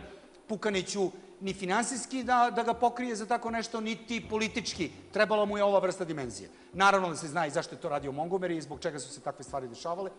Pukaniću ni finansijski da, da ga pokrije za tako nešto, niti politički. Trebala mu je ova vrsta dimenzije. Naravno da se zna i zašto je to radio Montgomery i zbog čega su se takve stvari dešavale,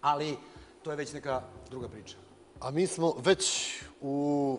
ali to je već neka druga priča. A mi smo već u,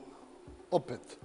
opet,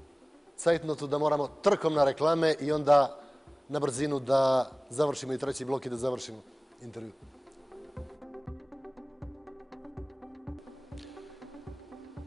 cajtnotu da moramo trkom na reklame i onda na brzinu da završimo i treći blok i da završimo intervju.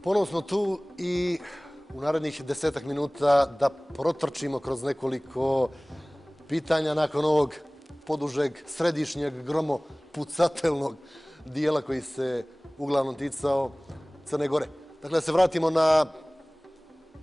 Ponovo smo tu i u narednih desetak minuta da protrčimo kroz nekoliko pitanja nakon ovog podužeg središnjeg gromo pucatelnog dijela koji se uglavnom ticao Crne Gore. Dakle, da se vratimo na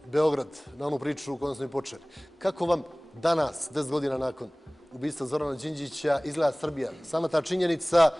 Beograd, na onu priču u kojoj smo i počeli. Kako vam danas, 10 godina nakon ubistva Zorana Đinđića, izgleda Srbija? Sama ta činjenica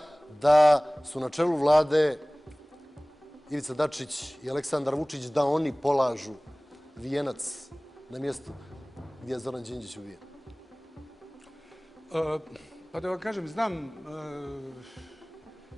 da su na čelu vlade Ivica Dačić i Aleksandar Vučić da oni polažu vijenac na mjestu gdje je Zoran Đinđić uvijen? E, pa da vam kažem, znam e,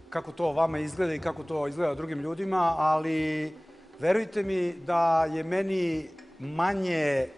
kako to vama izgleda i kako to izgleda drugim ljudima, ali verujte mi da je meni manje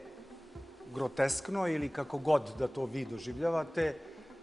groteskno ili kako god da to vi doživljavate,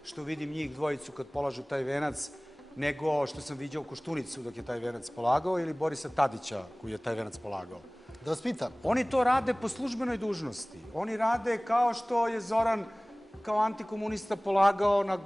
što vidim njih dvojicu kad polažu taj venac, nego što sam viđao Koštunicu dok je taj venac polagao ili Borisa Tadića koji je taj venac polagao. Da vas pitam. Oni to rade po službenoj dužnosti. Oni rade kao što je Zoran kao antikomunista polagao na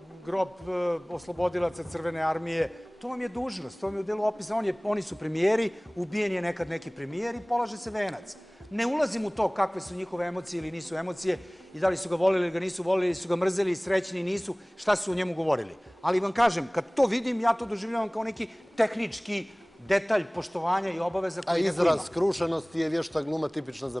grob e, oslobodilaca Crvene armije. To vam je dužnost, to vam je u delu opisa. On je, oni su premijeri, ubijen je nekad neki premijer i polaže se venac. Ne ulazim u to kakve su njihove emocije ili nisu emocije i da li su ga volili ili ga nisu volili, ili su ga mrzeli, srećni, nisu, šta su o njemu govorili. Ali vam kažem, kad to vidim, ja to doživljavam kao neki tehnički detalj poštovanja i obaveza koji A izraz skrušenosti je vješta gluma tipična za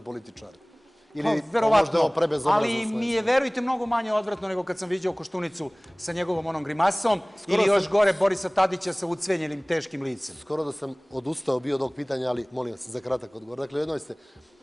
političara. Ili Pa, verovatno, možda je ovo prebezobrazno ali mi je, verujte, mnogo manje odvratno nego kad sam viđao Koštunicu sa njegovom onom grimasom Skoro ili još sam- gore Borisa Tadića sa ucvenjenim teškim licem. Skoro da sam odustao bio od ovog pitanja, ali molim vas za kratak odgovor. Dakle, u, jednoj ste,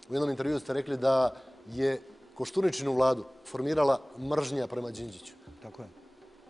u jednom intervju ste rekli da je Koštuničinu vladu formirala mržnja prema Đinđiću. Tako je.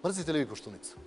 Mrzite li vi Koštunicu?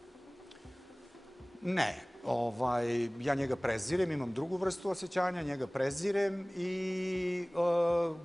Ne, ovaj, ja njega prezirem, imam drugu vrstu osjećanja, njega prezirem i e,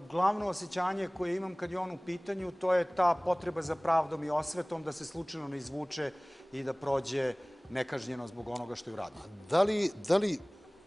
glavno osjećanje koje imam kad je on u pitanju, to je ta potreba za pravdom i osvetom da se slučajno ne izvuče i da prođe nekažnjeno zbog onoga što je uradio. Da li, da li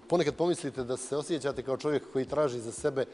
ponekad pomislite da se osjećate kao čovjek koji traži za sebe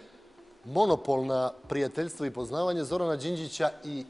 monopol na prijateljstvo i poznavanje Zorana Đinđića i,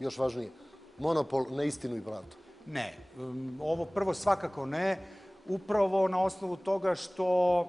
još važnije, monopol na istinu i pravdu? Ne, um, ovo prvo svakako ne, upravo na osnovu toga što uh,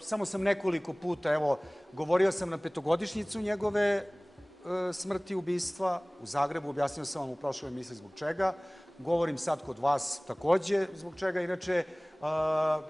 samo sam nekoliko puta, evo, govorio sam na petogodišnjicu njegove uh, smrti ubistva u Zagrebu, objasnio sam vam u prošloj emisiji zbog čega, govorim sad kod vas takođe zbog čega, inače, uh,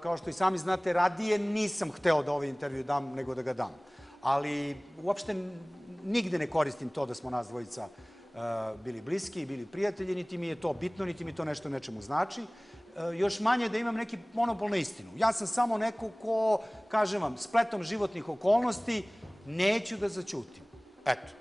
kao što i sami znate, radije nisam hteo da ovaj intervju dam nego da ga dam. Ali uopšte nigde ne koristim to da smo nas dvojica uh, bili bliski bili prijatelji, niti mi je to bitno, niti mi to nešto nečemu znači. Uh, još manje da imam neki monopol na istinu. Ja sam samo neko ko, kažem vam, spletom životnih okolnosti neću da zaćutim. Eto.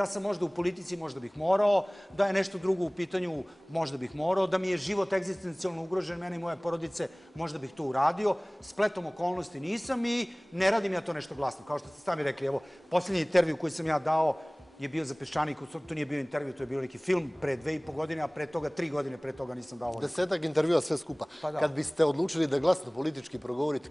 Da sam možda u politici, možda bih morao, da je nešto drugo u pitanju, možda bih morao, da mi je život egzistencijalno ugrožen, mene i moje porodice, možda bih to uradio. Spletom okolnosti nisam i ne radim ja to nešto glasno. Kao što ste sami rekli, evo, poslednji intervju koji sam ja dao je bio za Peščanik, to nije bio intervju, to je bio neki film pre dve i po godine, a pre toga tri godine pre toga nisam dao ovo. Desetak intervjua sve skupa. Pa da. Kad biste odlučili da glasno politički progovorite,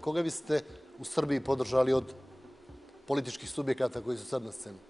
koga biste u Srbiji podržali od političkih subjekata koji su sad na sceni?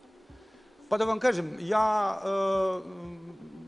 Pa da vam kažem, ja e,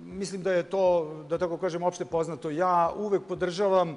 mislim da je to, da tako kažem, opšte poznato. Ja uvek podržavam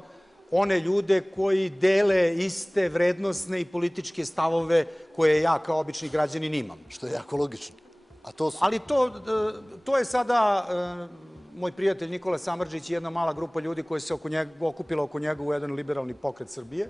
one ljude koji dele iste vrednostne i političke stavove koje ja kao obični građanin imam. Što je jako logično. A to su... Ali to, e, to je sada e, moj prijatelj Nikola Samrđić i jedna mala grupa ljudi koja se oko njega, okupila oko njega u jedan liberalni pokret Srbije.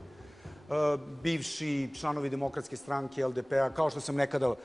Bivši članovi demokratske stranke LDP-a, kao što sam nekada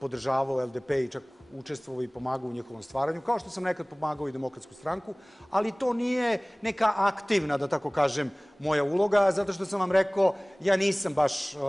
podržavao LDP i čak učestvovao i pomagao u njihovom stvaranju, kao što sam nekad pomagao i demokratsku stranku, ali to nije neka aktivna, da tako kažem, moja uloga, zato što sam vam rekao, ja nisam baš uh,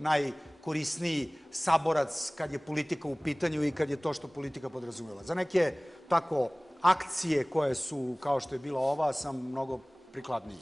najkorisniji saborac kad je politika u pitanju i kad je to što politika podrazumeva. Za neke tako akcije koje su, kao što je bila ova, sam mnogo prikladniji.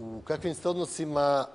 U kakvim ste odnosima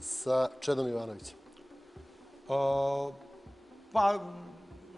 sa Čedom Ivanovićem? Uh, pa,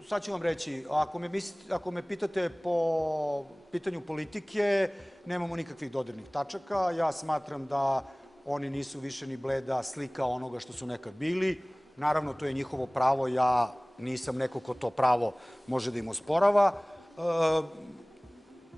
sad ću vam reći, ako me, mislite, ako me pitate po pitanju politike, nemamo nikakvih dodirnih tačaka. Ja smatram da oni nisu više ni bleda slika onoga što su nekad bili. Naravno, to je njihovo pravo, ja nisam neko ko to pravo može da im osporava. Uh,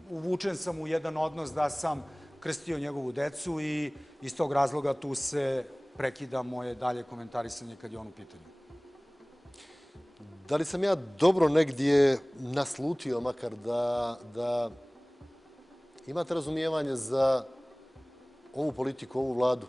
uvučen sam u jedan odnos da sam krstio njegovu decu i iz tog razloga tu se prekida moje dalje komentarisanje kad je on u pitanju. Da li sam ja dobro negdje naslutio makar da, da imate razumijevanje za ovu politiku, ovu vladu?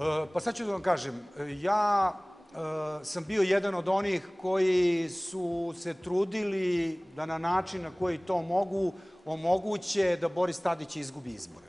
E, Pa sad ću da vam kažem, ja e, sam bio jedan od onih koji su se trudili da na način na koji to mogu omoguće da Boris Tadić izgubi izbore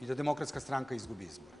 i da demokratska stranka izgubi izbore.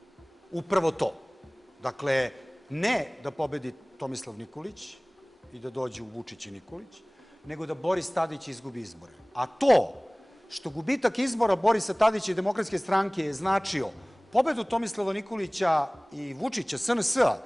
Upravo to. Dakle, ne da pobedi Tomislav Nikolić i da dođu Vučić i Nikolić, nego da Boris Tadić izgubi izbore. A to što gubitak izbora Borisa Tadića i demokratske stranke je značio pobedu Tomislava Nikolića i Vučića, SNS-a,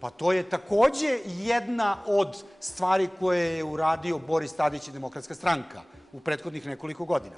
pa to je takođe jedna od stvari koje je uradio Boris Tadić i demokratska stranka u prethodnih nekoliko godina.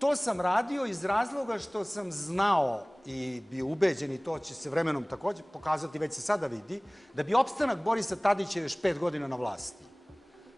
To sam radio iz razloga što sam znao i bio ubeđen i to će se vremenom takođe pokazati, već se sada vidi, da bi opstanak Borisa Tadića još pet godina na vlasti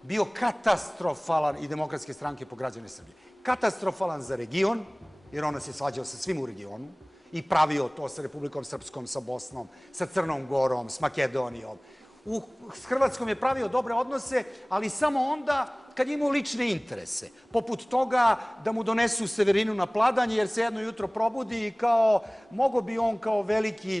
bio katastrofalan i demokratske stranke po građane Srbije. Katastrofalan za region, jer ona se svađao sa svim u regionu i pravio to sa Republikom Srpskom, sa Bosnom, sa Crnom Gorom, s Makedonijom. U, s Hrvatskom je pravio dobre odnose, ali samo onda kad je imao lične interese. Poput toga da mu donesu Severinu na pladanje, jer se jedno jutro probudi i kao, mogo bi on kao veliki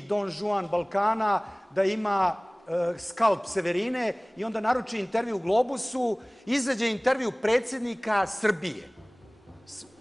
Don Juan Balkana da ima e, skalp Severine i onda naruči intervju u Globusu, izađe intervju predsjednika Srbije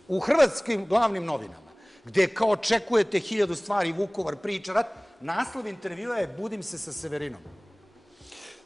u hrvatskim glavnim novinama, gde kao očekujete hiljadu stvari, Vukovar priča, rat, naslov intervjua je Budim se sa Severinom.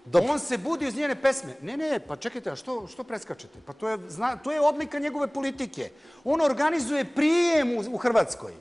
Dobro. On se budi uz njene pesme. Ne, ne, pa čekajte, a što, što preskačete? Pa to je, zna, to je odlika njegove politike. On organizuje prijem u, u Hrvatskoj.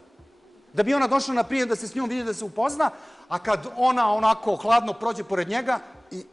Da bi ona došla na prijem da se s njom vidi da se upozna, a kad ona onako hladno prođe pored njega i...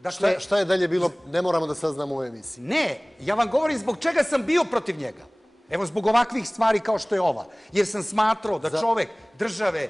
Dakle, Šta, šta je dalje bilo, ne moramo da saznamo u emisiji. Ne, ja vam govorim zbog čega sam bio protiv njega. Evo, zbog ovakvih stvari kao što je ova. Jer sam smatrao da čovek države,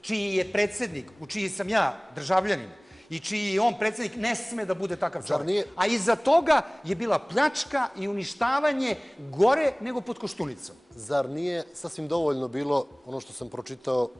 čiji je predsednik, u čiji sam ja državljanin, i čiji je on predsednik, ne sme da bude takav čovek. nije- A iza toga je bila pljačka i uništavanje gore nego pod koštunicom. Zar nije sasvim dovoljno bilo ono što sam pročitao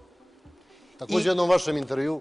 takođe I- u jednom vašem intervju,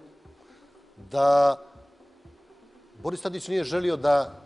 da Boris Tadić nije želio da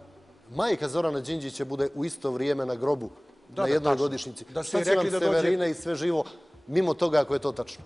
majka Zorana Đinđića bude u isto vrijeme na grobu Da, na da, jednoj tačno. godišnjici. Da će rekli da dođe- Severina i sve živo, mimo toga ako je to tačno?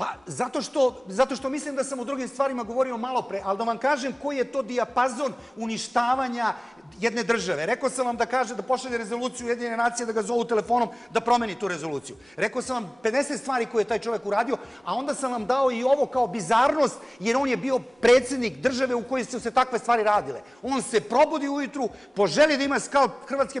Pa, zato što, zato što mislim da sam o drugim stvarima govorio malo pre, ali da vam kažem koji je to dijapazon uništavanja jedne države. Rekao sam vam da kaže da pošalje rezoluciju Ujedinjene nacije da ga zovu telefonom da promeni tu rezoluciju. Rekao sam vam 50 stvari koje je taj čovek uradio, a onda sam vam dao i ovo kao bizarnost, jer on je bio predsednik države u kojoj su se takve stvari radile. On se probudi ujutru, poželi da ima skalp hrvatske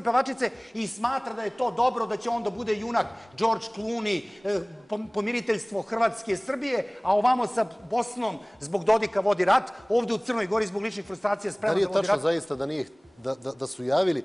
pevačice i smatra da je to dobro, da će on da bude junak George Clooney, e, pom- pomiriteljstvo Hrvatske i Srbije, a ovamo sa Bosnom zbog Dodika vodi rat, ovde u Crnoj Gori zbog ličnih frustracija Da spremno li da je vodi tačno rat. zaista da, nije, da, da, da su javili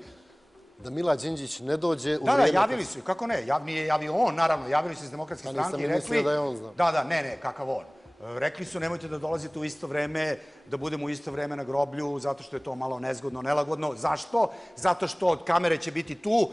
da Mila Đinđić ne dođe u Da, da, vrijeme... javili su, kako ne, jav, nije javio on, naravno, javili su iz demokratske Pa stranke i rekli... da je on znao. Da, da, ne, ne, kakav on. Rekli su nemojte da dolazite u isto vreme, da budemo u isto vreme na groblju, zato što je to malo nezgodno, nelagodno. Zašto? Zato što kamere će biti tu,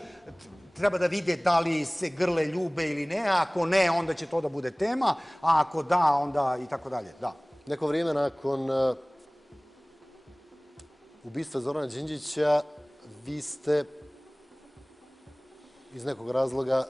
treba da vide da li se grle ljube ili ne, a ako ne, onda će to da bude tema, a ako da, onda i tako dalje, da. Neko vrijeme nakon uh, ubistva Zorana Đinđića, vi ste iz nekog razloga,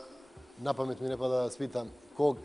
na pamet mi ne pada da vas pitam kog,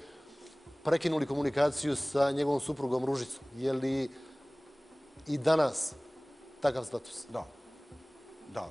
prekinuli komunikaciju sa njegovom suprugom Ružicom. Je li i danas takav status? Da. Da.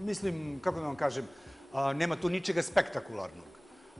Mislim, kako da vam kažem, a, nema tu ničega spektakularnog.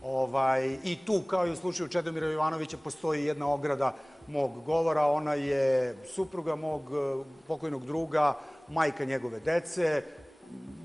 Ovaj, I tu, kao i u slučaju Čedomira Jovanovića, postoji jedna ograda mog govora. Ona je supruga mog e, pokojnog druga, majka njegove dece.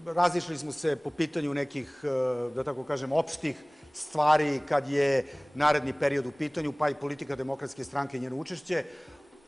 Razišli smo se po pitanju nekih, e, da tako kažem, opštih stvari kad je naredni period u pitanju, pa i politika demokratske stranke i njeno učešće.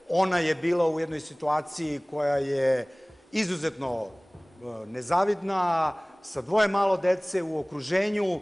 Ona je bila u jednoj situaciji koja je izuzetno e, nezavidna, sa dvoje malo dece u okruženju, e,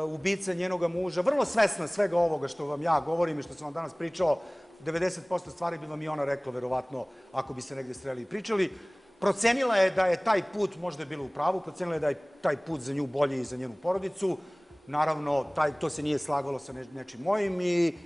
ubica njenoga muža, vrlo svesna svega ovoga što vam ja govorim i što sam vam danas pričao, 90% stvari bi vam i ona rekla, verovatno, ako bi se negde sreli i pričali. Procenila je da je taj put, možda je bila u pravu, procenila je da je taj put za nju bolji i za njenu porodicu. Naravno, taj, to se nije slagalo sa ne, nečim mojim i,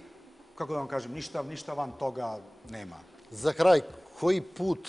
kako da vam kažem, ništa, ništa van toga nema. Za kraj, koji put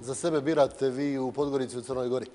za sebe birate vi u Podgorici u Crnoj Gori?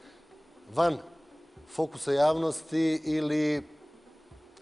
Van fokusa javnosti ili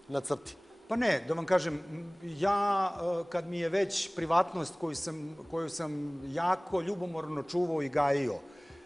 na crti? Pa ne, da vam kažem, ja e, kad mi je već privatnost koju sam, koju sam jako ljubomorno čuvao i gajio,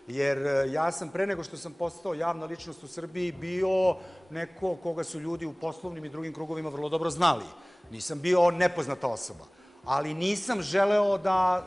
jer e, ja sam pre nego što sam postao javna ličnost u Srbiji bio neko koga su ljudi u poslovnim i drugim krugovima vrlo dobro znali. Nisam bio nepoznata osoba, ali nisam želeo da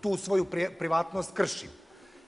tu svoju pri- privatnost kršim.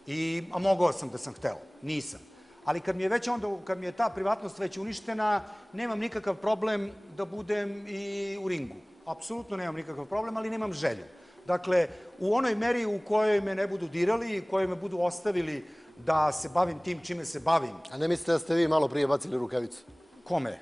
I, a mogao sam da sam hteo, nisam. Ali kad mi je već onda, kad mi je ta privatnost već uništena, nemam nikakav problem da budem i u ringu. Apsolutno nemam nikakav problem, ali nemam želju. Dakle, u onoj meri u kojoj me ne budu dirali, u kojoj me budu ostavili da se bavim tim čime se bavim. A ne mislite da ste vi malo prije bacili rukavicu? Kome?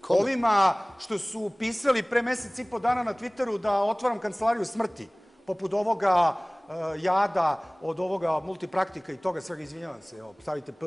Kome? Ovima što su pisali pre mesec i po dana na Twitteru da otvaram kancelariju smrti, poput ovoga jada od ovoga multipraktika i toga svega, izvinjavam se, evo, stavite p.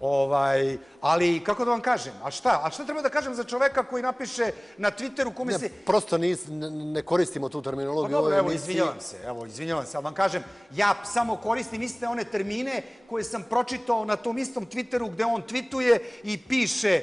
Ovaj, ali, kako da vam kažem, a šta? A šta treba da kažem za čoveka koji napiše na Twitteru kome Ne, se... prosto nis, ne, ne koristimo tu Pa terminologiju. u dobro, ovoj evo, izvinjavam se, evo, izvinjavam se, ali vam kažem, ja samo koristim iste one termine koje sam pročitao na tom istom Twitteru gde on tweetuje i piše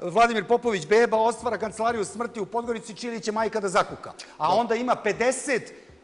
uh, Vladimir Popović beba ostvara kancelariju smrti u Podgorici, Čilić je majka da zakuka. A onda ima 50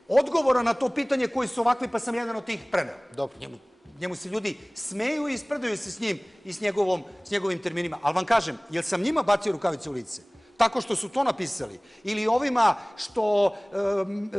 odgovora na to pitanje koji su ovakvi, pa sam jedan od tih preneo. Dobro. Njemu, njemu se ljudi smeju i ispredaju se s njim i s, njegovom, s njegovim terminima. Ali vam kažem, jel sam njima bacio rukavice u lice? Tako što su to napisali. Ili ovima što em,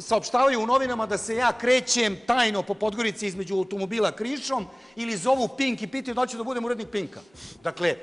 saopštavaju u novinama da se ja krećem tajno po Podgorici između automobila krišom ili zovu Pink i pitaju da ću da budem urednik Pinka. Dakle,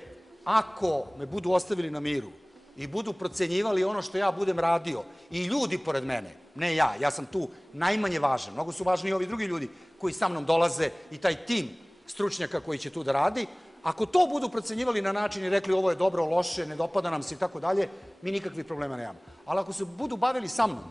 ako me budu ostavili na miru i budu procenjivali ono što ja budem radio i ljudi pored mene, ne ja, ja sam tu najmanje važan, mnogo su važni i ovi drugi ljudi koji sa mnom dolaze i taj tim stručnjaka koji će tu da radi, ako to budu procenjivali na način i rekli ovo je dobro, loše, ne dopada nam se i tako dalje, mi nikakvih problema nemamo. Ali ako se budu bavili sa mnom,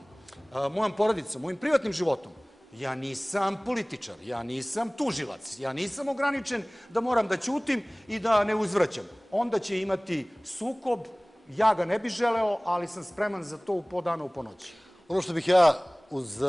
mojom porodicom, mojim privatnim životom, ja nisam političar, ja nisam tužilac, ja nisam ograničen da moram da ćutim i da ne uzvraćam. Onda će imati sukob, ja ga ne bih želeo, ali sam spreman za to u po dana u po noći. Ono što bih ja uz uh,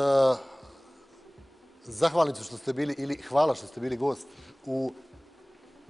zahvalnicu što ste bili, ili hvala što ste bili gost u,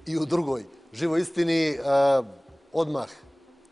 i u drugoj živoj istini, uh, odmah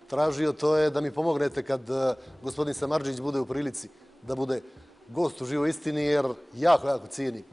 tražio, to je da mi pomognete kad uh, gospodin Samarđić bude u prilici da bude gost u živoj istini, jer jako, jako cijeni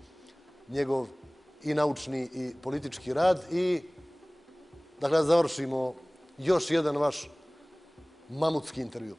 njegov i naučni i politički rad i dakle, da završimo još jedan vaš mamutski intervju.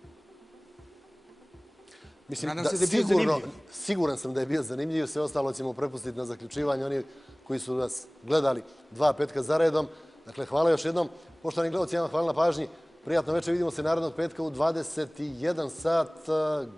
Mislim, Nadam da, se da je bio sigurno, zanimljiv. siguran sam da je bio zanimljiv, sve ostalo ćemo prepustiti na zaključivanje oni koji su nas gledali dva petka za redom. Dakle, hvala još jednom. Poštovani gledalci, ja vam hvala na pažnji. Prijatno večer, vidimo se narednog petka u 21 sat.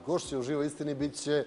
Gošće u živoj istini bit će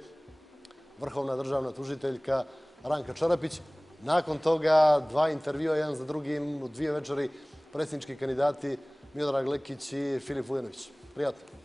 vrhovna državna tužiteljka Ranka Čarapić. Nakon toga dva intervjua, jedan za drugim, u dvije večeri predsjednički kandidati Miodrag Lekić i Filip Vujanović. Prijatno.